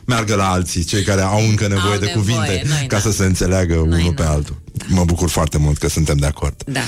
meargă la alții, cei care au încă nevoie Au de nevoie, cuvinte, noi ca nu. să se înțeleagă unul nu. pe altul. Mă bucur foarte mult că suntem de acord. Da.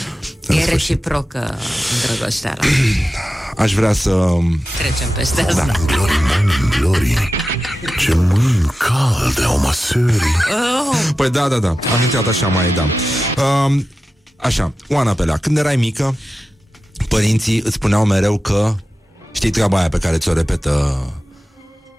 În E sfârșit. reciprocă îndrăgosteala. Aș vrea să... Trecem peste asta. Da. Glory, morning glory Ce mâini calde au măsării Oh, Păi da, da, da, am intrat așa mai, da. Um, așa, Oana Pelea, când erai mică, părinții îți spuneau mereu că știi treaba aia pe care ți-o repetă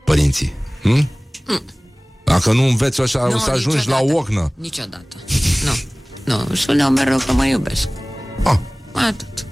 părinții. Hm? Dacă nu înveți așa, Nu, o să ajungi niciodată. la ocnă. Niciodată. Nu. Nu, îmi spuneau mereu că mă iubesc. Ah. Atât.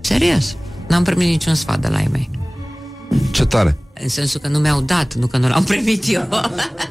Serios. N-am primit niciun sfat de la ei mei. Ce tare. În sensul că nu mi-au dat, nu că nu l-am primit eu.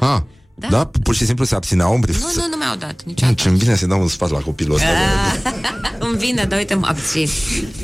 Ah, da? da? Pur și simplu se abțineau în nu, nu, nu mi-au dat Nu, niciodată. ce-mi vine să-i dau un sfat la copilul ăsta. Ah, Îmi vine, dar uite, mă abțin.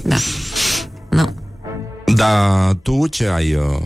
Da. Nu. Dar tu ce ai uh,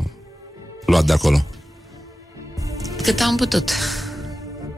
luat de acolo? Cât am putut.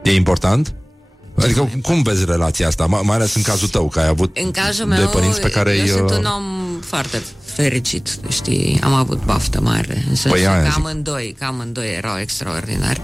E important? Adică cum vezi relația asta? Mai, mai ales în cazul tău, că ai avut În cazul doi meu, părinți pe care eu îi, sunt uh, un om foarte fericit, știi, am avut baftă mare, în sensul Păi aia că zic. amândoi, că amândoi erau extraordinari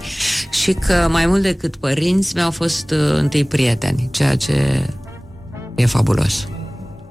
și că mai mult decât părinți mi-au fost uh, întâi prieteni, ceea ce e fabulos.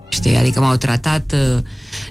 Știi, adică m-au tratat uh,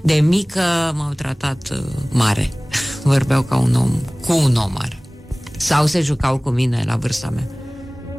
de mică, m-au tratat uh, mare. Vorbeau ca un om, cu un om mare. Sau se jucau cu mine la vârsta mea,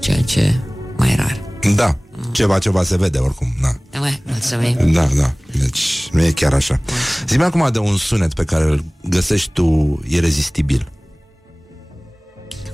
ceea ce mai rar. Da, ceva, ceva se vede oricum da. Mă, mulțumim. Da, da, deci nu e chiar așa Zi-mi acum de un sunet pe care îl găsești tu irezistibil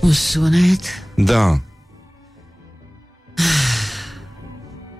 Un sunet? Da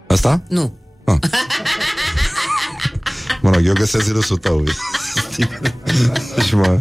Asta? Nu. Ah. Mă rog, eu găsesc râsul tău Și mă...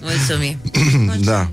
Mulțumim. da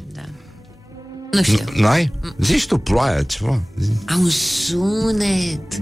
Nu știu. N-ai? Zici tu ploaia, ceva Zi. Am un sunet.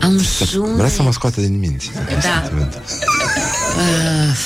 Am un sunet. Vrea să mă scoate din minți Da. Uh,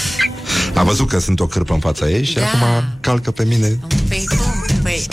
A văzut că sunt o cârpă în fața ei Și Da. acum calcă pe mine păi cum? Păi,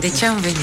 de ce am venit?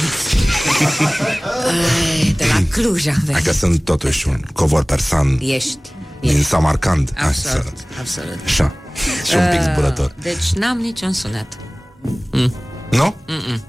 Ai, de la Cluj am venit. Dacă sunt totuși un covor persan Ești. Din Samarcand Absolut, absolut. Așa Și un pic Uh, zburător Deci n-am niciun sunet. Mm. Nu? Mm-mm.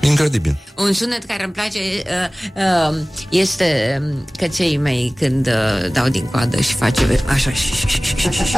Incredibil Un sunet care îmi place uh, uh, este um, căței mei când uh, dau din coadă și face așa și, și, și, și, și, și.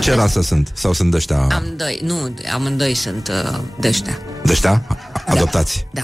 Ce rasă sunt? Sau sunt ăștia Amândoi, nu, amândoi sunt uh, de ăștia. Dăștia? Adoptați Da.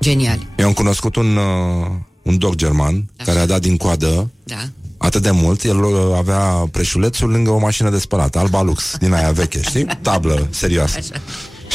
Geniali. Eu am cunoscut un, uh, un dog german Care a dat din coadă Da. Atât de mult El uh, avea preșulețul lângă o mașină de spălat Alba Lux, din aia veche, știi? Tablă serioasă Așa.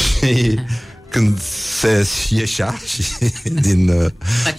Și când se ieșea și din, uh,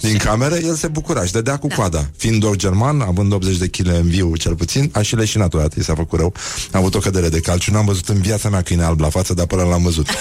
din cameră, el se bucura și dădea cu Da. coada. Fiind dog german, având 80 de kg în viu cel puțin, a și leșinat odată, i s-a făcut rău. A avut o cădere de calciu, n-am văzut în viața mea câine alb la față, dar până l-am văzut.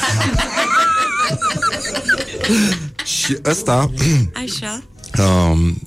și ăsta Așa. um,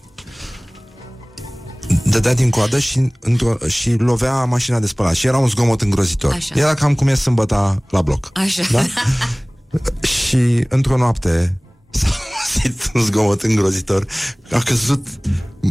dădea din coadă și, într-o, și lovea mașina de spălat și era un zgomot îngrozitor. Așa. Era cam cum e sâmbăta la bloc. Așa. Da? Și Și într-o noapte s-a auzit un zgomot îngrozitor. A căzut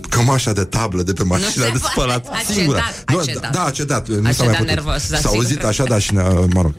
cămașa de tablă de pe mașina se de poate. spălat A singură. cedat, a Nu, cedat. Da, a cedat. Nu A s-a mai cedat putut. nervos, da, S-a sigur. auzit așa, da, și, ne- mă rog,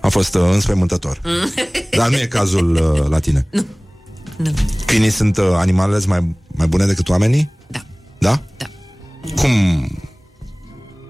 a fost uh, înspăimântător. Dar nu e cazul uh, la tine. Nu. Nu. Câinii sunt uh, animalele mai, mai bune decât oamenii? Da. Da? Da. Cum,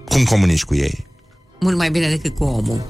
cum comunici cu ei? Mult mai bine decât cu omul.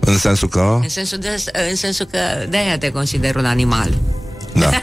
În sensul că... În sensul, de, în sensul că de-aia te consider un animal. Da.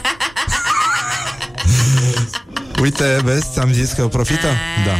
Uite, vezi, ți-am zis că profită? Da.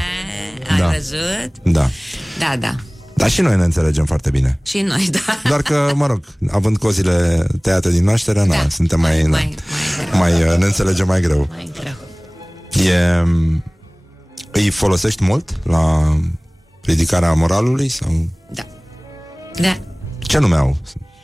Ai Da. văzut? Da. Da, da. Dar și noi ne înțelegem foarte bine. Și noi, da. Doar că, mă rog, având cozile tăiate din naștere, da. na, suntem mai, mai, mai, mai, uh, ne înțelegem mai greu. Mai greu. E, îi folosești mult la ridicarea moralului? sau Da. Ce nume au,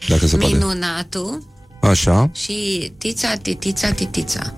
dacă se poate? Minunatul Așa. și tița, titița, titița.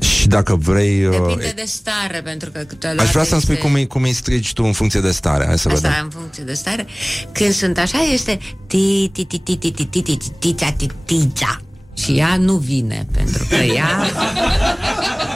Și dacă vrei... uh, Depinde de stare, pentru că câteodată Aș vrea să-mi spui este- cum îi, cum îi strici tu în funcție de stare. Hai să Asta vedem. în funcție de stare. Când sunt așa, este ti ti ti ti ti ti ti ti ti tița ti tița. Și ea nu vine, pentru că ea e foarte ciufută. Este o cățelușă foarte ciufută. Altă dată, în funcție de stare, este ti ti ti ti ti ti ti ti ti ti ti ti ti ti ti ti.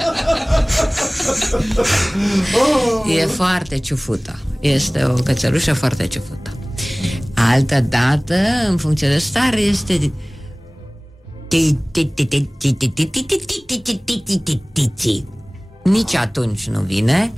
Nici atunci nu vine,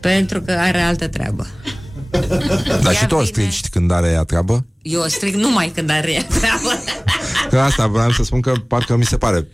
pentru că are altă treabă. Dar și tu o strici când are ea treabă? Eu o stric numai când are ea treabă. Că asta vreau să spun că parcă mi se pare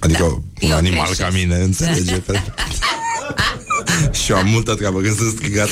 Adică un eu animal greșesc. ca mine, înțelege? Pe... și eu am multă treabă când sunt strigat.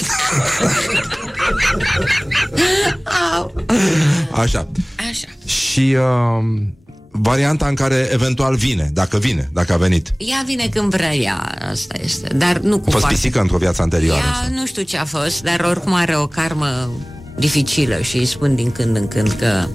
Așa. Așa. Și uh, varianta în care eventual vine, dacă vine, dacă a venit. Ea vine când vrea ea, asta este. Dar nu A cu fost foarte- pisică într-o viață anterioară. Ea nu știu ce a fost, dar oricum are o karmă dificilă și îi spun din când în când că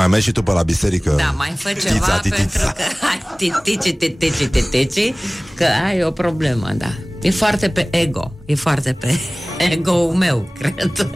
Mai mergi și tu pe la biserică. da, mai fă ceva Tița, titița. pentru că ai titici, titici, titici, că ai o problemă, da. E foarte pe ego, e foarte pe ego-ul meu, cred.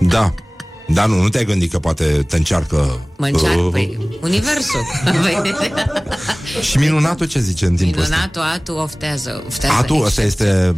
Da. Da, nu, nu te-ai gândit că poate te încearcă Mă încearcă, Uh, păi, universul. Și minunatul ce zice în timpul ăsta? Minunatul, atu, oftează. oftează Atu, ăsta este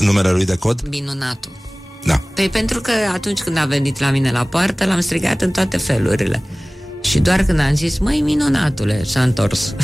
numele lui de cod? Minunatul. Da. Păi pentru că atunci când a venit la mine la poartă, l-am strigat în toate felurile. Și doar când am zis, măi, minunatule, s-a întors.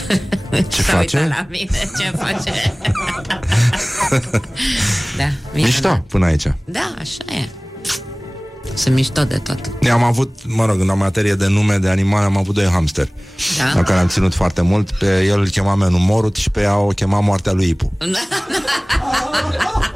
Ce S-a face? uitat la mine, ce face? da, minunat. Mișto până aici. Da, așa e. Sunt mișto de tot. Eu am avut, mă rog, în materie de nume de animale am avut doi hamster Da? La care am ținut foarte mult Pe el îl chema Menu Morut și pe ea o chema Moartea lui Ipu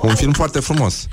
Un film foarte frumos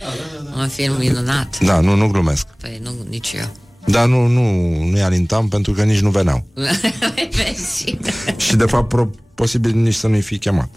Un film minunat. Da, nu, nu glumesc Păi nu, nici eu. Dar nu, nu, nu-i alintam pentru că nici nu veneau vezi? Și de fapt pro- posibil nici să nu-i fi chemat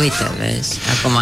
Uite, vezi, acum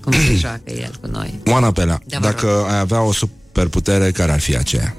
cum se joacă el cu noi. Oana Pelea, Da, mă rog. dacă ai avea o superputere, care ar fi aceea?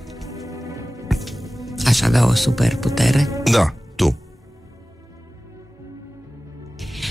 Aș avea o super putere. Da, tu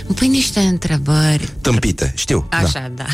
Îmi pui niște întrebări. Tâmpite, știu da. Așa, da.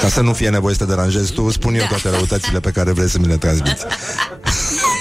Ca să nu fie nevoie să te deranjezi tu, spun eu toate răutățile pe care vreți să mi le transmiți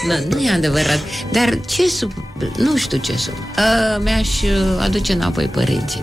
Nu, nu e adevărat. Dar ce sub... Nu știu ce sub... Uh, mi-aș uh, aduce înapoi părinții.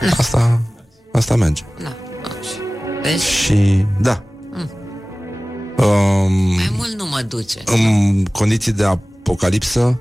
dacă- Asta, asta merge Na, așa. Vezi? Și, da Mm. Um, Mai mult nu mă duce. În condiții de apocalipsă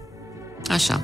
Așa.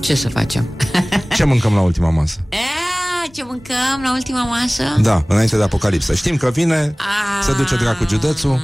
Ce să facem? Ce mâncăm la ultima masă? A, ce mâncăm la ultima masă? Da, înainte de apocalipsă Știm că vine, se duce dracu județul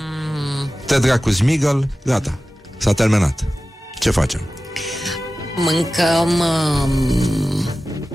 Te dracu zmigăl Gata, s-a terminat Ce facem? Mâncăm um,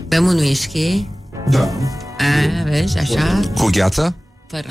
Bem un whisky Da A, vezi, așa Cu gheață? Fără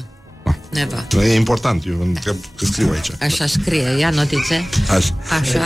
Neva. E important, eu întreb că scriu aici. Așa scrie, ia notițe. Așa, Așa.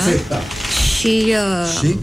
Și, uh, Și?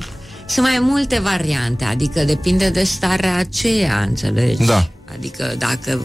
Sunt mai multe variante Adică depinde de starea aceea Înțelegi? Da. Adică dacă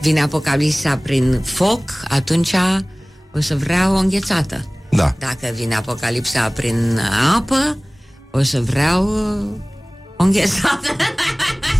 vine apocalipsa prin foc Atunci o să vreau o înghețată. Da. Dacă vine apocalipsa prin apă O să vreau uh, o înghețată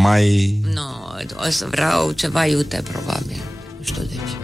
Mai... Nu, o să vreau ceva iute, probabil. Nu știu de ce.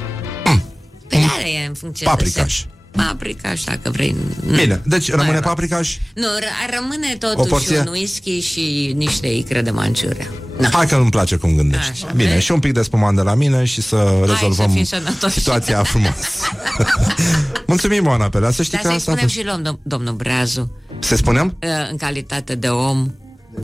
Pe care e în funcție Paprikaș de... paprikaș, dacă vrei. Bine, deci rămâne Mai paprikaș? Nu, r- rămâne O totuși porție? un whisky și niște icre de manciurea. Hai că nu-mi place cum gândești. Așa, Bine, vezi? și un pic de spumant de la mine și să rezolvăm fim sănătoși. situația frumos. Mulțumim, Oana Pelea, să știi Dar că să-i asta a spunem fost. și lui dom- domnul Breazu, Se spunem? uh, în calitate de om,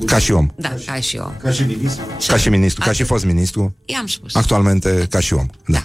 Ca și om. da, ca și om. Ca și ministru. Ca și ministru, ca și fost ministru. I-am spus. Actualmente ca și om. Da.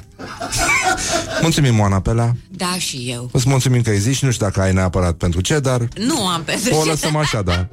Mulțumim, Oana Pelea. Da, și eu. Îți mulțumim că existi, nu știu dacă ai neapărat pentru ce, dar Nu am pentru o ce. lăsăm așa, da.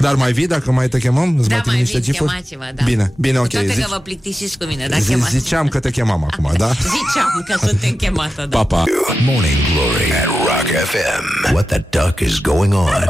Dar mai vii dacă mai te chemăm? Îți Da, mai mai niște vin, chipuri? chemați-mă, da. Bine, bine, ok. Cu toate Zici, că vă plictisiți cu mine, da, zi- chemați. ziceam că te chemam acum, da? Ziceam că suntem chemată, da. Pa, pa. Morning Glory at Rock FM. What the duck is going on?